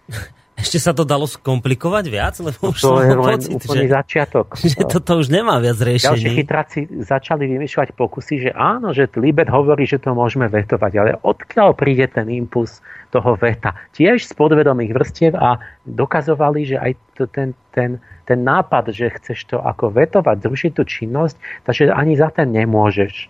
ešte sa to dalo skomplikovať viac? Lebo už to je len pocit, úplný že, začiatok. Že toto už nemá viac riešení. Ďalšie chytráci začali vymýšľať pokusy, že áno, že Libet hovorí, že to môžeme vetovať, ale odkiaľ príde ten impuls toho veta? Tiež z podvedomých vrstiev a dokazovali, že aj to, ten, ten, ten nápad, že chceš to ako vetovať, zrušiť tú činnosť, takže ani za ten nemôžeš.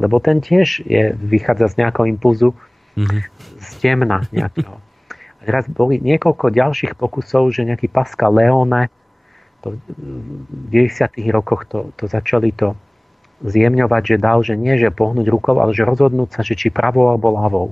Lebo ten tiež je, vychádza z nejakého impulzu mm-hmm. z temna nejakého. A teraz boli niekoľko ďalších pokusov, že nejaký Pascal Leone to, v 90. rokoch to, to začali to zjemňovať, že dal, že nie, že pohnúť rukou, ale že rozhodnúť sa, že či pravou alebo ľavou.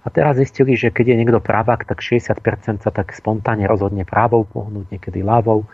A teraz zistili, že keď je niekto pravák, tak 60% sa tak spontánne rozhodne právou pohnúť, niekedy ľavou.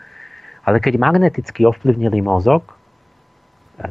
Ale keď magneticky ovplyvnili mozog,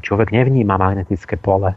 človek nevníma magnetické pole.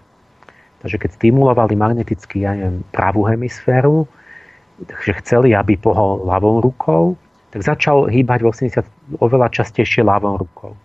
Takže keď stimulovali magneticky, ja pravú hemisféru, že chceli, aby pohol ľavou rukou, tak začal hýbať v 80 oveľa častejšie ľavou rukou.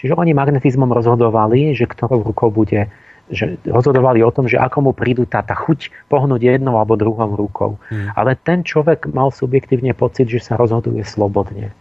Čiže oni magnetizmom rozhodovali, že ktorou rukou bude, že rozhodovali o tom, že ako mu prídu tá, tá chuť pohnúť jednou alebo druhou rukou. Hmm. Ale ten človek mal subjektívne pocit, že sa rozhoduje slobodne.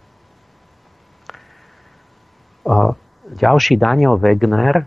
Ďalší Daniel Wegner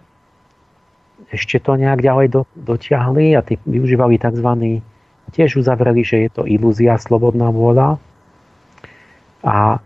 ešte to nejak ďalej do, dotiahli a tí využívali tzv tiež uzavreli, že je to ilúzia, slobodná vôľa. A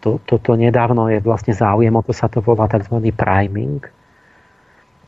to, toto nedávno je vlastne záujem, o to sa to volá tzv. priming.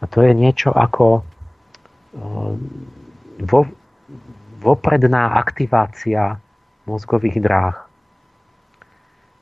A to je niečo ako eh, vo, vopredná aktivácia mozgových dráh.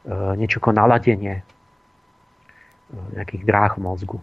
Eh, niečo ako naladenie eh, nejakých dráh mozgu.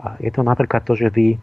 A je to napríklad to, že vy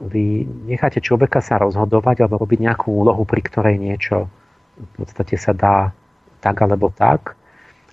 vy necháte človeka sa rozhodovať alebo robiť nejakú úlohu, pri ktorej niečo v podstate sa dá tak alebo tak,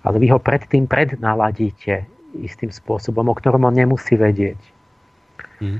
ale vy ho predtým prednaladíte istým spôsobom, o ktorom on nemusí vedieť. Mm.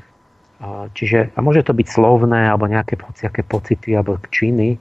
Čiže, a môže to byť slovné, alebo nejaké, nejaké pocity, alebo činy.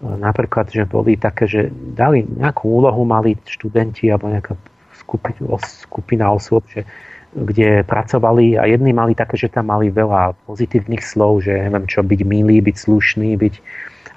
Napríklad, že boli také, že dali nejakú úlohu, mali študenti, alebo nejaká skupina, skupina osôb, že kde pracovali a jedni mali také, že tam mali veľa pozitívnych slov, že neviem čo, byť milý, byť slušný, byť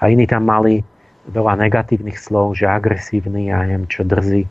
a iní tam mali veľa negatívnych slov, že agresívny a neviem čo, drzý.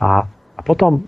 A, a potom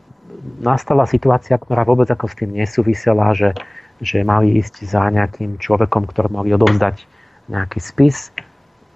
nastala situácia, ktorá vôbec ako s tým nesúvisela, že, že mali ísť za nejakým človekom, ktorý mali odovzdať nejaký spis,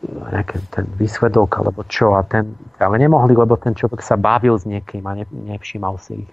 nejaký ten výsledok alebo čo a ten, ale nemohli, lebo ten človek sa bavil s niekým a ne, nevšímal si ich.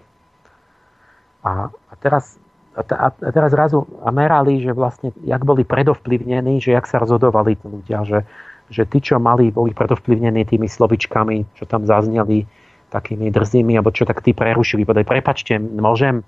A, a teraz a, teraz zrazu merali, že vlastne, jak boli predovplyvnení, že jak sa rozhodovali tí ľudia, že, že tí, čo mali, boli predovplyvnení tými slovičkami, čo tam zazneli, takými drzými, alebo čo tak tí prerušili. Povedali, prepačte, môžem,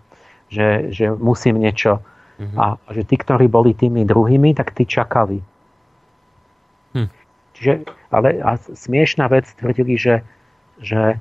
že, že musím niečo. Mm-hmm. A, a že tí, ktorí boli tými druhými, tak tí čakali. Hm. Čiže, ale a smiešná vec tvrdili, že, že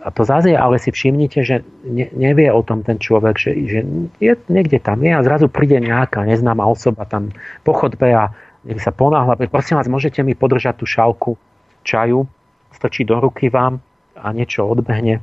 a to zase, ale si všimnite, že ne, nevie o tom ten človek, že, že je, niekde tam je a zrazu príde nejaká neznáma osoba tam po chodbe a nech sa ponáhla. Prosím vás, môžete mi podržať tú šálku čaju, strčí do ruky vám a niečo odbehne.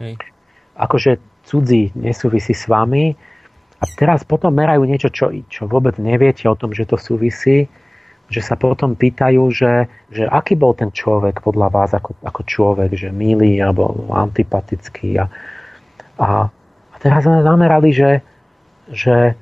Hej. Akože cudzí nesúvisí s vami a teraz potom merajú niečo, čo, čo vôbec neviete o tom, že to súvisí že sa potom pýtajú, že, že aký bol ten človek podľa vás ako, ako človek, že milý alebo antipatický. A, a, a teraz sme zamerali, že, že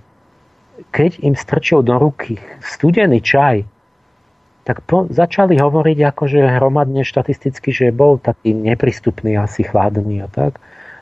keď im strčil do ruky studený čaj, tak po, začali hovoriť akože hromadne štatisticky, že bol taký neprístupný, asi chladný a tak.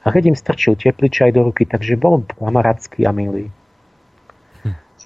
A keď im strčil teplý čaj do ruky, takže bol kamarátsky a milý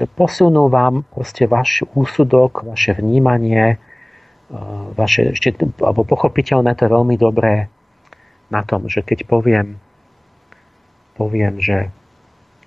že posunú vám proste váš úsudok, vaše vnímanie, e, vaše, ešte, alebo pochopiteľné to je veľmi dobré na tom, že keď poviem, poviem, že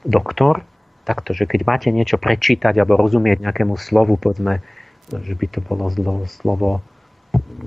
doktor, takto, že keď máte niečo prečítať alebo rozumieť nejakému slovu, povedzme, že by to bolo slovo, slovo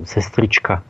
sestrička,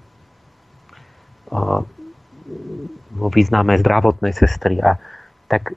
vo význame zdravotnej sestry. A tak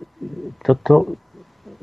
toto,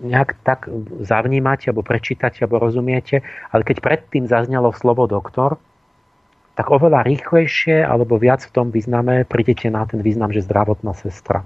nejak tak zavnímate, alebo prečítate, alebo rozumiete, ale keď predtým zaznelo slovo doktor, tak oveľa rýchlejšie alebo viac v tom význame prídete na ten význam, že zdravotná sestra.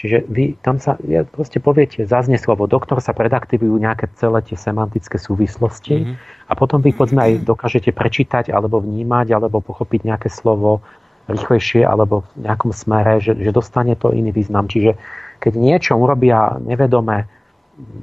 Čiže vy tam sa ja proste poviete, zaznie slovo doktor, sa predaktivujú nejaké celé tie semantické súvislosti mm-hmm. a potom vy povedzme aj dokážete prečítať alebo vnímať alebo pochopiť nejaké slovo rýchlejšie alebo v nejakom smere, že, že dostane to iný význam. Čiže keď niečo urobia nevedome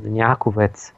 nejakú vec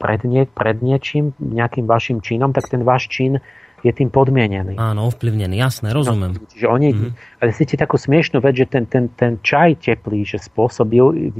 pred, nie, pred niečím, nejakým vašim činom, tak ten váš čin je tým podmienený. Áno, ovplyvnený, jasné, rozumiem. No, čiže oni, mm-hmm. ale si takú smiešnú vec, že ten, ten, ten čaj teplý, že spôsobil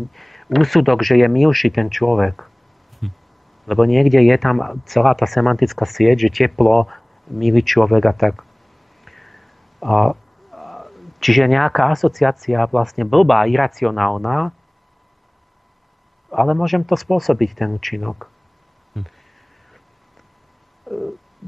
úsudok, že je milší ten človek. Hm. Lebo niekde je tam celá tá semantická sieť, že teplo, milý človek a tak. A, čiže nejaká asociácia vlastne blbá, iracionálna, ale môžem to spôsobiť, ten účinok. Hm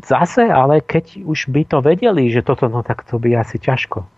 zase, ale keď už by to vedeli, že toto, no tak to by asi ťažko.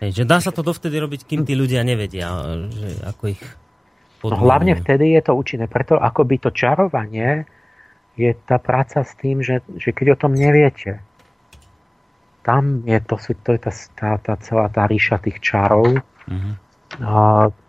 Hej, že dá sa to dovtedy robiť, kým tí ľudia nevedia, že ako ich No, hlavne vtedy je to účinné. Preto akoby to čarovanie je tá práca s tým, že, že keď o tom neviete, tam je to, to je tá, tá, tá celá tá ríša tých čarov. Mm-hmm.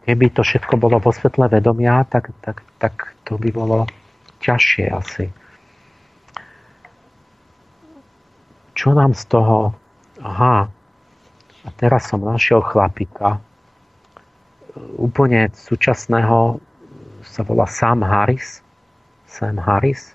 Keby to všetko bolo vo svetle vedomia, tak, tak, tak to by bolo ťažšie asi. čo nám z toho... Aha, a teraz som našiel chlapika, úplne súčasného, sa volá Sam Harris. Sam Harris.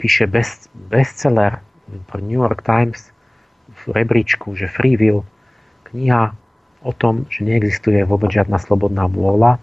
Píše best, bestseller pre New York Times v rebríčku, že Free Will, kniha o tom, že neexistuje vôbec žiadna slobodná vôľa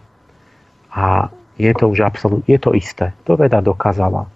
a je to už absolútne, je to isté. To veda dokázala.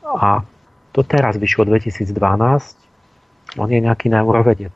A to teraz vyšlo 2012. On je nejaký neurovedec.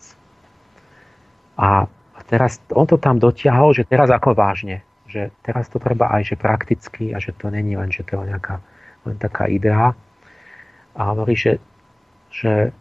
A teraz on to tam dotiahol, že teraz ako vážne. Že teraz to treba aj že prakticky a že to není len, že to je nejaká len taká idea. A hovorí, že, že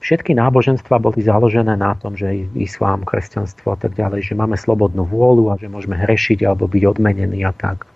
všetky náboženstva boli založené na tom, že islám, kresťanstvo a tak ďalej, že máme slobodnú vôľu a že môžeme hrešiť alebo byť odmenení a tak.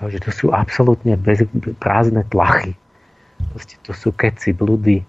A že to sú absolútne bez, prázdne tlachy. Proste to sú keci, bludy,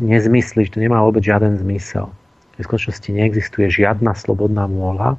nezmysly, že to nemá vôbec žiaden zmysel. V skutočnosti neexistuje žiadna slobodná môľa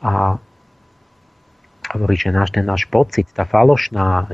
a hovorí, že náš, ten náš pocit, tá falošná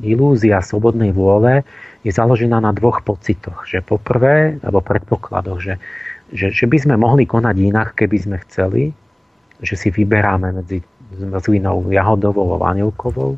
ilúzia slobodnej vôle je založená na dvoch pocitoch. Že poprvé, alebo predpokladoch, že, že, že by sme mohli konať inak, keby sme chceli, že si vyberáme medzi zmrzlinou jahodovou a vanilkovou,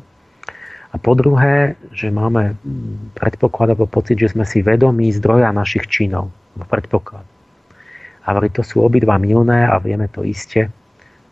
a po druhé, že máme predpoklad alebo pocit, že sme si vedomí zdroja našich činov. Predpoklad. A to sú obidva milné a vieme to iste,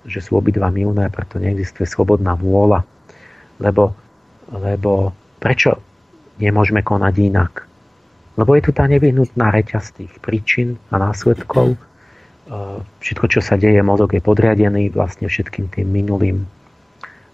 že sú obidva milné, preto neexistuje slobodná vôľa. Lebo, lebo prečo nemôžeme konať inak? Lebo je tu tá nevyhnutná reťaz tých príčin a následkov. Všetko, čo sa deje, mozog je podriadený vlastne všetkým tým minulým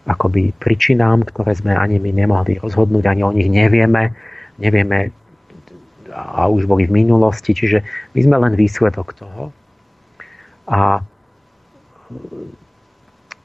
akoby príčinám, ktoré sme ani my nemohli rozhodnúť, ani o nich nevieme, nevieme a už boli v minulosti, čiže my sme len výsledok toho. A,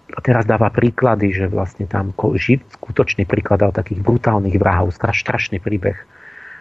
a teraz dáva príklady, že vlastne tam živ, skutočný príklad dal takých brutálnych vrahov, straš, strašný príbeh,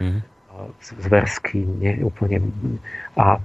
mm-hmm. zverský, nie, úplne. A,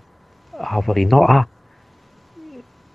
a hovorí, no a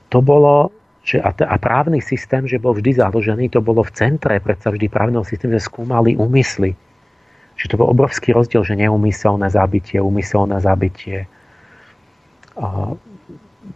to bolo že a, a právny systém, že bol vždy založený, to bolo v centre predsa vždy právneho systému, že skúmali úmysly. Že to bol obrovský rozdiel, že neumyselné zabitie, úmyselné zabitie, a,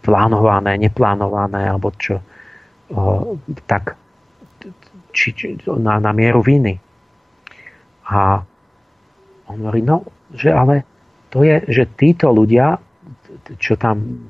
plánované, neplánované, alebo čo, a, tak či, či, na, na mieru viny. A on hovorí, no, že ale to je, že títo ľudia, čo tam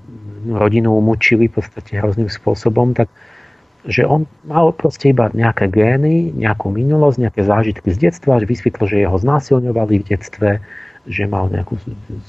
rodinu umučili v podstate hrozným spôsobom, tak že on mal proste iba nejaké gény, nejakú minulosť, nejaké zážitky z detstva, že vysvetlo, že jeho znásilňovali v detstve, že mal nejakú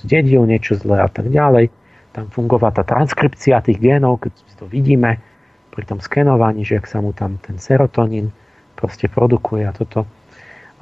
zdedil niečo zlé a tak ďalej. Tam fungovala tá transkripcia tých génov, keď to vidíme pri tom skenovaní, že ak sa mu tam ten serotonín proste produkuje a toto.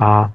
A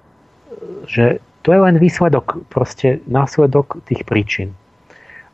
že to je len výsledok, proste následok tých príčin.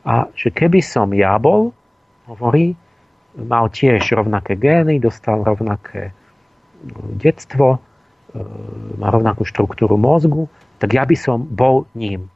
A že keby som ja bol, hovorí, mal tiež rovnaké gény, dostal rovnaké detstvo, má rovnakú štruktúru mozgu, tak ja by som bol ním.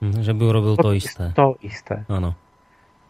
Mhm, že by urobil to, to isté. To isté. Áno.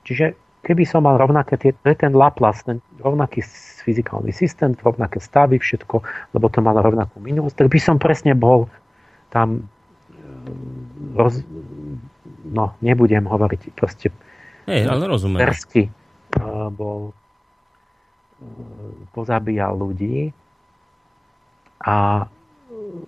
Čiže keby som mal rovnaké tie, ten Laplace, ten rovnaký fyzikálny systém, rovnaké stavy, všetko, lebo to malo rovnakú minulosť, tak by som presne bol tam e, roz, no, nebudem hovoriť proste Hej, ale rozumiem. Persky uh, bol uh, pozabíjal ľudí a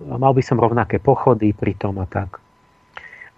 mal by som rovnaké pochody pri tom a tak.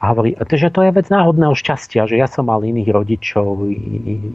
A hovorí, že to je vec náhodného šťastia, že ja som mal iných rodičov,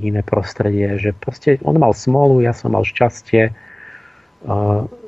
iné prostredie, že proste on mal smolu, ja som mal šťastie,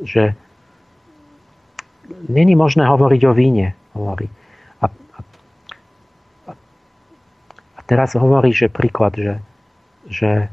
že není možné hovoriť o víne, hovorí. A, a, a teraz hovorí, že príklad, že, že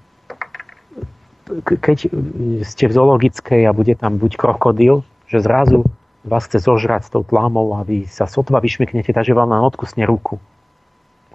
keď ste v zoologickej a bude tam buď krokodil, že zrazu vás chce zožrať s tou tlámou a vy sa sotva vyšmyknete, takže vám na odkusne ruku.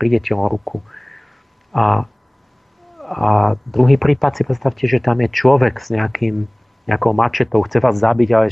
Prídete o ruku. A, a druhý prípad si predstavte, že tam je človek s nejakým, nejakou mačetou, chce vás zabiť, ale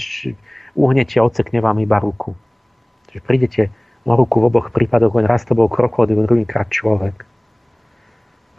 uhnete, odsekne vám iba ruku. Čiže prídete o ruku v oboch prípadoch, len raz to bol krokodil, druhýkrát človek.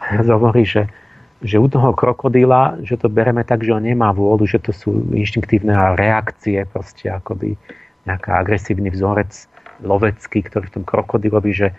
A ja hovorí, že, že u toho krokodíla, že to bereme tak, že on nemá vôľu, že to sú inštinktívne reakcie, proste akoby nejaká agresívny vzorec lovecký, ktorý v tom krokodilovi, že,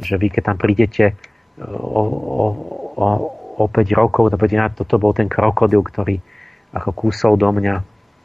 že vy keď tam prídete o, o, o, o 5 rokov, to bude, toto bol ten krokodil, ktorý ako kúsol do mňa.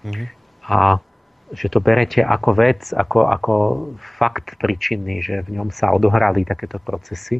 Mm-hmm. A že to berete ako vec, ako, ako fakt príčinný, že v ňom sa odohrali takéto procesy.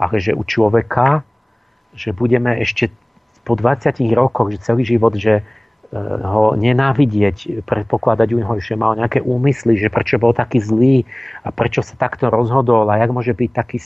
A že u človeka že budeme ešte po 20 rokoch, že celý život, že e, ho nenávidieť, predpokladať u neho, že mal nejaké úmysly, že prečo bol taký zlý a prečo sa takto rozhodol a jak môže byť taký,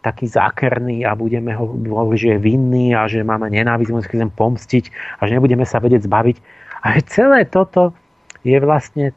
taký zákerný a budeme ho hovoriť, že je vinný a že máme nenávisť, musíme sa pomstiť a že nebudeme sa vedieť zbaviť. A celé toto je vlastne,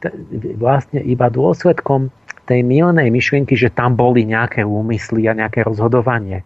vlastne iba dôsledkom tej milnej myšlienky, že tam boli nejaké úmysly a nejaké rozhodovanie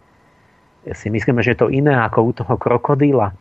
si myslíme, že je to iné ako u toho krokodíla,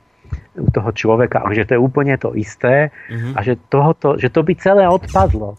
u toho človeka, že to je úplne to isté uh-huh. a že, tohoto, že to by celé odpadlo.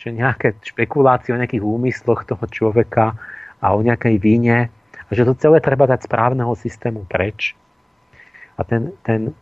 Že nejaké špekulácie o nejakých úmysloch toho človeka a o nejakej víne a že to celé treba dať správneho systému preč. A ten, ten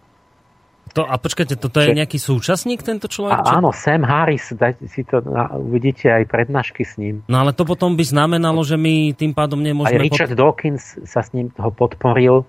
to, a počkajte, toto je nejaký súčasník, tento človek? A, áno, Sam Harris, dajte si to, na, uvidíte aj prednášky s ním. No ale to potom by znamenalo, že my tým pádom nemôžeme... Aj Richard pod... Dawkins sa s ním ho podporil e,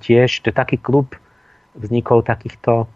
tiež. To je taký klub, vznikol takýchto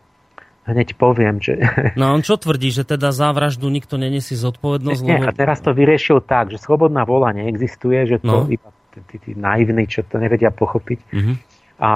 hneď poviem, že... No on čo tvrdí, že teda za vraždu nikto nenesie zodpovednosť? Nie, lebo... a teraz to vyriešil tak, že slobodná vola neexistuje, že to no. iba tí, tí naivní, čo to nevedia pochopiť. Uh-huh. A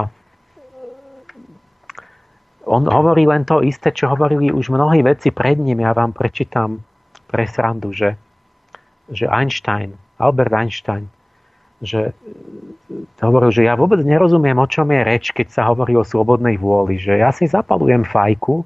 on hovorí len to isté, čo hovorili už mnohí veci pred ním. Ja vám prečítam pre srandu, že, že Einstein, Albert Einstein, že hovoril, že ja vôbec nerozumiem, o čom je reč, keď sa hovorí o slobodnej vôli. Že ja si zapalujem fajku,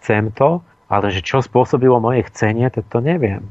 chcem to, ale že čo spôsobilo moje chcenie, to, to neviem.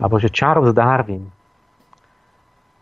Alebo že Charles Darwin.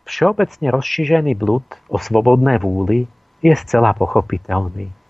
Všeobecne rozšířený blud o svobodné vúli je zcela pochopiteľný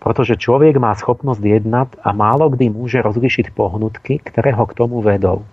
pretože človek má schopnosť jednať a málo kdy môže rozlišiť pohnutky, ktoré ho k tomu vedou.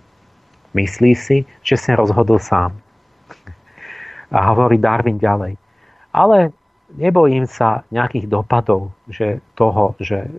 Myslí si, že sa rozhodol sám. A hovorí Darwin ďalej. Ale nebojím sa nejakých dopadov, že toho, že,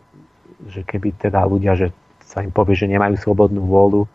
že keby teda ľudia, že sa im povie, že nemajú slobodnú vôľu,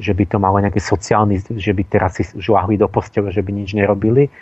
že by to malo nejaký sociálny, že by teraz si žláhli do postele, že by nič nerobili.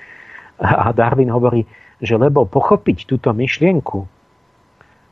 A Darwin hovorí, že lebo pochopiť túto myšlienku,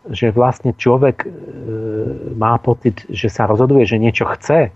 že vlastne človek e, má pocit, že sa rozhoduje, že niečo chce,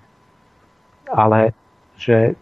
ale že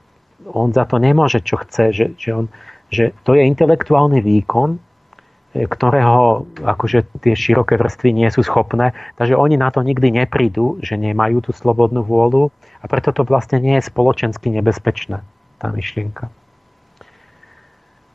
on za to nemôže, čo chce, že, že, on, že to je intelektuálny výkon, e, ktorého akože tie široké vrstvy nie sú schopné, takže oni na to nikdy neprídu, že nemajú tú slobodnú vôľu a preto to vlastne nie je spoločensky nebezpečné, tá myšlienka.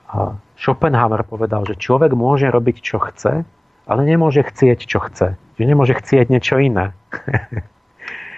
A Schopenhauer povedal, že človek môže robiť, čo chce, ale nemôže chcieť, čo chce. Že nemôže chcieť niečo iné.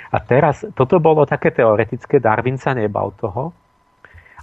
A teraz, toto bolo také teoretické, Darwin sa nebal toho.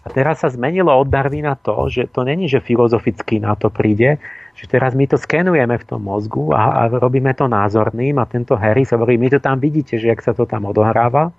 A teraz sa zmenilo od Darwina to, že to není, že filozoficky na to príde, že teraz my to skenujeme v tom mozgu a, a robíme to názorným a tento Harry sa hovorí, my to tam vidíte, že jak sa to tam odohráva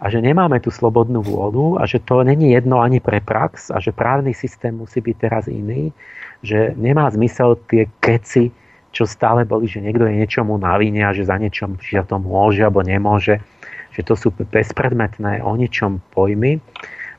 a že nemáme tú slobodnú vôľu a že to není jedno ani pre prax a že právny systém musí byť teraz iný, že nemá zmysel tie keci, čo stále boli, že niekto je niečomu na vine a že za niečom že to môže alebo nemôže, že to sú bezpredmetné o ničom pojmy,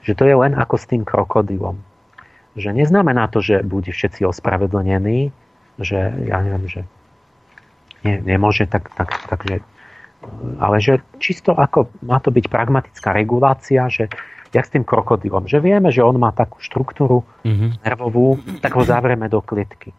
že to je len ako s tým krokodilom. Že neznamená to, že bude všetci ospravedlnení, že ja neviem, že nie, nemôže, tak, tak, takže ale že čisto ako má to byť pragmatická regulácia, že jak s tým krokodilom, že vieme, že on má takú štruktúru mm-hmm. nervovú, tak ho zavrieme do klietky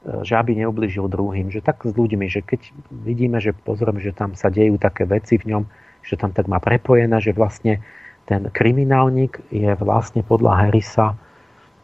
že aby neubližil druhým. Že tak s ľuďmi, že keď vidíme, že pozrieme, že tam sa dejú také veci v ňom, že tam tak má prepojené, že vlastne ten kriminálnik je vlastne podľa Harrisa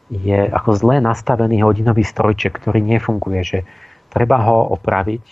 je ako zle nastavený hodinový strojček, ktorý nefunguje, že treba ho opraviť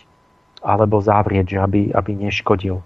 alebo zavrieť, že aby, aby neškodil.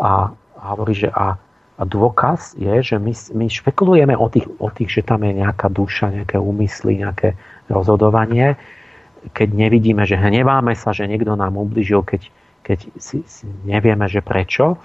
A, hovorí, že a, a dôkaz je, že my, my špekulujeme o tých, o tých, že tam je nejaká duša, nejaké úmysly, nejaké rozhodovanie, keď nevidíme, že hneváme sa, že niekto nám ubližil, keď, keď si, si nevieme, že prečo,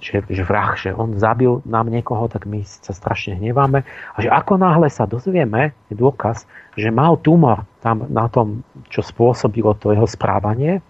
že, že vrah, že on zabil nám niekoho, tak my sa strašne hneváme. A že ako náhle sa dozvieme, je dôkaz, že mal tumor tam na tom, čo spôsobilo to jeho správanie,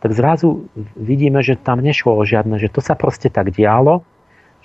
tak zrazu vidíme, že tam nešlo o žiadne, že to sa proste tak dialo,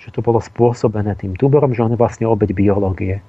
že to bolo spôsobené tým tumorom, že on je vlastne obeď biológie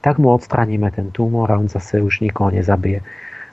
tak mu odstraníme ten tumor a on zase už nikoho nezabije.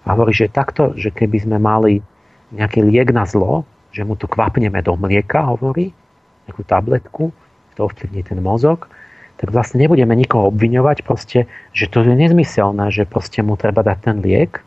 A hovorí, že takto, že keby sme mali nejaký liek na zlo, že mu to kvapneme do mlieka, hovorí, nejakú tabletku, to ovplyvní ten mozog, tak vlastne nebudeme nikoho obviňovať proste, že to je nezmyselné, že proste mu treba dať ten liek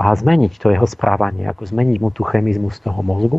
a zmeniť to jeho správanie, ako zmeniť mu tú chemizmu z toho mozgu.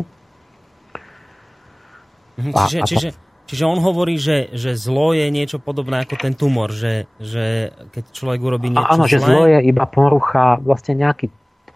Mhm, čiže, a, a čiže, Čiže on hovorí, že, že zlo je niečo podobné ako ten tumor, že, že keď človek urobí niečo Áno, že zlo je iba porucha, vlastne nejaký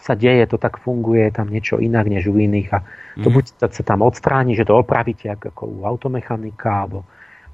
sa deje, to tak funguje, tam niečo inak než u iných a to mm. buď sa tam odstráni, že to opravíte ako u automechanika, alebo,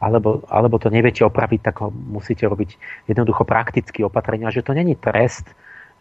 alebo, alebo to neviete opraviť, tak ho musíte robiť jednoducho prakticky opatrenia, že to není trest,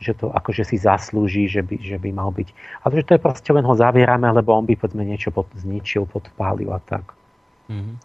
že to akože si zaslúži, že by, že by mal byť. Ale že to je proste len ho zavierame, lebo on by povedzme niečo pod, zničil, podpálil a tak. Mm-hmm.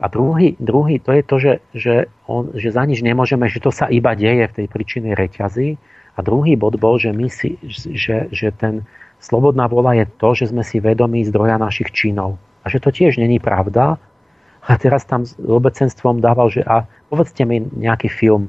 A druhý, druhý to je to, že, že, on, že za nič nemôžeme, že to sa iba deje v tej príčinnej reťazi. A druhý bod bol, že, my si, že, že ten slobodná vola je to, že sme si vedomí zdroja našich činov. A že to tiež není pravda. A teraz tam s obecenstvom dával, že a povedzte mi nejaký film,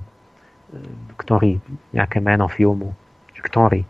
ktorý, nejaké meno filmu, ktorý.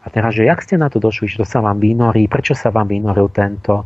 A teraz, že jak ste na to došli, že to sa vám vynorí, prečo sa vám vynoril tento,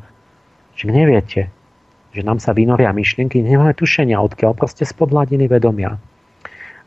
že neviete že nám sa vynoria myšlienky, nemáme tušenia odkiaľ, proste spod hladiny vedomia.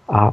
A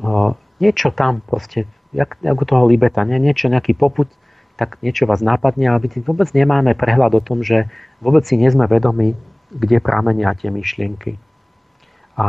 o, niečo tam proste, jak, jak u toho libeta, nie, niečo, nejaký poput, tak niečo vás nápadne, ale my vôbec nemáme prehľad o tom, že vôbec si nie sme vedomi, kde pramenia tie myšlienky. A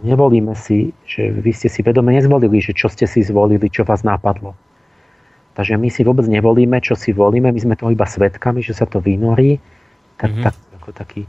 nevolíme si, že vy ste si vedome nezvolili, že čo ste si zvolili, čo vás nápadlo. Takže my si vôbec nevolíme, čo si volíme, my sme toho iba svetkami, že sa to vynorí tak, mm-hmm. tak, ako taký...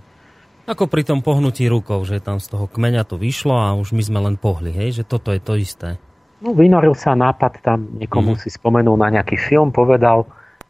Ako pri tom pohnutí rukou, že tam z toho kmeňa to vyšlo a už my sme len pohli, hej? že toto je to isté. No vynoril sa nápad tam, niekomu mm-hmm. si spomenul na nejaký film, povedal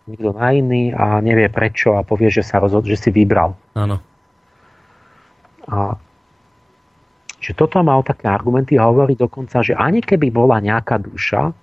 niekto na iný a nevie prečo a povie, že sa rozhod- že si vybral. Áno. A že toto mal také argumenty a hovorí dokonca, že ani keby bola nejaká duša,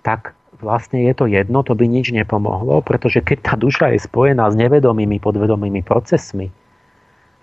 tak vlastne je to jedno, to by nič nepomohlo, pretože keď tá duša je spojená s nevedomými podvedomými procesmi,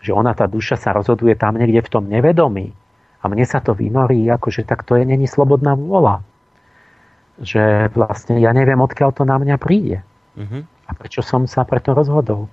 že ona, tá duša sa rozhoduje tam niekde v tom nevedomí a mne sa to vynorí, akože tak to je není slobodná vôľa. Že vlastne ja neviem, odkiaľ to na mňa príde. Uh-huh. A prečo som sa preto rozhodol.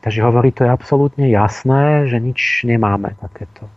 Takže hovorí, to je absolútne jasné, že nič nemáme takéto.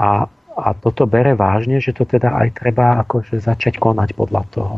A a toto bere vážne, že to teda aj treba akože začať konať podľa toho.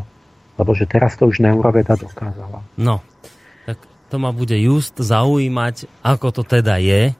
Lebo že teraz to už neuroveda dokázala. No, tak to ma bude just zaujímať, ako to teda je.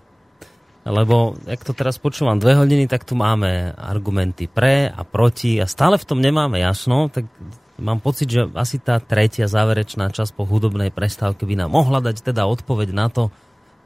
lebo ak to teraz počúvam dve hodiny, tak tu máme argumenty pre a proti a stále v tom nemáme jasno, tak mám pocit, že asi tá tretia záverečná časť po hudobnej prestávke by nám mohla dať teda odpoveď na to,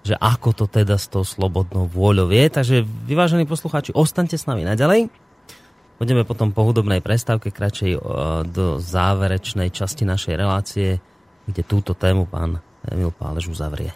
že ako to teda s tou slobodnou vôľou je. Takže vyvážení poslucháči, ostaňte s nami naďalej. Budeme potom po hudobnej prestávke kratšej do záverečnej časti našej relácie, kde túto tému pán Emil Pálež uzavrie.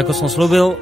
Ako som slúbil,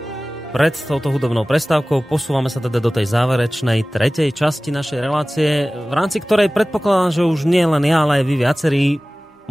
pred touto hudobnou prestávkou posúvame sa teda do tej záverečnej tretej časti našej relácie, v rámci ktorej predpokladám, že už nie len ja, ale aj vy viacerí,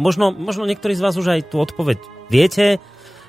možno, možno niektorí z vás už aj tú odpoveď viete,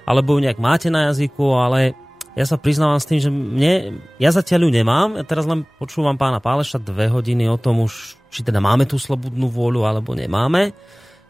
alebo ju nejak máte na jazyku, ale ja sa priznávam s tým, že mne, ja zatiaľ ju nemám, ja teraz len počúvam pána Páleša dve hodiny o tom už, či teda máme tú slobodnú vôľu, alebo nemáme.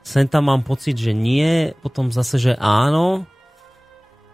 Sem tam mám pocit, že nie, potom zase, že áno,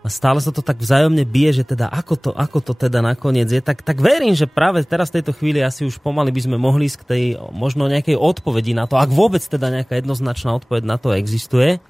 a stále sa to tak vzájomne bije, že teda ako to, ako to teda nakoniec je, tak, tak verím, že práve teraz v tejto chvíli asi už pomaly by sme mohli ísť k tej možno nejakej odpovedi na to, ak vôbec teda nejaká jednoznačná odpoveď na to existuje.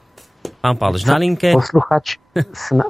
Pán Pálež na linke. Posluchač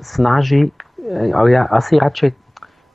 snaží, ale ja asi radšej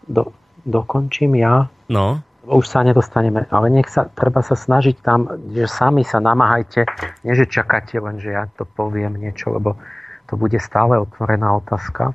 do, dokončím ja. No. Už sa nedostaneme, ale nech sa, treba sa snažiť tam, že sami sa namáhajte, nie že čakáte len, že ja to poviem niečo, lebo to bude stále otvorená otázka.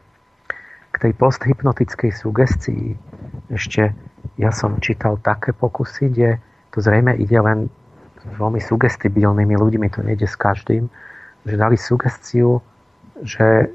K tej posthypnotickej sugestii ešte ja som čítal také pokusy, kde to zrejme ide len s veľmi sugestibilnými ľuďmi, to nejde s každým, že dali sugestiu, že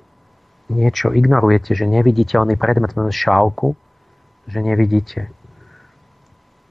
niečo ignorujete, že neviditeľný predmet, len šálku, že nevidíte.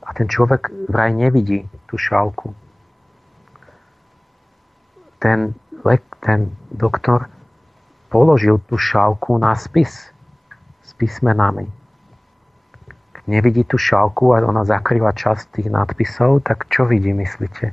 A ten človek vraj nevidí tú šálku. Ten, ten doktor položil tú šálku na spis s písmenami. Nevidí tú šálku a ona zakrýva časť tých nadpisov, tak čo vidí, myslíte?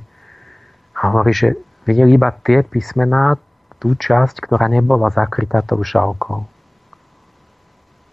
A hovorí, že videl iba tie písmená, tú časť, ktorá nebola zakrytá tou šálkou.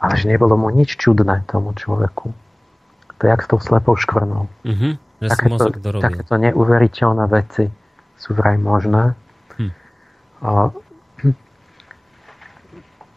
Ale že nebolo mu nič čudné tomu človeku. To je jak s tou slepou škvrnou. Mm-hmm, takéto, takéto neuveriteľné veci sú vraj možné. Hm. A,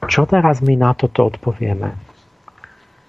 čo teraz my na toto odpovieme?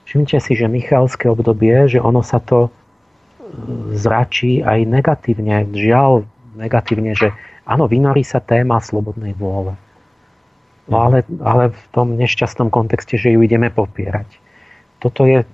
Všimnite si, že Michalské obdobie, že ono sa to e, zračí aj negatívne. Žiaľ, negatívne, že áno, vynorí sa téma slobodnej vôle. No mhm. ale, ale v tom nešťastnom kontexte, že ju ideme popierať. Toto je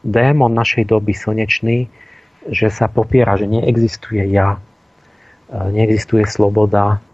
démon našej doby slnečný, že sa popiera, že neexistuje ja, e, neexistuje sloboda,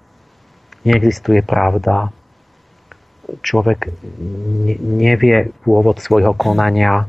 neexistuje pravda, človek nevie pôvod svojho konania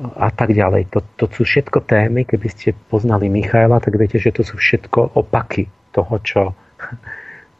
a tak ďalej. To, to sú všetko témy, keby ste poznali Michaela, tak viete, že to sú všetko opaky toho, čo,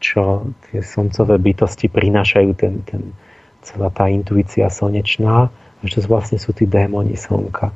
čo tie slncové bytosti prinášajú, ten, ten, celá tá intuícia slnečná, a že to vlastne sú tí démoni slnka.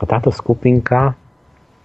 A táto skupinka,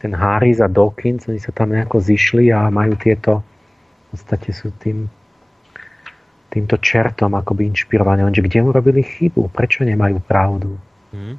ten Harris a Dawkins, oni sa tam nejako zišli a majú tieto, v podstate sú tým týmto čertom akoby inšpirované. Lenže kde urobili chybu? Prečo nemajú pravdu? Hmm.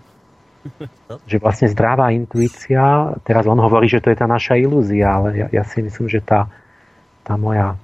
že vlastne zdravá intuícia, teraz on hovorí, že to je tá naša ilúzia, ale ja, ja si myslím, že tá, tá moja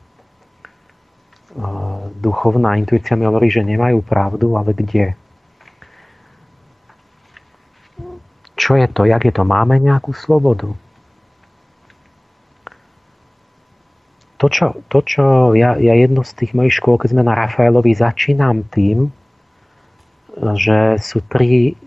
uh, duchovná intuícia mi hovorí, že nemajú pravdu, ale kde? Čo je to? Jak je to? Máme nejakú slobodu? To, čo, to, čo ja, ja jedno z tých mojich škôl, keď sme na Rafaelovi, začínam tým, že sú tri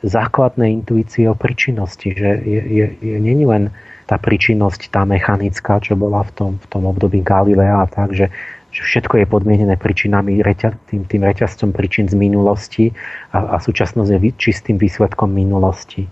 základné intuície o príčinnosti, že je, je, je není len tá príčinnosť, tá mechanická, čo bola v tom, v tom období Galilea a tak, že, že všetko je podmienené príčinami, reťa, tým, tým reťazcom príčin z minulosti a, a súčasnosť je čistým výsledkom minulosti.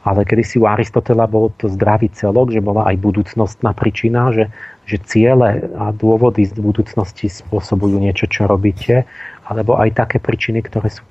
Ale kedy si u Aristotela bol to zdravý celok, že bola aj budúcnostná príčina, že, že ciele a dôvody z budúcnosti spôsobujú niečo, čo robíte, alebo aj také príčiny, ktoré sú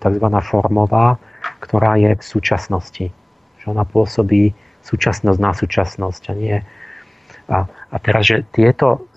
tzv. formová, ktorá je v súčasnosti. Že ona pôsobí súčasnosť na súčasnosť a nie a, a teraz, že tieto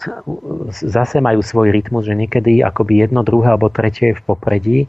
zase majú svoj rytmus, že niekedy akoby jedno, druhé alebo tretie je v popredí.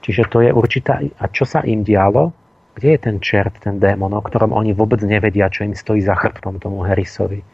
Čiže to je určitá... A čo sa im dialo? Kde je ten čert, ten démon, o ktorom oni vôbec nevedia, čo im stojí za chrbtom tomu Harrisovi?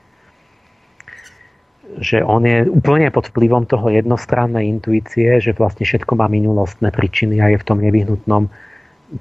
Že on je úplne pod vplyvom toho jednostrannej intuície, že vlastne všetko má minulostné príčiny a je v tom nevyhnutnom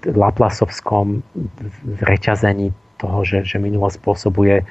laplasovskom reťazení toho, že, že minulosť spôsobuje e,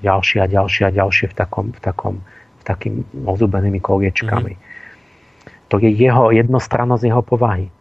ďalšie a ďalšie a ďalšie v takom, v takom v takým ozubenými koliečkami. Mm-hmm. To je jeho jednostrannosť jeho povahy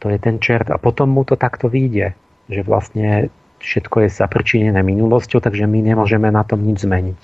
to je ten čert. A potom mu to takto vyjde, že vlastne všetko je zaprčinené minulosťou, takže my nemôžeme na tom nič zmeniť.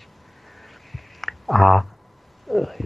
A e,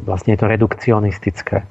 vlastne je to redukcionistické.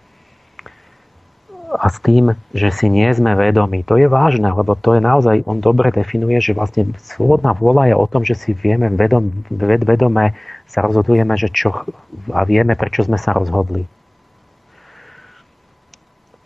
A s tým, že si nie sme vedomi, to je vážne, lebo to je naozaj, on dobre definuje, že vlastne slobodná vôľa je o tom, že si vieme vedom, vedome sa rozhodujeme, že čo, a vieme, prečo sme sa rozhodli.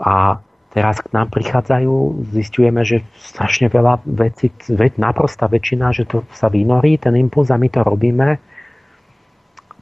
A teraz k nám prichádzajú, zistujeme, že strašne veľa vecí, naprosta väčšina, že to sa vynorí, ten impuls a my to robíme,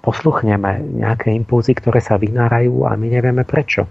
posluchneme nejaké impulzy, ktoré sa vynárajú a my nevieme prečo.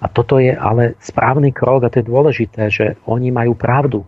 A toto je ale správny krok a to je dôležité, že oni majú pravdu.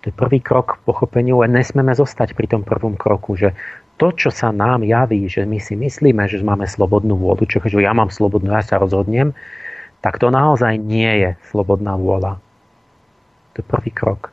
To je prvý krok k pochopeniu a nesmeme zostať pri tom prvom kroku, že to, čo sa nám javí, že my si myslíme, že máme slobodnú vôľu, čo ja mám slobodnú, ja sa rozhodnem, tak to naozaj nie je slobodná vôľa. To je prvý krok.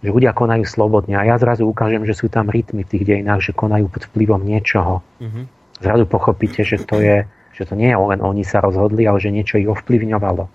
Že ľudia konajú slobodne a ja zrazu ukážem, že sú tam rytmy v tých dejinách, že konajú pod vplyvom niečoho. Mm-hmm. Zrazu pochopíte, že to, je, že to nie je len oni sa rozhodli, ale že niečo ich ovplyvňovalo.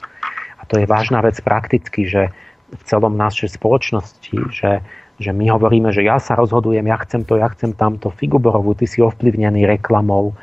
A to je vážna vec prakticky, že v celom našej spoločnosti, že, že my hovoríme, že ja sa rozhodujem, ja chcem to, ja chcem tamto, Figuborovu, ty si ovplyvnený reklamou,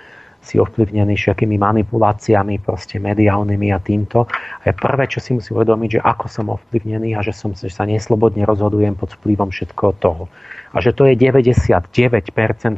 si ovplyvnený všetkými manipuláciami proste mediálnymi a týmto. A je prvé, čo si musí uvedomiť, že ako som ovplyvnený a že, som, že sa neslobodne rozhodujem pod vplyvom všetkoho toho. A že to je 99%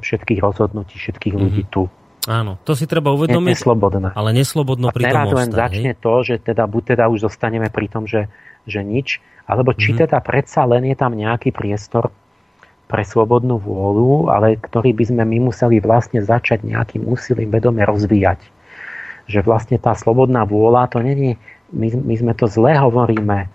všetkých rozhodnutí všetkých ľudí mm-hmm. tu. Áno, to si treba uvedomiť, neslobodné. ale neslobodno a pri tom len začne to, že teda buď teda už zostaneme pri tom, že, že nič, alebo či mm-hmm. teda predsa len je tam nejaký priestor pre slobodnú vôľu, ale ktorý by sme my museli vlastne začať nejakým úsilím vedome rozvíjať. Že vlastne tá slobodná vôľa, to není, my, my sme to zle hovoríme,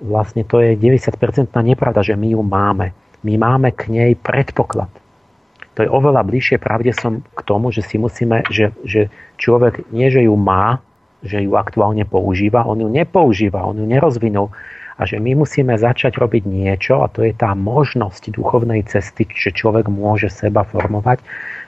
vlastne to je 90% nepravda, že my ju máme. My máme k nej predpoklad. To je oveľa bližšie pravde som k tomu, že si musíme, že, že človek nie, že ju má, že ju aktuálne používa, on ju nepoužíva, on ju nerozvinul, a že my musíme začať robiť niečo a to je tá možnosť duchovnej cesty, že človek môže seba formovať,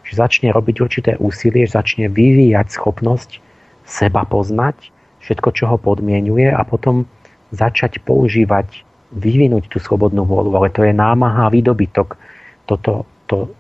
že začne robiť určité úsilie, že začne vyvíjať schopnosť seba poznať, všetko, čo ho podmienuje a potom začať používať, vyvinúť tú slobodnú vôľu, ale to je námaha a výdobytok. Toto, to,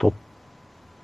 to,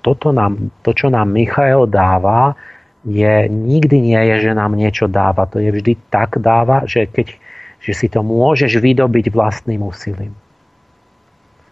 toto nám, to, čo nám Michael dáva, je, nikdy nie je, že nám niečo dáva. To je vždy tak dáva, že keď že si to môžeš vydobiť vlastným úsilím.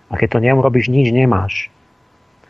A keď to neurobíš, nič nemáš.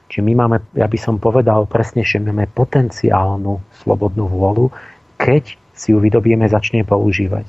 Čiže my máme, ja by som povedal presnejšie, máme potenciálnu slobodnú vôľu, keď si ju vydobieme, začne používať.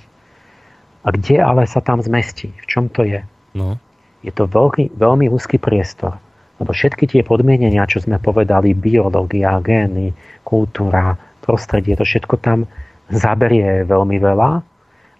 A kde ale sa tam zmestí? V čom to je? No. Je to veľký, veľmi úzky priestor. Lebo všetky tie podmienenia, čo sme povedali, biológia, gény, kultúra, prostredie, to všetko tam zaberie veľmi veľa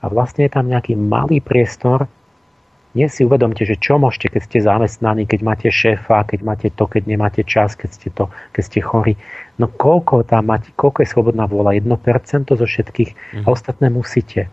a vlastne je tam nejaký malý priestor. Nie si uvedomte, že čo môžete, keď ste zamestnaní, keď máte šéfa, keď máte to, keď nemáte čas, keď ste, to, keď ste chorí. No koľko tam máte, koľko je slobodná vôľa? 1% zo všetkých mm. a mhm. ostatné musíte.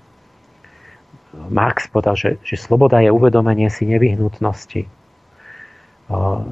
Marx povedal, že, že sloboda je uvedomenie si nevyhnutnosti.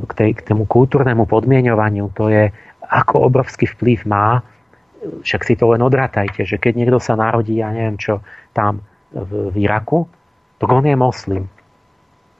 K, tej, k tomu kultúrnemu podmienovaniu to je, ako obrovský vplyv má však si to len odrátajte, že keď niekto sa narodí, ja neviem čo, tam v, v Iraku, tak on je moslim.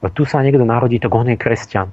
Tu sa niekto narodí, tak on je kresťan.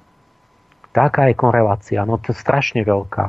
Taká je korelácia, no to je strašne veľká.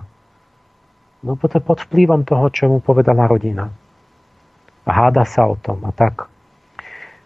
No potom pod vplyvom toho, čo mu povedala rodina. A háda sa o tom a tak.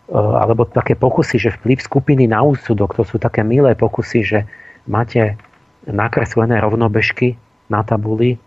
E, alebo také pokusy, že vplyv skupiny na úsudok, to sú také milé pokusy, že máte nakreslené rovnobežky na tabuli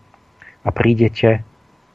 a prídete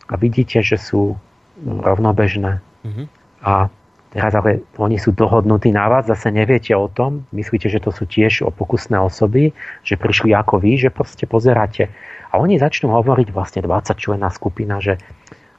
a vidíte, že sú rovnobežné. Mm-hmm. A teraz ale oni sú dohodnutí na vás, zase neviete o tom, myslíte, že to sú tiež o pokusné osoby, že prišli ako vy, že proste pozeráte. A oni začnú hovoriť vlastne 20 člená skupina, že,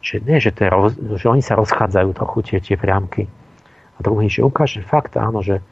že, nie, že, to je roz, že oni sa rozchádzajú trochu tie, tie priamky. A druhý, že ukáže fakt, áno, že,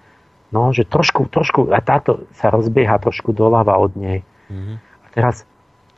no, že trošku, trošku, a táto sa rozbieha trošku doľava od nej. Mm-hmm. A teraz,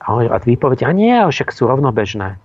a, a vy poviete, a nie, však sú rovnobežné.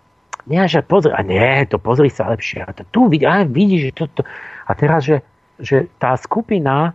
Nie, že pozri, a nie, to pozri sa lepšie. A to, tu vidí, a vidíš, že toto. A teraz, že, že tá skupina,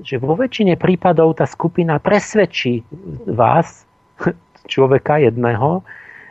že vo väčšine prípadov tá skupina presvedčí vás, človeka jedného,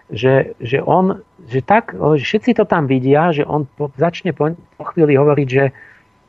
že, že on, že tak, že všetci to tam vidia, že on po, začne po, po chvíli hovoriť, že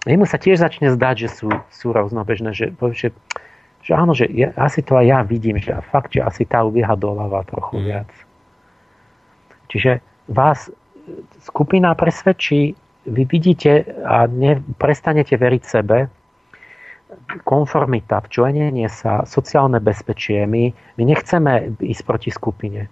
jemu sa tiež začne zdať, že sú, sú rovnobežné, že, že, že áno, že ja, asi to aj ja vidím, že fakt, že asi tá ubieha doľava trochu mm. viac. Čiže vás skupina presvedčí, vy vidíte a ne, prestanete veriť sebe, konformita, včlenenie sa, sociálne bezpečie. My, my nechceme ísť proti skupine.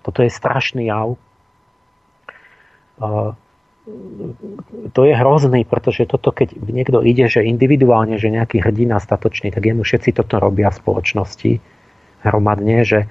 Toto je strašný jav. Uh, to je hrozný, pretože toto, keď niekto ide, že individuálne, že nejaký hrdina statočný, tak jemu všetci toto robia v spoločnosti hromadne, že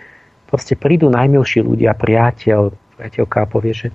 proste prídu najmilší ľudia, priateľ, priateľka povie, že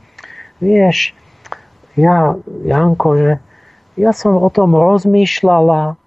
vieš, ja, Janko, že ja som o tom rozmýšľala.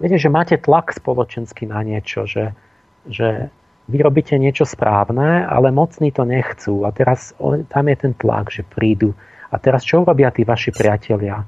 Viete, že máte tlak spoločenský na niečo, že, že vy robíte niečo správne, ale mocní to nechcú. A teraz tam je ten tlak, že prídu. A teraz čo urobia tí vaši priatelia,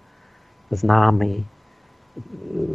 známi?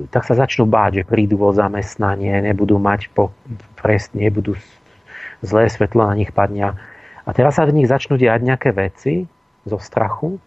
Tak sa začnú báť, že prídu o zamestnanie, nebudú mať po, prest, nebudú zlé svetlo na nich padnia a teraz sa v nich začnú diať nejaké veci zo strachu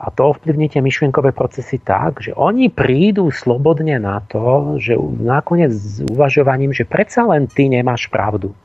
a to ovplyvní myšlienkové procesy tak, že oni prídu slobodne na to, že nakoniec s uvažovaním, že predsa len ty nemáš pravdu.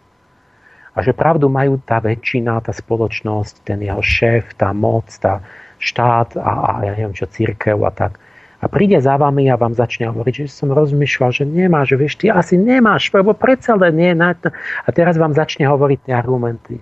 A že pravdu majú tá väčšina, tá spoločnosť, ten jeho šéf, tá moc, tá štát a, a ja neviem čo, církev a tak. A príde za vami a vám začne hovoriť, že som rozmýšľal, že nemáš, vieš, ty asi nemáš, lebo predsa len nie. Na to. A teraz vám začne hovoriť tie argumenty.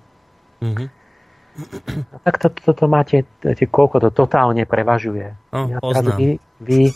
Mm-hmm. Tak toto to, to máte, viete, koľko to totálne prevažuje. Oh, ja vy, vy,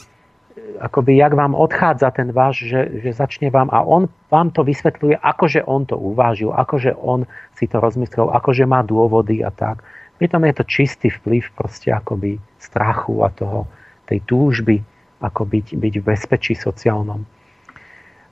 akoby jak vám odchádza ten váš, že, že začne vám a on vám to vysvetľuje, akože on to uvážil, akože on si to rozmyslel, akože má dôvody a tak. Pritom je to čistý vplyv proste akoby strachu a toho, tej túžby ako byť, byť v bezpečí sociálnom.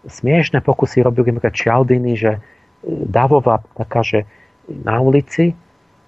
Smiešné pokusy robili napríklad Čialdiny, že e, Davová taká, že na ulici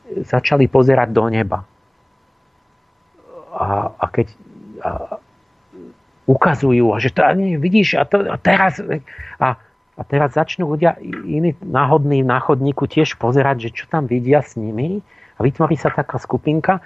začali pozerať do neba. A, a keď a, ukazujú, a že to, nie, vidíš, a, to, a teraz a, a teraz začnú ľudia iní náhodní na chodníku tiež pozerať, že čo tam vidia s nimi a vytvorí sa taká skupinka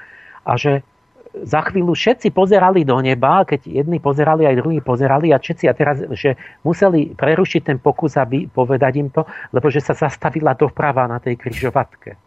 a že za chvíľu všetci pozerali do neba, keď jedni pozerali, aj druhí pozerali a všetci a teraz, že museli prerušiť ten pokus, aby povedať im to, lebo že sa zastavila doprava na tej kryžovatke.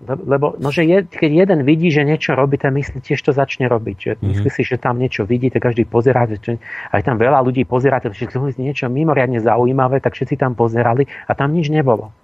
Lebo no, že je, keď jeden vidí, že niečo robí, ten myslí tiež to začne robiť. Že mm-hmm. Myslí si, že tam niečo vidí, tak každý pozerá. Že, aj tam veľa ľudí pozerá, tak všetci niečo mimoriadne zaujímavé, tak všetci tam pozerali a tam nič nebolo.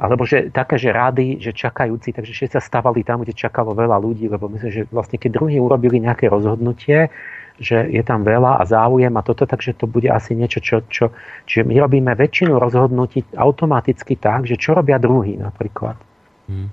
Alebo že také, že rády, že čakajúci, takže všetci sa stavali tam, kde čakalo veľa ľudí, lebo myslím, že vlastne keď druhí urobili nejaké rozhodnutie, že je tam veľa a záujem a toto, takže to bude asi niečo, čo, čo čiže my robíme väčšinu rozhodnutí automaticky tak, že čo robia druhý napríklad. Hmm.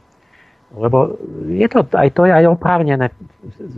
Lebo je to, aj to je aj oprávnené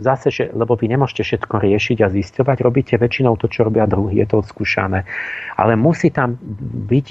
zase, že, lebo vy nemôžete všetko riešiť a zisťovať, robíte väčšinou to, čo robia druhý, je to odskúšané. Ale musí tam byť,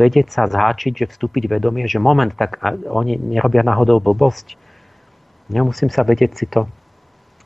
vedieť sa zháčiť, že vstúpiť vedomie, že moment, tak oni nerobia náhodou blbosť. Nemusím sa vedieť si to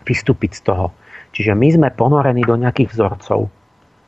vystúpiť z toho. Čiže my sme ponorení do nejakých vzorcov,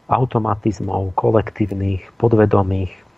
automatizmov, kolektívnych, podvedomých.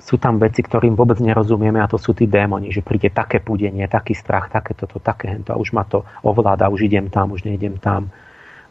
Sú tam veci, ktorým vôbec nerozumieme a to sú tí démoni, že príde také púdenie, taký strach, také toto, také hento a už ma to ovláda, už idem tam, už nejdem tam.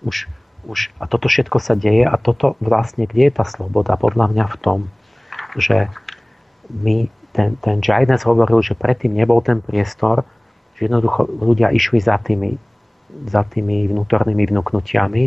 Už, už, a toto všetko sa deje a toto vlastne, kde je tá sloboda? Podľa mňa v tom, že my, ten, ten Giles hovoril, že predtým nebol ten priestor, že jednoducho ľudia išli za tými za tými vnútornými vnúknutiami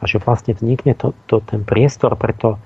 a že vlastne vznikne to, to, ten priestor pre to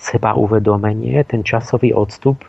seba uvedomenie, ten časový odstup,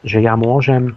že ja môžem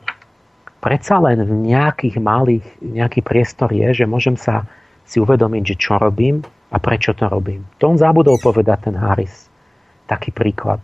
predsa len v nejakých malých, nejaký priestor je, že môžem sa si uvedomiť, že čo robím a prečo to robím. To on zabudol povedať ten Harris. Taký príklad.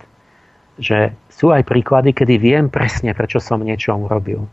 Že sú aj príklady, kedy viem presne, prečo som niečo urobil.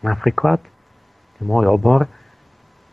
Napríklad, môj obor,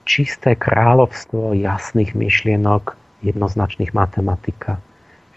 čisté kráľovstvo jasných myšlienok, jednoznačných matematika.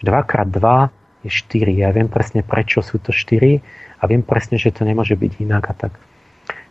2x2 je 4. Ja viem presne, prečo sú to 4 a viem presne, že to nemôže byť inak a tak.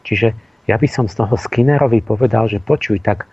Čiže ja by som z toho Skinnerovi povedal, že počuj, tak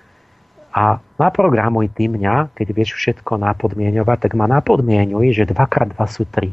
a naprogramuj ty mňa, keď vieš všetko napodmienovať, tak ma napodmienuj, že 2x2 sú 3.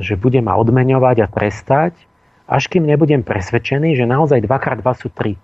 Že bude ma odmeňovať a trestať až kým nebudem presvedčený, že naozaj 2x2 sú 3.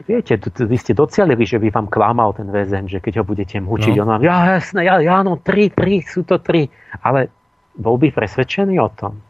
Viete, vy ste docielili, že by vám klamal ten väzen, že keď ho budete mučiť, no. on vám, ja jasné, ja, ja no, 3, 3, sú to 3. Ale bol by presvedčený o tom?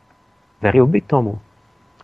Veril by tomu?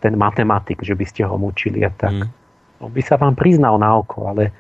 Ten matematik, že by ste ho mučili a tak. Mm. On by sa vám priznal na oko, ale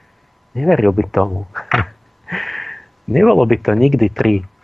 neveril by tomu. Nebolo by to nikdy 3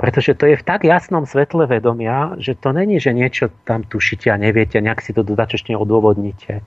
pretože to je v tak jasnom svetle vedomia, že to není, že niečo tam tušíte a neviete, nejak si to dodatočne odôvodnite.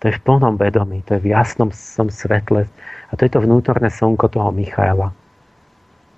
To je v plnom vedomí, to je v jasnom svetle. A to je to vnútorné slnko toho Michaela.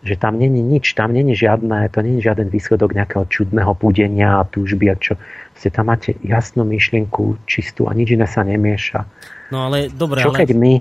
Že tam není nič, tam není žiadne, to není žiaden výsledok nejakého čudného púdenia a túžby a čo. Ste tam máte jasnú myšlienku, čistú a nič iné sa nemieša. No ale dobre, Čo keď ale... my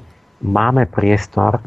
máme priestor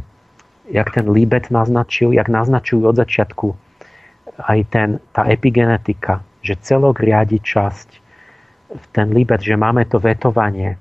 jak ten Libet naznačil, jak naznačujú od začiatku aj ten, tá epigenetika, že celok riadi časť ten Libet, že máme to vetovanie.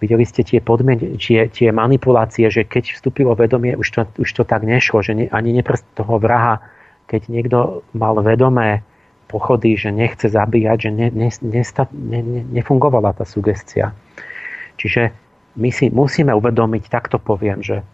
Videli ste tie, podmien- tie, tie manipulácie, že keď vstúpilo vedomie, už to, už to tak nešlo, že ne, ani neprst toho vraha, keď niekto mal vedomé pochody, že nechce zabíjať, že ne, ne, nesta, ne, ne, nefungovala tá sugestia. Čiže my si musíme uvedomiť, takto poviem, že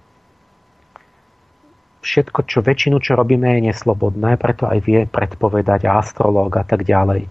všetko, čo väčšinu, čo robíme, je neslobodné, preto aj vie predpovedať astrológ a tak ďalej.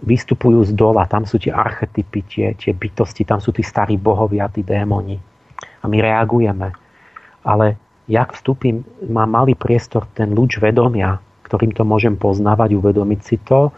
Vystupujú z dola, tam sú tie archetypy, tie, tie bytosti, tam sú tí starí bohovia, tí démoni. A my reagujeme. Ale jak vstúpim, má malý priestor ten lúč vedomia, ktorým to môžem poznávať, uvedomiť si to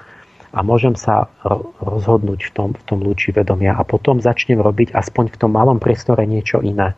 a môžem sa rozhodnúť v tom, v tom lúči vedomia a potom začnem robiť aspoň v tom malom priestore niečo iné.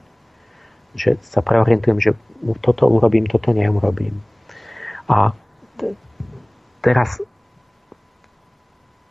Že sa preorientujem, že toto urobím, toto neurobím. A teraz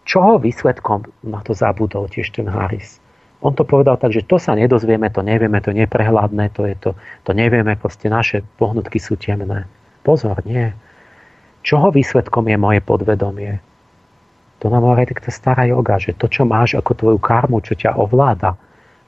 čoho výsledkom na to zabudol tiež ten Harris? On to povedal tak, že to sa nedozvieme, to nevieme, to je neprehľadné, to, je to, to nevieme, proste naše pohnutky sú temné. Pozor, nie. Čoho výsledkom je moje podvedomie? To nám hovorí tá stará yoga, že to, čo máš ako tvoju karmu, čo ťa ovláda,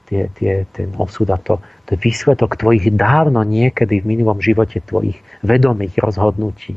tie, tie, ten osud a to, to je výsledok tvojich dávno niekedy v minulom živote tvojich vedomých rozhodnutí.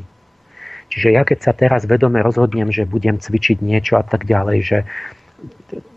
Čiže ja keď sa teraz vedome rozhodnem, že budem cvičiť niečo a tak ďalej, že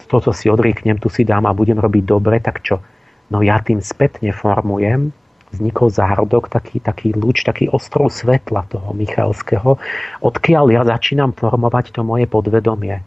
toto si odrieknem, tu si dám a budem robiť dobre, tak čo? No ja tým spätne formujem vznikol zárodok, taký, taký lúč, taký ostrov svetla toho Michalského, odkiaľ ja začínam formovať to moje podvedomie.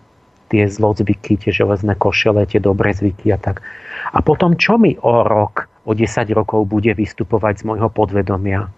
Tie zlozvyky, tie železné košele, tie dobré zvyky a tak. A potom čo mi o rok, o 10 rokov bude vystupovať z môjho podvedomia?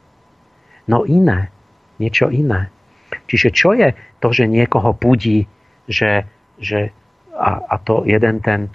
No iné. Niečo iné. Čiže čo je to, že niekoho pudí, že, že a, a to jeden ten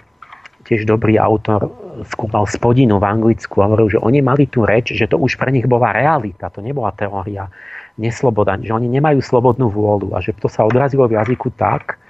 tiež dobrý autor skúmal spodinu v Anglicku a hovoril, že oni mali tú reč, že to už pre nich bola realita, to nebola teória, nesloboda, že oni nemajú slobodnú vôľu a že to sa odrazilo v jazyku tak,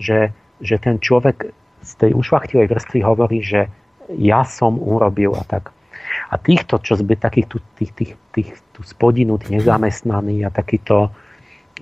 že, že ten človek z tej ušvachtilej vrstvy hovorí, že ja som urobil a tak. A týchto, čo zby, takých tých, tých, tých, tú spodinu, tých nezamestnaní a takýto,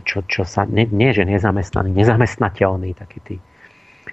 čo, čo sa, nie, nie že nezamestnaný, nezamestnateľný, taký tí,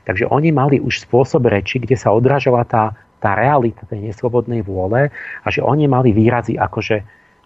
Takže oni mali už spôsob reči, kde sa odrážala tá, tá realita tej neslobodnej vôle a že oni mali výrazy ako, že,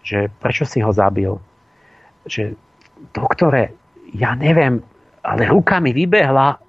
že prečo si ho zabil. Že doktore, ja neviem, ale rukami vybehla,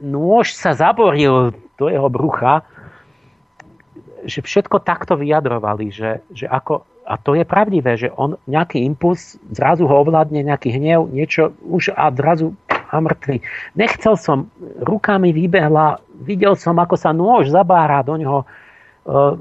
nôž sa zaboril do jeho brucha, že všetko takto vyjadrovali, že, že ako, a to je pravdivé, že on nejaký impuls, zrazu ho ovládne nejaký hnev, niečo už a zrazu a mŕtvy. Nechcel som, rukami vybehla, videl som, ako sa nôž zabára do ňoho. Eh,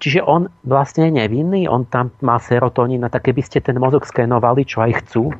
čiže on vlastne je nevinný, on tam má serotonín, a tak keby ste ten mozog skenovali, čo aj chcú,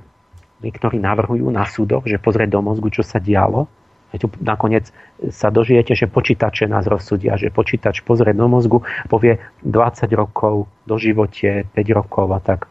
niektorí navrhujú na súdoch, že pozrieť do mozgu, čo sa dialo, nakoniec sa dožijete, že počítače nás rozsudia, že počítač pozrie do mozgu, povie 20 rokov do živote, 5 rokov a tak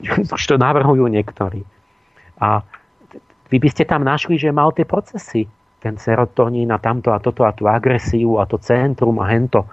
už to navrhujú niektorí. A vy by ste tam našli, že mal tie procesy. Ten serotonín a tamto a toto a tú agresiu a to centrum a hento.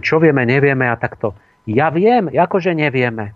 Čo vieme, nevieme a takto. Ja viem, akože nevieme.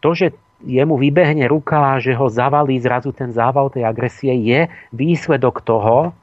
To, že jemu vybehne ruka že ho zavalí zrazu ten zával tej agresie, je výsledok toho,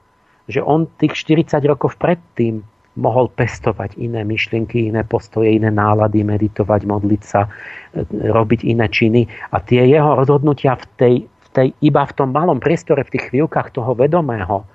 že on tých 40 rokov predtým mohol pestovať iné myšlienky, iné postoje, iné nálady, meditovať, modliť sa, e, robiť iné činy. A tie jeho rozhodnutia v tej, v tej, iba v tom malom priestore, v tých chvíľkach toho vedomého,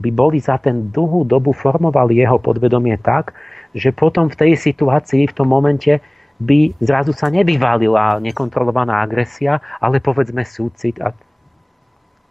by boli za ten dlhú dobu formovali jeho podvedomie tak, že potom v tej situácii, v tom momente by zrazu sa nevyvalila nekontrolovaná agresia, ale povedzme súcit. A...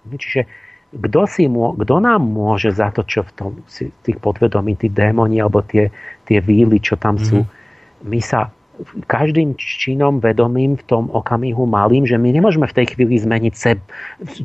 Čiže kto, si mô, kto nám môže za to, čo v tom, si, tých podvedomí, tí démoni alebo tie, tie víly, čo tam mm-hmm. sú. Mhm. My sa každým činom vedomým v tom okamihu malým, že my nemôžeme v tej chvíli zmeniť seb,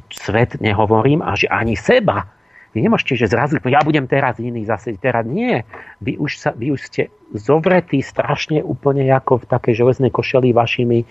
svet, nehovorím, a že ani seba. Vy nemôžete, že zrazu, ja budem teraz iný zase, teraz nie. Vy už, sa, vy už ste zovretí strašne úplne ako v takej železnej košeli vašimi,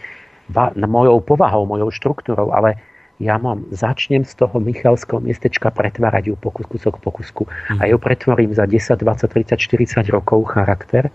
va, mojou povahou, mojou štruktúrou, ale ja mám, začnem z toho Michalského miestečka pretvárať ju po kusok po kusku mm. a ju pretvorím za 10, 20, 30, 40 rokov charakter.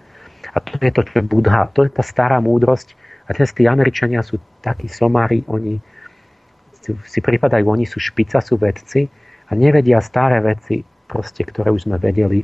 A to je to, čo je Budha, to je tá stará múdrosť. A teraz tí Američania sú takí somári, oni si, si pripadajú, oni sú špica, sú vedci a nevedia staré veci, proste, ktoré už sme vedeli,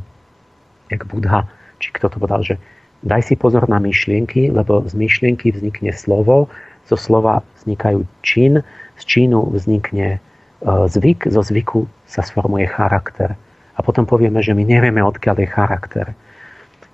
jak Budha, či kto to povedal, že daj si pozor na myšlienky, lebo z myšlienky vznikne slovo, zo slova vznikajú čin, z čínu vznikne e, zvyk, zo zvyku sa sformuje charakter. A potom povieme, že my nevieme, odkiaľ je charakter.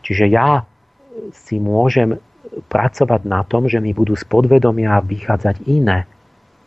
Čiže ja si môžem pracovať na tom, že mi budú z podvedomia vychádzať iné,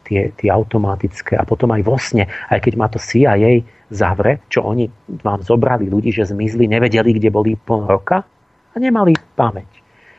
tie, tie automatické. A potom aj vo sne, aj keď ma to CIA zavre, čo oni vám zobrali ľudí, že zmizli, nevedeli, kde boli pol roka a nemali pamäť.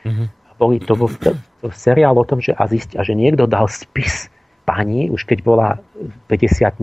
Mm-hmm. Boli to vo, to seriál o tom, že a zistia, že niekto dal spis pani, už keď bola 50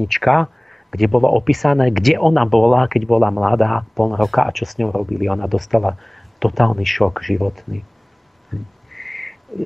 kde bolo opísané, kde ona bola, keď bola mladá, pol roka a čo s ňou robili. Ona dostala totálny šok životný.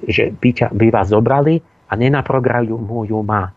Že by, ťa, by vás zobrali a nenaprogramujú ma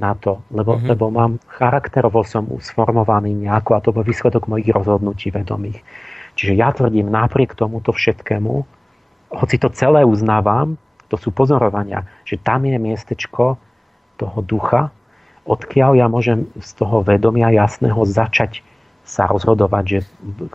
na to, lebo, mm-hmm. lebo mám charakterovo som sformovaný nejako a to bol výsledok mojich rozhodnutí vedomých. Čiže ja tvrdím napriek tomuto všetkému, hoci to celé uznávam, to sú pozorovania, že tam je miestečko toho ducha, odkiaľ ja môžem z toho vedomia jasného začať sa rozhodovať, že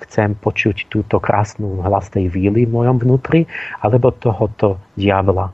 chcem počuť túto krásnu hlas tej víly v mojom vnútri, alebo tohoto diabla.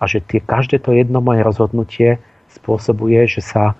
A že tie, každé to jedno moje rozhodnutie spôsobuje, že sa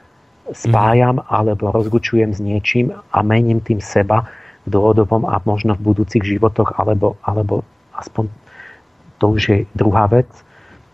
spájam alebo rozgučujem s niečím a mením tým seba v dlhodobom a možno v budúcich životoch, alebo, alebo aspoň to už je druhá vec,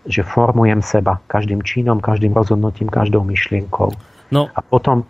že formujem seba každým činom, každým rozhodnutím, každou myšlienkou. No. A potom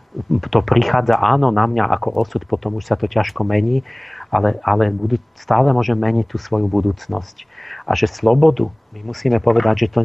to prichádza áno na mňa ako osud, potom už sa to ťažko mení, ale, ale budú, stále môžem meniť tú svoju budúcnosť. A že slobodu, my musíme povedať, že to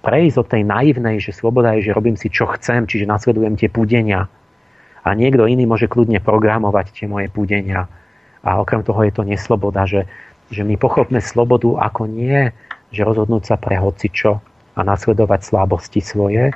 prejsť od tej naivnej, že sloboda je, že robím si čo chcem, čiže nasledujem tie púdenia. A niekto iný môže kľudne programovať tie moje púdenia. A okrem toho je to nesloboda, že, že my pochopme slobodu ako nie že rozhodnúť sa pre hocičo a nasledovať slabosti svoje,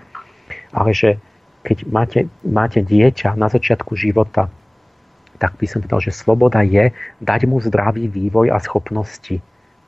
ale že keď máte, máte dieťa na začiatku života, tak by som povedal, že sloboda je dať mu zdravý vývoj a schopnosti,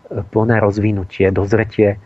plné rozvinutie, dozretie,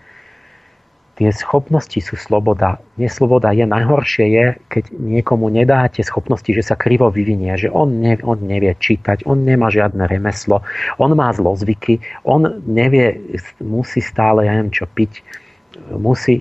tie schopnosti sú sloboda. Nesloboda je, najhoršie je, keď niekomu nedáte schopnosti, že sa krivo vyvinie, že on, ne, on nevie čítať, on nemá žiadne remeslo, on má zlozvyky, on nevie, musí stále, ja neviem čo, piť, musí...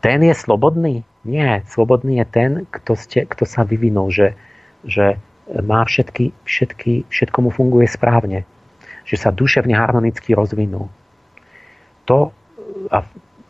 Ten je slobodný? Nie, slobodný je ten, kto, ste, kto sa vyvinul, že, že má všetky, všetky, všetko mu funguje správne. Že sa duševne harmonicky rozvinul. To a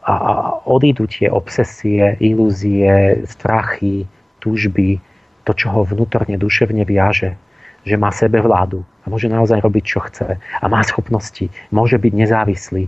a odídu tie obsesie, ilúzie, strachy, túžby, to, čo ho vnútorne, duševne viaže, že má sebe vládu a môže naozaj robiť, čo chce a má schopnosti, môže byť nezávislý.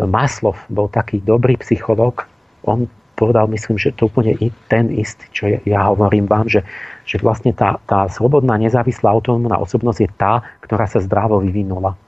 Maslov bol taký dobrý psycholog, on povedal, myslím, že to úplne ten istý, čo ja hovorím vám, že, že vlastne tá, tá slobodná, nezávislá, autonómna osobnosť je tá, ktorá sa zdravo vyvinula.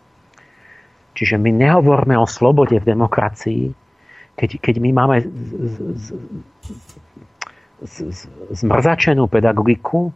Čiže my nehovoríme o slobode v demokracii, keď, keď my máme z, z, z, z, zmrzačenú pedagogiku,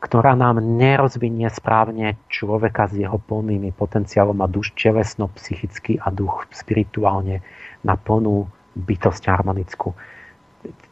ktorá nám nerozvinie správne človeka s jeho plnými potenciálom a duš telesno, psychicky a duch spirituálne na plnú bytosť harmonickú.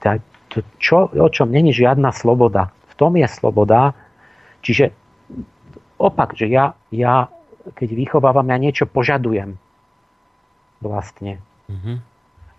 To, čo, o čom není žiadna sloboda. V tom je sloboda. Čiže opak, že ja, ja keď vychovávam, ja niečo požadujem vlastne. Mm-hmm.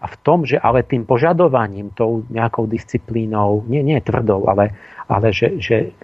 A v tom, že ale tým požadovaním, tou nejakou disciplínou, nie, nie tvrdou, ale, ale že, že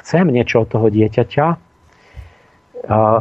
chcem niečo od toho dieťaťa, uh,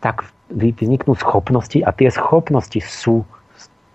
tak vzniknú schopnosti a tie schopnosti sú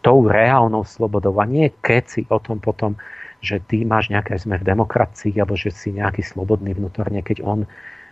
tou reálnou slobodou a nie keci o tom potom, že ty máš nejaké, sme v demokracii, alebo že si nejaký slobodný vnútorne, keď on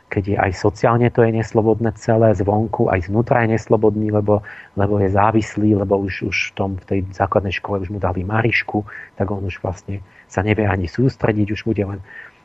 keď je aj sociálne to je neslobodné celé, zvonku, aj znútra je neslobodný, lebo, lebo je závislý, lebo už, už v, tom, v tej základnej škole už mu dali marišku, tak on už vlastne sa nevie ani sústrediť, už bude len...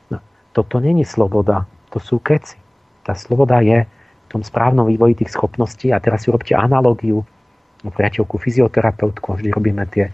No, toto není sloboda, to sú keci. Tá sloboda je v tom správnom vývoji tých schopností a teraz si robte analogiu, no, priateľku, fyzioterapeutku, vždy robíme tie...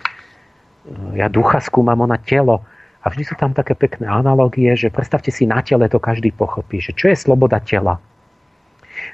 Ja ducha skúmam, ona telo, a vždy sú tam také pekné analogie, že predstavte si na tele to každý pochopí, že čo je sloboda tela.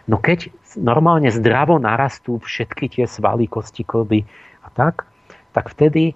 No keď normálne zdravo narastú všetky tie svaly, kosti, klby a tak, tak vtedy e,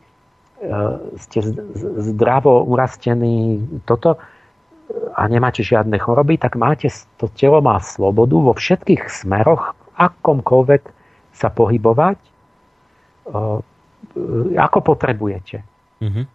ste zdravo urastení toto a nemáte žiadne choroby, tak máte, to telo má slobodu vo všetkých smeroch, akomkoľvek sa pohybovať, ako potrebujete. Mm-hmm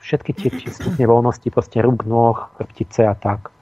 všetky tie, tie stupne voľnosti, proste rúk, noh, chrbtice a tak.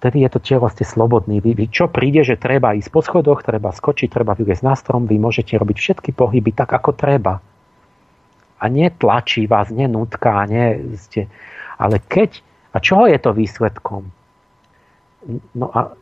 vtedy je to telo ste slobodný. Vy, vy, čo príde, že treba ísť po schodoch, treba skočiť, treba vyliezť na strom, vy môžete robiť všetky pohyby tak, ako treba. A netlačí vás, nenútka, nie ste... Ale keď... A čoho je to výsledkom? No a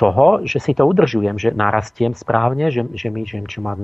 toho, že si to udržujem, že narastiem správne, že, že my, že, čo ma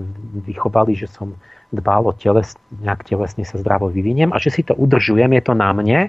vychovali, že som dbal o teles, nejak telesne sa zdravo vyviniem a že si to udržujem, je to na mne,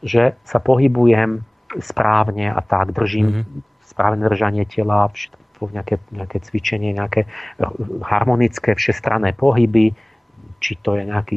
že sa pohybujem správne a tak, držím mm-hmm. správne držanie tela, všetko, nejaké, nejaké cvičenie, nejaké harmonické všestranné pohyby, či to je nejaký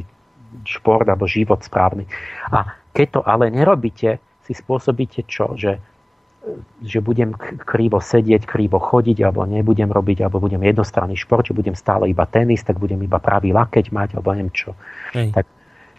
šport alebo život správny. A keď to ale nerobíte, si spôsobíte čo? Že že budem krivo sedieť, krivo chodiť, alebo nebudem robiť, alebo budem jednostranný šport, že budem stále iba tenis, tak budem iba pravý lakeť mať, alebo neviem čo. Tak,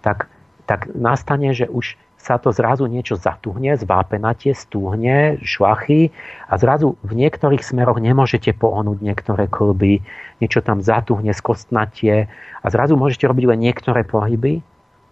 tak, tak nastane, že už sa to zrazu niečo zatuhne, zvápenatie, stúhne, šlachy a zrazu v niektorých smeroch nemôžete pohnúť niektoré klby, niečo tam zatuhne, skostnatie a zrazu môžete robiť len niektoré pohyby,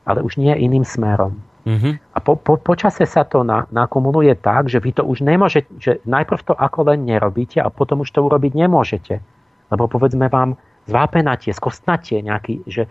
ale už nie iným smerom. Uh-huh. A po, po, počase sa to na, nakumuluje tak, že vy to už nemôžete, že najprv to ako len nerobíte a potom už to urobiť nemôžete. Lebo povedzme vám zvápenatie, skostnatie nejaký, že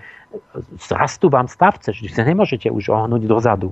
zrastú vám stavce, že sa nemôžete už ohnúť dozadu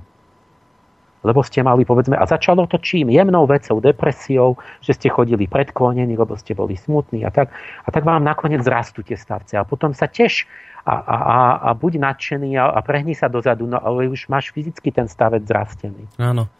lebo ste mali, povedzme, a začalo to čím? Jemnou vecou, depresiou, že ste chodili predklonení, lebo ste boli smutní a tak. A tak vám nakoniec zrastú tie stavce. A potom sa tiež a, a, a, buď nadšený a, a prehni sa dozadu, no ale už máš fyzicky ten stavec zrastený. Áno.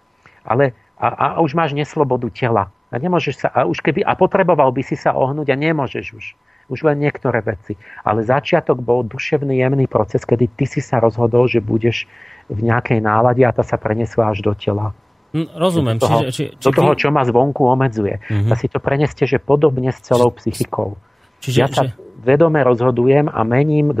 Ale a, a už máš neslobodu tela. A nemôžeš sa, a už keby, a potreboval by si sa ohnúť a nemôžeš už. Už len niektoré veci. Ale začiatok bol duševný, jemný proces, kedy ty si sa rozhodol, že budeš v nejakej nálade a tá sa prenesla až do tela. Hm, rozumiem. Do toho, či, či, či do toho čo ma zvonku omedzuje. Uh-huh. A si to preneste, že podobne s celou psychikou. Čiže, ja sa či... vedome rozhodujem a mením k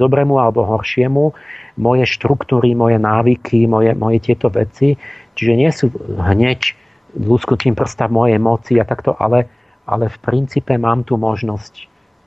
dobrému alebo horšiemu moje štruktúry, moje návyky, moje, moje tieto veci. Čiže nie sú hneď lusknutím prsta v mojej moci a takto, ale, ale v princípe mám tu možnosť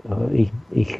uh, ich, ich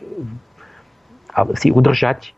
si udržať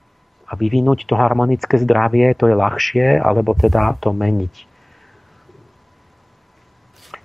a vyvinúť to harmonické zdravie, to je ľahšie, alebo teda to meniť.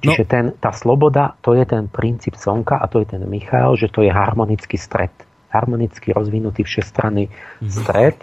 Čiže no. ten, tá sloboda, to je ten princíp slnka a to je ten Michal, že to je harmonický stred. Harmonicky rozvinutý všestranný mm-hmm. stred,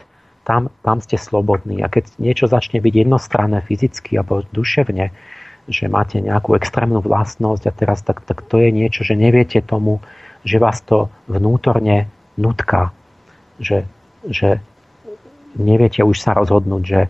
tam, tam ste slobodní. A keď niečo začne byť jednostranné fyzicky alebo duševne, že máte nejakú extrémnu vlastnosť a teraz tak, tak to je niečo, že neviete tomu, že vás to vnútorne nutká. Že, že neviete už sa rozhodnúť, že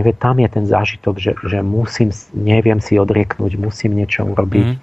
nevie, tam je ten zážitok, že, že musím, neviem si odrieknúť, musím niečo urobiť, mm.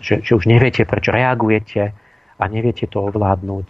že, že už neviete, prečo reagujete a neviete to ovládnuť.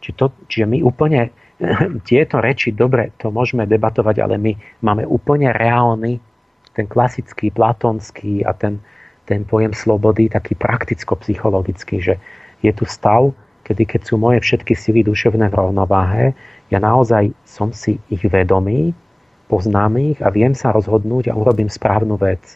Či to, čiže my úplne tieto reči, dobre, to môžeme debatovať, ale my máme úplne reálny, ten klasický, platonský a ten, ten pojem slobody, taký prakticko-psychologický, že je tu stav, kedy keď sú moje všetky sily duševné v rovnováhe, ja naozaj som si ich vedomý, poznám ich a viem sa rozhodnúť a urobím správnu vec.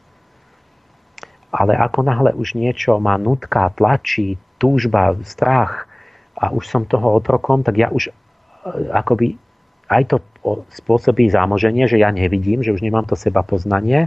Ale ako náhle už niečo má nutka, tlačí, túžba, strach a už som toho otrokom, tak ja už e, akoby aj to spôsobí zámoženie, že ja nevidím, že už nemám to seba poznanie,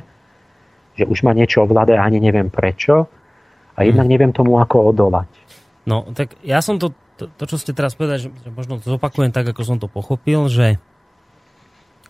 že už ma niečo ovláda a ani neviem prečo a jednak hmm. neviem tomu, ako odolať. No, tak ja som to to, to čo ste teraz povedali, že, že možno to zopakujem tak, ako som to pochopil, že,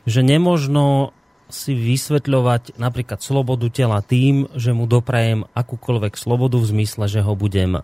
že nemožno si vysvetľovať napríklad slobodu tela tým, že mu doprajem akúkoľvek slobodu v zmysle, že ho budem e,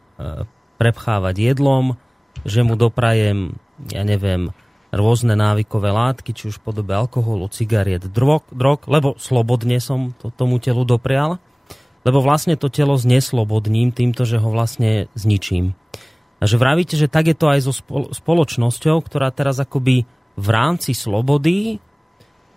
prepchávať jedlom, že mu doprajem, ja neviem, rôzne návykové látky, či už v podobe alkoholu, cigariet, drog, drog, lebo slobodne som to tomu telu doprial, lebo vlastne to telo zneslobodním týmto, že ho vlastne zničím. A že vravíte, že tak je to aj so spoločnosťou, ktorá teraz akoby v rámci slobody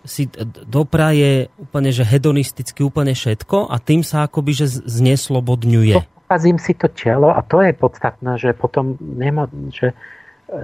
si dopraje úplne, že hedonisticky úplne všetko a tým sa akoby, že zneslobodňuje. Pokazím si to telo a to je podstatné, že potom nemá, že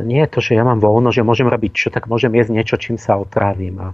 nie je to, že ja mám voľno, že môžem robiť čo, tak môžem jesť niečo, čím sa otrávim a,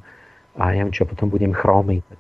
a neviem čo, potom budem chromy. Tak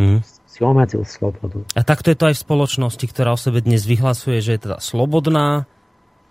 mm. si omedzil slobodu. A takto je to aj v spoločnosti, ktorá o sebe dnes vyhlasuje, že je teda slobodná,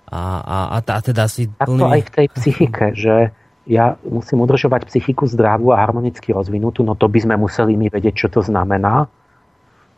a, a, a, a teda si plný... to aj v tej psychike, že ja musím udržovať psychiku zdravú a harmonicky rozvinutú, no to by sme museli my vedieť, čo to znamená.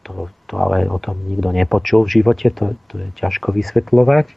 to, to ale o tom nikto nepočul v živote, to, to je ťažko vysvetľovať.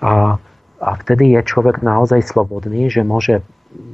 A, a vtedy je človek naozaj slobodný, že môže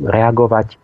reagovať, e,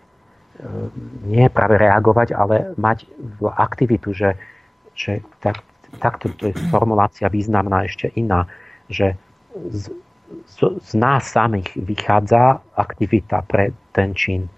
nie práve reagovať, ale mať aktivitu, že, že tak, takto to je formulácia významná ešte iná, že z, z, nás samých vychádza aktivita pre ten čin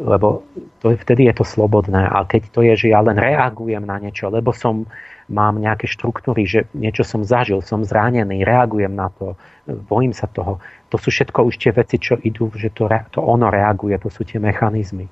lebo to, vtedy je to slobodné. A keď to je, že ja len reagujem na niečo, lebo som, mám nejaké štruktúry, že niečo som zažil, som zranený, reagujem na to, bojím sa toho. To sú všetko už tie veci, čo idú, že to, to ono reaguje, to sú tie mechanizmy.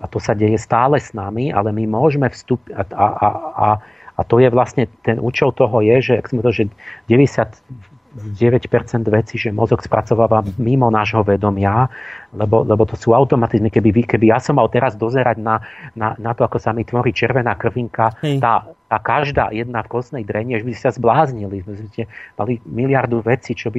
A to sa deje stále s nami, ale my môžeme vstúpiť a, a, a, a to je vlastne, ten účel toho je, že, ak sme to, že 90 9% vecí, že mozog spracováva mimo nášho vedomia, lebo, lebo to sú automatizmy. Keby, keby ja som mal teraz dozerať na, na, na to, ako sa mi tvorí červená krvinka, tá, tá každá jedna v kostnej drenie, že by sa zbláznili. Ste mali miliardu vecí, čo by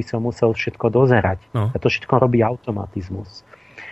som musel všetko dozerať. No. A to všetko robí automatizmus.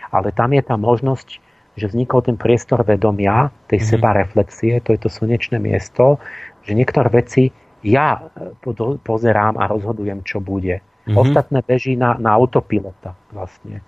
Ale tam je tá možnosť, že vznikol ten priestor vedomia, tej mm-hmm. seba reflexie, to je to slnečné miesto, že niektoré veci ja e, pozerám a rozhodujem, čo bude. Mm-hmm. Ostatné beží na, na autopilota vlastne.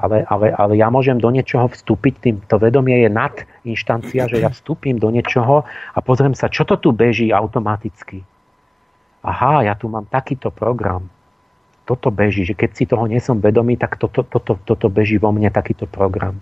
Ale, ale, ale ja môžem do niečoho vstúpiť, tým, to vedomie je nad inštancia, že ja vstúpim do niečoho a pozriem sa, čo to tu beží automaticky. Aha, ja tu mám takýto program. Toto beží, že keď si toho nie som vedomý, tak toto, toto, toto beží vo mne takýto program.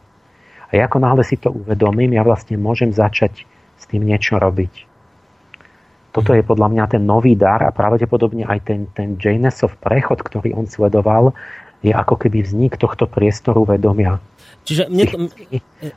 A ako náhle si to uvedomím, ja vlastne môžem začať s tým niečo robiť. Toto je podľa mňa ten nový dar a pravdepodobne aj ten, ten Janesov prechod, ktorý on sledoval, je ako keby vznik tohto priestoru vedomia. Čiže mne to...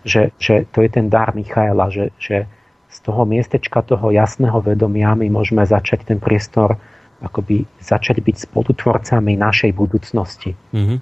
že, že to je ten dar Michaela, že, že z toho miestečka toho jasného vedomia my môžeme začať ten priestor akoby začať byť spolutvorcami našej budúcnosti. Mm-hmm.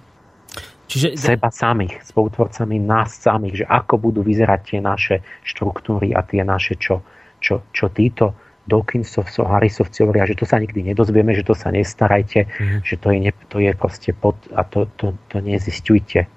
Čiže... Seba samých, spolutvorcami nás samých, že ako budú vyzerať tie naše štruktúry a tie naše, čo, čo, čo títo Dawkinsovcov, Harrisovci hovoria, že to sa nikdy nedozvieme, že to sa nestarajte, mm. že to je, ne, to je proste pod, a to, to, to nezistujte.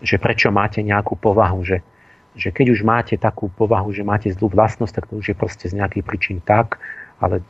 Že prečo máte nejakú povahu, že, že keď už máte takú povahu, že máte zlú vlastnosť, tak to už je proste z nejakých príčin tak, ale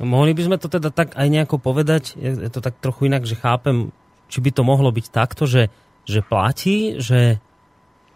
Mohli by sme to teda tak aj nejako povedať, je to tak trochu inak, že chápem, či by to mohlo byť takto, že, že platí, že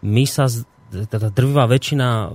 my sa, teda drvivá väčšina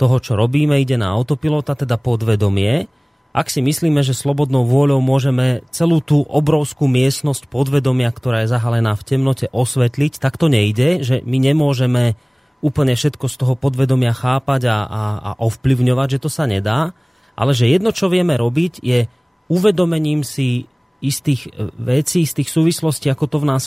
toho, čo robíme, ide na autopilota, teda podvedomie. Ak si myslíme, že slobodnou vôľou môžeme celú tú obrovskú miestnosť podvedomia, ktorá je zahalená v temnote, osvetliť, tak to nejde, že my nemôžeme úplne všetko z toho podvedomia chápať a, a, a ovplyvňovať, že to sa nedá, ale že jedno, čo vieme robiť, je uvedomením si istých vecí, z tých súvislostí, ako to v nás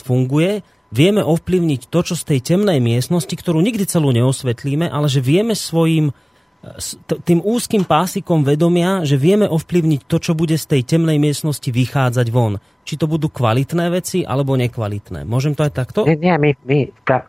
funguje, vieme ovplyvniť to, čo z tej temnej miestnosti, ktorú nikdy celú neosvetlíme, ale že vieme svojim tým úzkým pásikom vedomia, že vieme ovplyvniť to, čo bude z tej temnej miestnosti vychádzať von. Či to budú kvalitné veci, alebo nekvalitné. Môžem to aj takto? Nie, nie my, my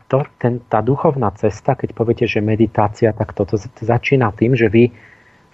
to, ten, tá duchovná cesta, keď poviete, že meditácia, tak toto to, to začína tým, že vy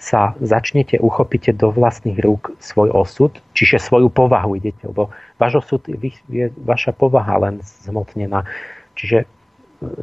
sa začnete, uchopíte do vlastných rúk svoj osud, čiže svoju povahu idete, lebo váš osud je vaša povaha len zmotnená. Čiže e,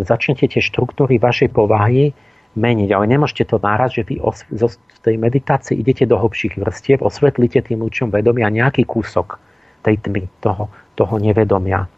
začnete tie štruktúry vašej povahy meniť, ale nemôžete to náraz, že vy zo tej meditácii idete do hlbších vrstiev, osvetlíte tým lúčom vedomia nejaký kúsok tej tmy, toho, toho nevedomia.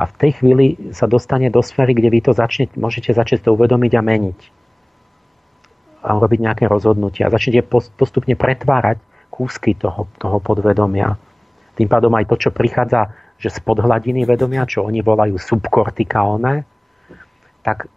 A v tej chvíli sa dostane do sféry, kde vy to začnete, môžete začať to uvedomiť a meniť robiť nejaké rozhodnutia. Začnete postupne pretvárať kúsky toho, toho podvedomia. Tým pádom aj to, čo prichádza že spod hladiny vedomia, čo oni volajú subkortikálne, tak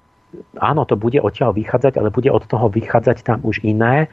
áno, to bude odtiaľ vychádzať, ale bude od toho vychádzať tam už iné,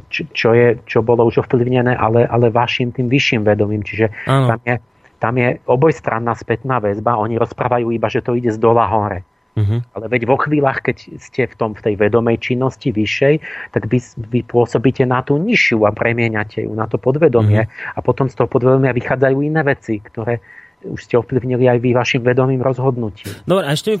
čo, je, čo bolo už ovplyvnené, ale, ale vašim tým vyšším vedomím. Čiže tam je, tam je obojstranná spätná väzba. Oni rozprávajú iba, že to ide z dola hore. Uh-huh. Ale veď vo chvíľach, keď ste v, tom, v tej vedomej činnosti vyššej, tak vy, vy pôsobíte na tú nižšiu a premieňate ju na to podvedomie. Uh-huh. A potom z toho podvedomia vychádzajú iné veci, ktoré už ste ovplyvnili aj vy vašim vedomým rozhodnutím. Dobre, a ešte mi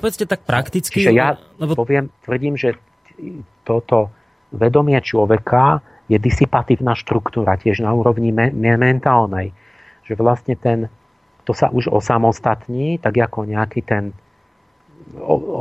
povedzte tak prakticky. Čiže ja lebo... poviem, tvrdím, že toto vedomie človeka je disipatívna štruktúra, tiež na úrovni me- mentálnej. Že vlastne ten, to sa už osamostatní, tak ako nejaký ten o, o,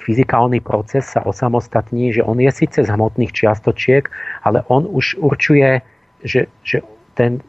fyzikálny proces sa osamostatní, že on je síce z hmotných čiastočiek, ale on už určuje, že, že ten,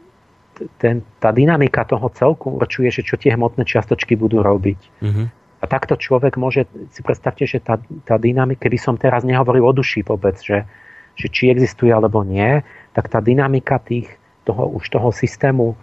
ten, tá dynamika toho celku určuje, že čo tie hmotné čiastočky budú robiť. Mm-hmm. A takto človek môže, si predstavte, že tá, tá dynamika, keby som teraz nehovoril o duši vôbec, že, že či existuje alebo nie, tak tá dynamika tých, toho, už toho systému e,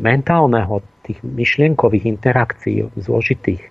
mentálneho, tých myšlienkových interakcií zložitých,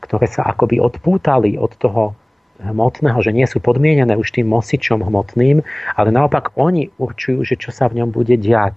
ktoré sa akoby odpútali od toho hmotného, že nie sú podmienené už tým nosičom hmotným, ale naopak oni určujú, že čo sa v ňom bude diať.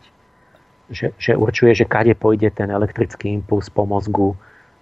Že, že určuje, že kade pôjde ten elektrický impuls po mozgu.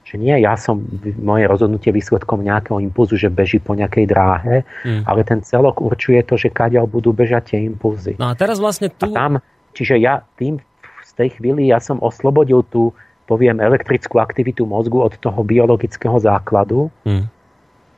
Že nie ja som moje rozhodnutie výsledkom nejakého impulzu, že beží po nejakej dráhe, mm. ale ten celok určuje to, že kade budú bežať tie impulzy. No a teraz vlastne tu... A tam, čiže ja tým z tej chvíli ja som oslobodil tú poviem, elektrickú aktivitu mozgu od toho biologického základu. Hmm.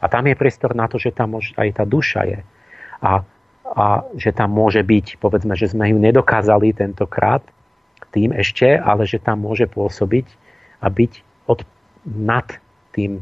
A tam je priestor na to, že tam aj tá duša je. A, a že tam môže byť, povedzme, že sme ju nedokázali tentokrát tým ešte, ale že tam môže pôsobiť a byť od, nad tým,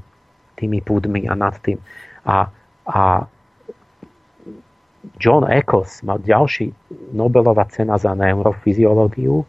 tými púdmi a nad tým. A, a John Eccles mal ďalší Nobelová cena za neurofyziológiu,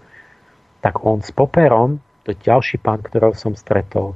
tak on s Popperom to je ďalší pán, ktorého som stretol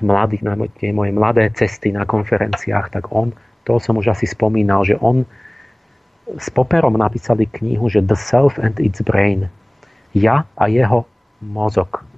v mladých, na tie moje mladé cesty na konferenciách, tak on, to som už asi spomínal, že on s Popperom napísali knihu, že The Self and its Brain. Ja a jeho mozog.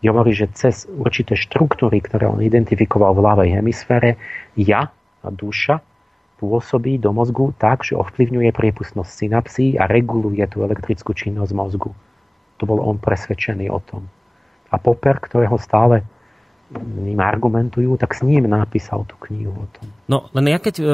Hovorí, že cez určité štruktúry, ktoré on identifikoval v ľavej hemisfére, ja a duša pôsobí do mozgu tak, že ovplyvňuje priepustnosť synapsí a reguluje tú elektrickú činnosť mozgu. To bol on presvedčený o tom. A Popper, ktorého stále ním argumentujú, tak s ním napísal tú knihu o tom. No, len ja keď e,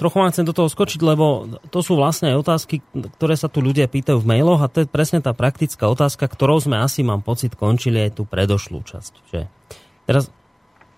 trochu vám chcem do toho skočiť, lebo to sú vlastne aj otázky, ktoré sa tu ľudia pýtajú v mailoch a to je presne tá praktická otázka, ktorou sme asi, mám pocit, končili aj tú predošlú časť. Že? Teraz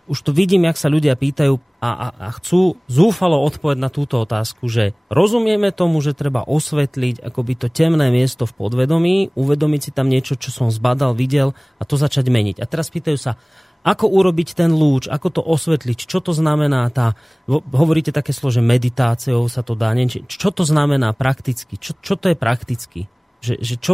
už to vidím, jak sa ľudia pýtajú a, a, a chcú zúfalo odpovedť na túto otázku, že rozumieme tomu, že treba osvetliť akoby to temné miesto v podvedomí, uvedomiť si tam niečo, čo som zbadal, videl a to začať meniť. A teraz pýtajú sa, ako urobiť ten lúč, ako to osvetliť, čo to znamená tá, hovoríte také slovo, že meditáciou sa to dá, neviem, čo to znamená prakticky, čo, čo to je prakticky? Že, že čo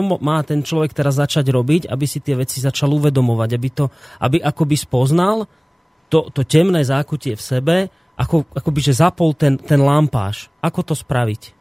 má ten človek teraz začať robiť, aby si tie veci začal uvedomovať, aby to, aby akoby spoznal, to, to temné zákutie v sebe, ako, by že zapol ten, ten lampáš. Ako to spraviť?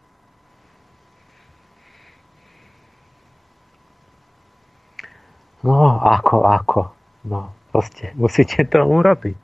No, ako, ako. No, proste musíte to urobiť.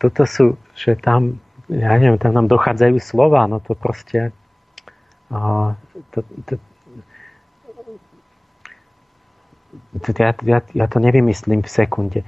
Toto sú, že tam, ja neviem, tam nám dochádzajú slova, no to proste uh, to, to, to, ja, ja, ja to nevymyslím v sekunde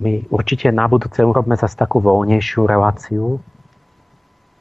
my určite na budúce urobme zase takú voľnejšiu reláciu.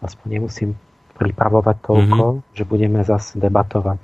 Aspoň nemusím pripravovať toľko, mm-hmm. že budeme zase debatovať.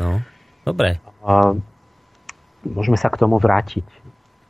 No, dobre. A môžeme sa k tomu vrátiť.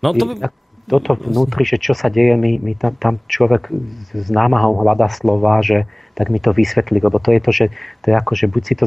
No, to by... Toto vnútri, že čo sa deje, mi, mi tam, tam človek s námahou hľadá slova, že tak mi to vysvetlí, lebo to je to, že to je ako, že buď si to,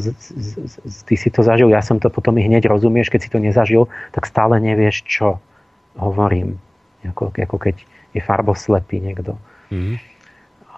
ty si to zažil, ja som to potom i hneď rozumieš, keď si to nezažil, tak stále nevieš, čo hovorím ako, ako keď je farboslepý niekto. Mm.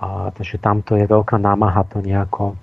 A, takže tamto je veľká námaha to nejako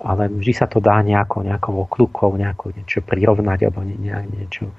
ale vždy sa to dá nejako, nejakou okľukou nejako niečo prirovnať alebo ne, ne, niečo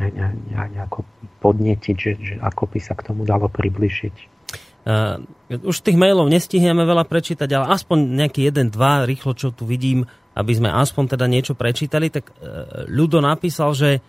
ne, ne, ne, nejako podnetiť, že, že ako by sa k tomu dalo približiť. Uh, už tých mailov nestihneme veľa prečítať, ale aspoň nejaký jeden, dva rýchlo, čo tu vidím, aby sme aspoň teda niečo prečítali, tak uh, Ľudo napísal, že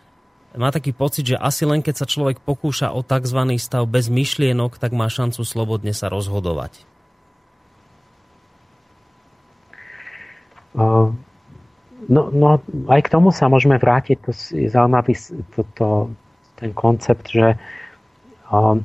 má taký pocit, že asi len keď sa človek pokúša o tzv. stav bez myšlienok, tak má šancu slobodne sa rozhodovať. Uh, no, no, aj k tomu sa môžeme vrátiť. To je zaujímavý to, to, ten koncept, že uh,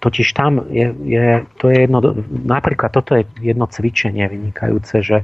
totiž tam je, je, to je jedno, napríklad toto je jedno cvičenie vynikajúce, že,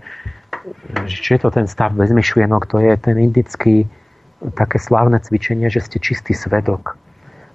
že čo je to ten stav bez myšlienok, to je ten indický také slávne cvičenie, že ste čistý svedok.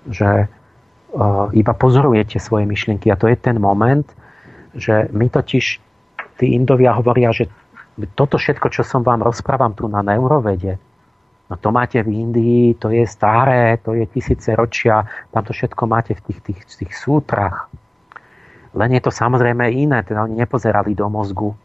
Že uh, iba pozorujete svoje myšlienky a to je ten moment, že my totiž, tí Indovia hovoria, že toto všetko, čo som vám rozprávam tu na neurovede, No to máte v Indii, to je staré, to je tisíce ročia, tam to všetko máte v tých, tých, tých sútrach. Len je to samozrejme iné, teda oni nepozerali do mozgu.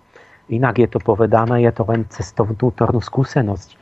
Inak je to povedané, je to len cez tú vnútornú skúsenosť.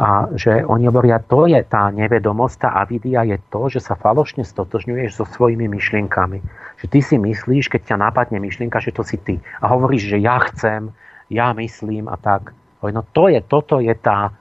A že oni hovoria, to je tá nevedomosť, tá avidia je to, že sa falošne stotožňuješ so svojimi myšlienkami. Že ty si myslíš, keď ťa napadne myšlienka, že to si ty. A hovoríš, že ja chcem, ja myslím a tak. No to je, toto je tá,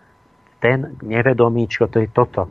ten nevedomý, čo to je toto.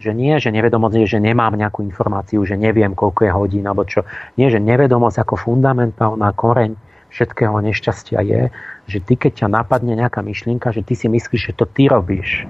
Že nie, že nevedomosť je, že nemám nejakú informáciu, že neviem, koľko je hodín, alebo čo. Nie, že nevedomosť ako fundamentálna koreň všetkého nešťastia je, že ty, keď ťa napadne nejaká myšlienka, že ty si myslíš, že to ty robíš.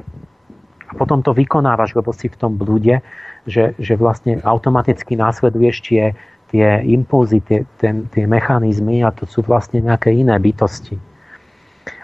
A potom to vykonávaš, lebo si v tom blúde, že, že vlastne automaticky následuješ tie, tie impulzy, tie, ten, tie mechanizmy a to sú vlastne nejaké iné bytosti.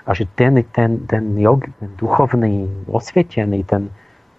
A že ten, ten, ten, jog, ten duchovný, osvietený, ten,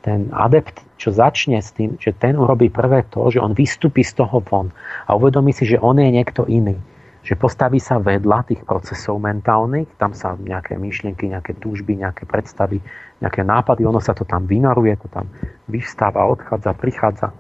ten adept, čo začne s tým, že ten urobí prvé to, že on vystúpi z toho von a uvedomí si, že on je niekto iný že postaví sa vedľa tých procesov mentálnych, tam sa nejaké myšlienky, nejaké túžby, nejaké predstavy, nejaké nápady, ono sa to tam vynoruje, to tam vyvstáva, odchádza, prichádza.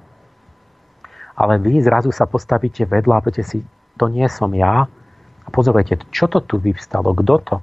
Ale vy zrazu sa postavíte vedľa a poviete si, to nie som ja. A pozorujete, čo to tu vyvstalo, kto to,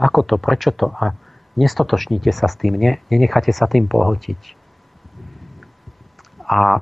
ako to, prečo to. A nestotočníte sa s tým, ne, nenecháte sa tým pohotiť. A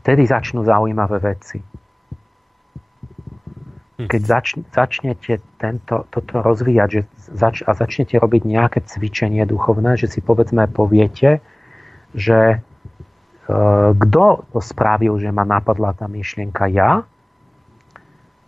vtedy začnú zaujímavé veci. Keď zač, začnete tento, toto rozvíjať že zač, a začnete robiť nejaké cvičenie duchovné, že si povedzme poviete, že e, kto to spravil, že ma napadla tá myšlienka ja,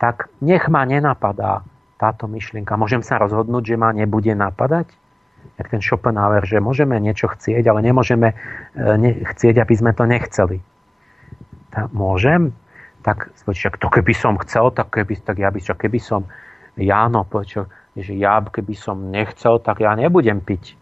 tak nech ma nenapadá táto myšlienka. Môžem sa rozhodnúť, že ma nebude napadať? Jak ten Schopenhauer, že môžeme niečo chcieť, ale nemôžeme e, ne, chcieť, aby sme to nechceli. Tá, môžem? Tak však to keby som chcel, tak, keby, tak ja by, čo keby som, Jáno, počo, že ja keby som nechcel, tak ja nebudem piť.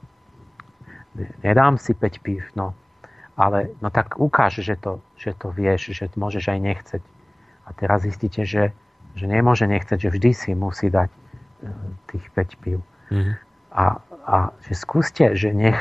Nedám si 5 pív, no. Ale no tak ukáž, že to, že to vieš, že môžeš aj nechceť. A teraz zistíte, že, že nemôže nechceť, že vždy si musí dať e, tých 5 pív. Mm-hmm. A, a že skúste, že nech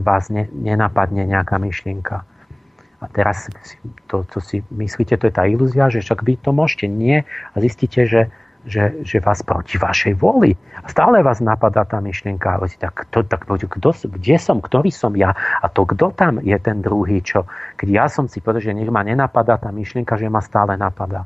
vás ne, nenapadne nejaká myšlienka a teraz to, to si myslíte, to je tá ilúzia, že však vy to môžete. Nie. A zistíte, že, že, že vás proti vašej voli. A stále vás napadá tá myšlienka. Tak, to, tak kto, kde som, ktorý som ja? A to kto tam je ten druhý, čo? Keď ja som si povedal, že nech ma nenapadá tá myšlienka, že ma stále napadá.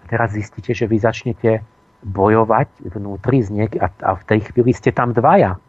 A teraz zistíte, že vy začnete bojovať vnútri z niek- a, a v tej chvíli ste tam dvaja.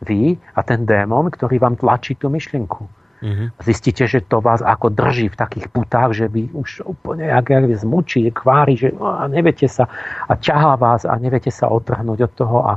Vy a ten démon, ktorý vám tlačí tú myšlienku. Mm-hmm. Zistíte, že to vás ako drží v takých putách, že vy už úplne jak, jak zmučí, kvári, že no, a neviete sa a ťahá vás a neviete sa otrhnúť od toho a,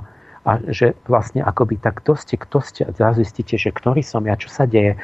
a že vlastne akoby tak kto ste, kto ste zistíte, že ktorý som ja, čo sa deje,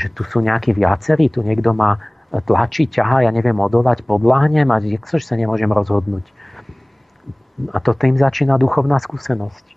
že tu sú nejakí viacerí, tu niekto má tlačí, ťahá, ja neviem odolať, podláhnem a sa nemôžem rozhodnúť. A to tým začína duchovná skúsenosť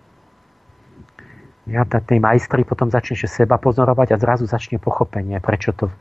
ja, tí majstri potom začne že seba pozorovať a zrazu začne pochopenie, prečo to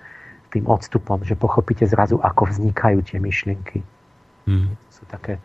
tým odstupom, že pochopíte zrazu, ako vznikajú tie myšlienky. Mm. Sú také,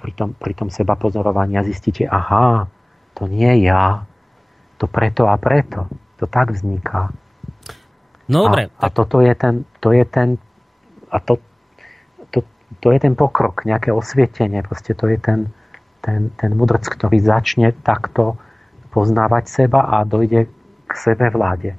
pri tom, pri tom seba pozorovania zistíte, aha, to nie ja, to preto a preto. To tak vzniká. No dobre. A, a toto je ten, to je ten, a to, to, to je ten pokrok, nejaké osvietenie, proste to je ten, ten, ten mudrc, ktorý začne takto poznávať seba a dojde k sebe vláde.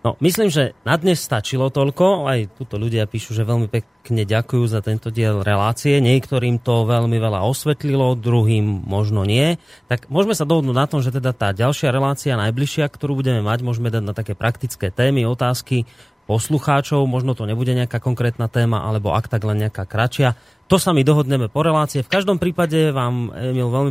No, myslím, že na dnes stačilo toľko. Aj tuto ľudia píšu, že veľmi pekne ďakujú za tento diel relácie. Niektorým to veľmi veľa osvetlilo, druhým možno nie. Tak môžeme sa dohodnúť na tom, že teda tá ďalšia relácia, najbližšia, ktorú budeme mať, môžeme dať na také praktické témy, otázky poslucháčov. Možno to nebude nejaká konkrétna téma, alebo ak tak len nejaká kratšia. To sa mi dohodneme po relácie. V každom prípade vám, Emil, veľmi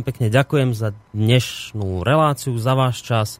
pekne ďakujem za dnešnú reláciu, za váš čas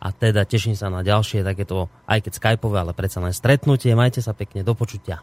a teda teším sa na ďalšie takéto, aj keď skypové, ale predsa len stretnutie. Majte sa pekne, do počutia.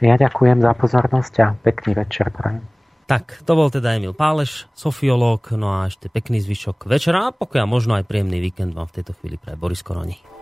Ja ďakujem za pozornosť a pekný večer prajem. Tak, to bol teda Emil Páleš, sofiológ, no a ešte pekný zvyšok večera a pokiaľ možno aj príjemný víkend vám v tejto chvíli pre Boris Koroni.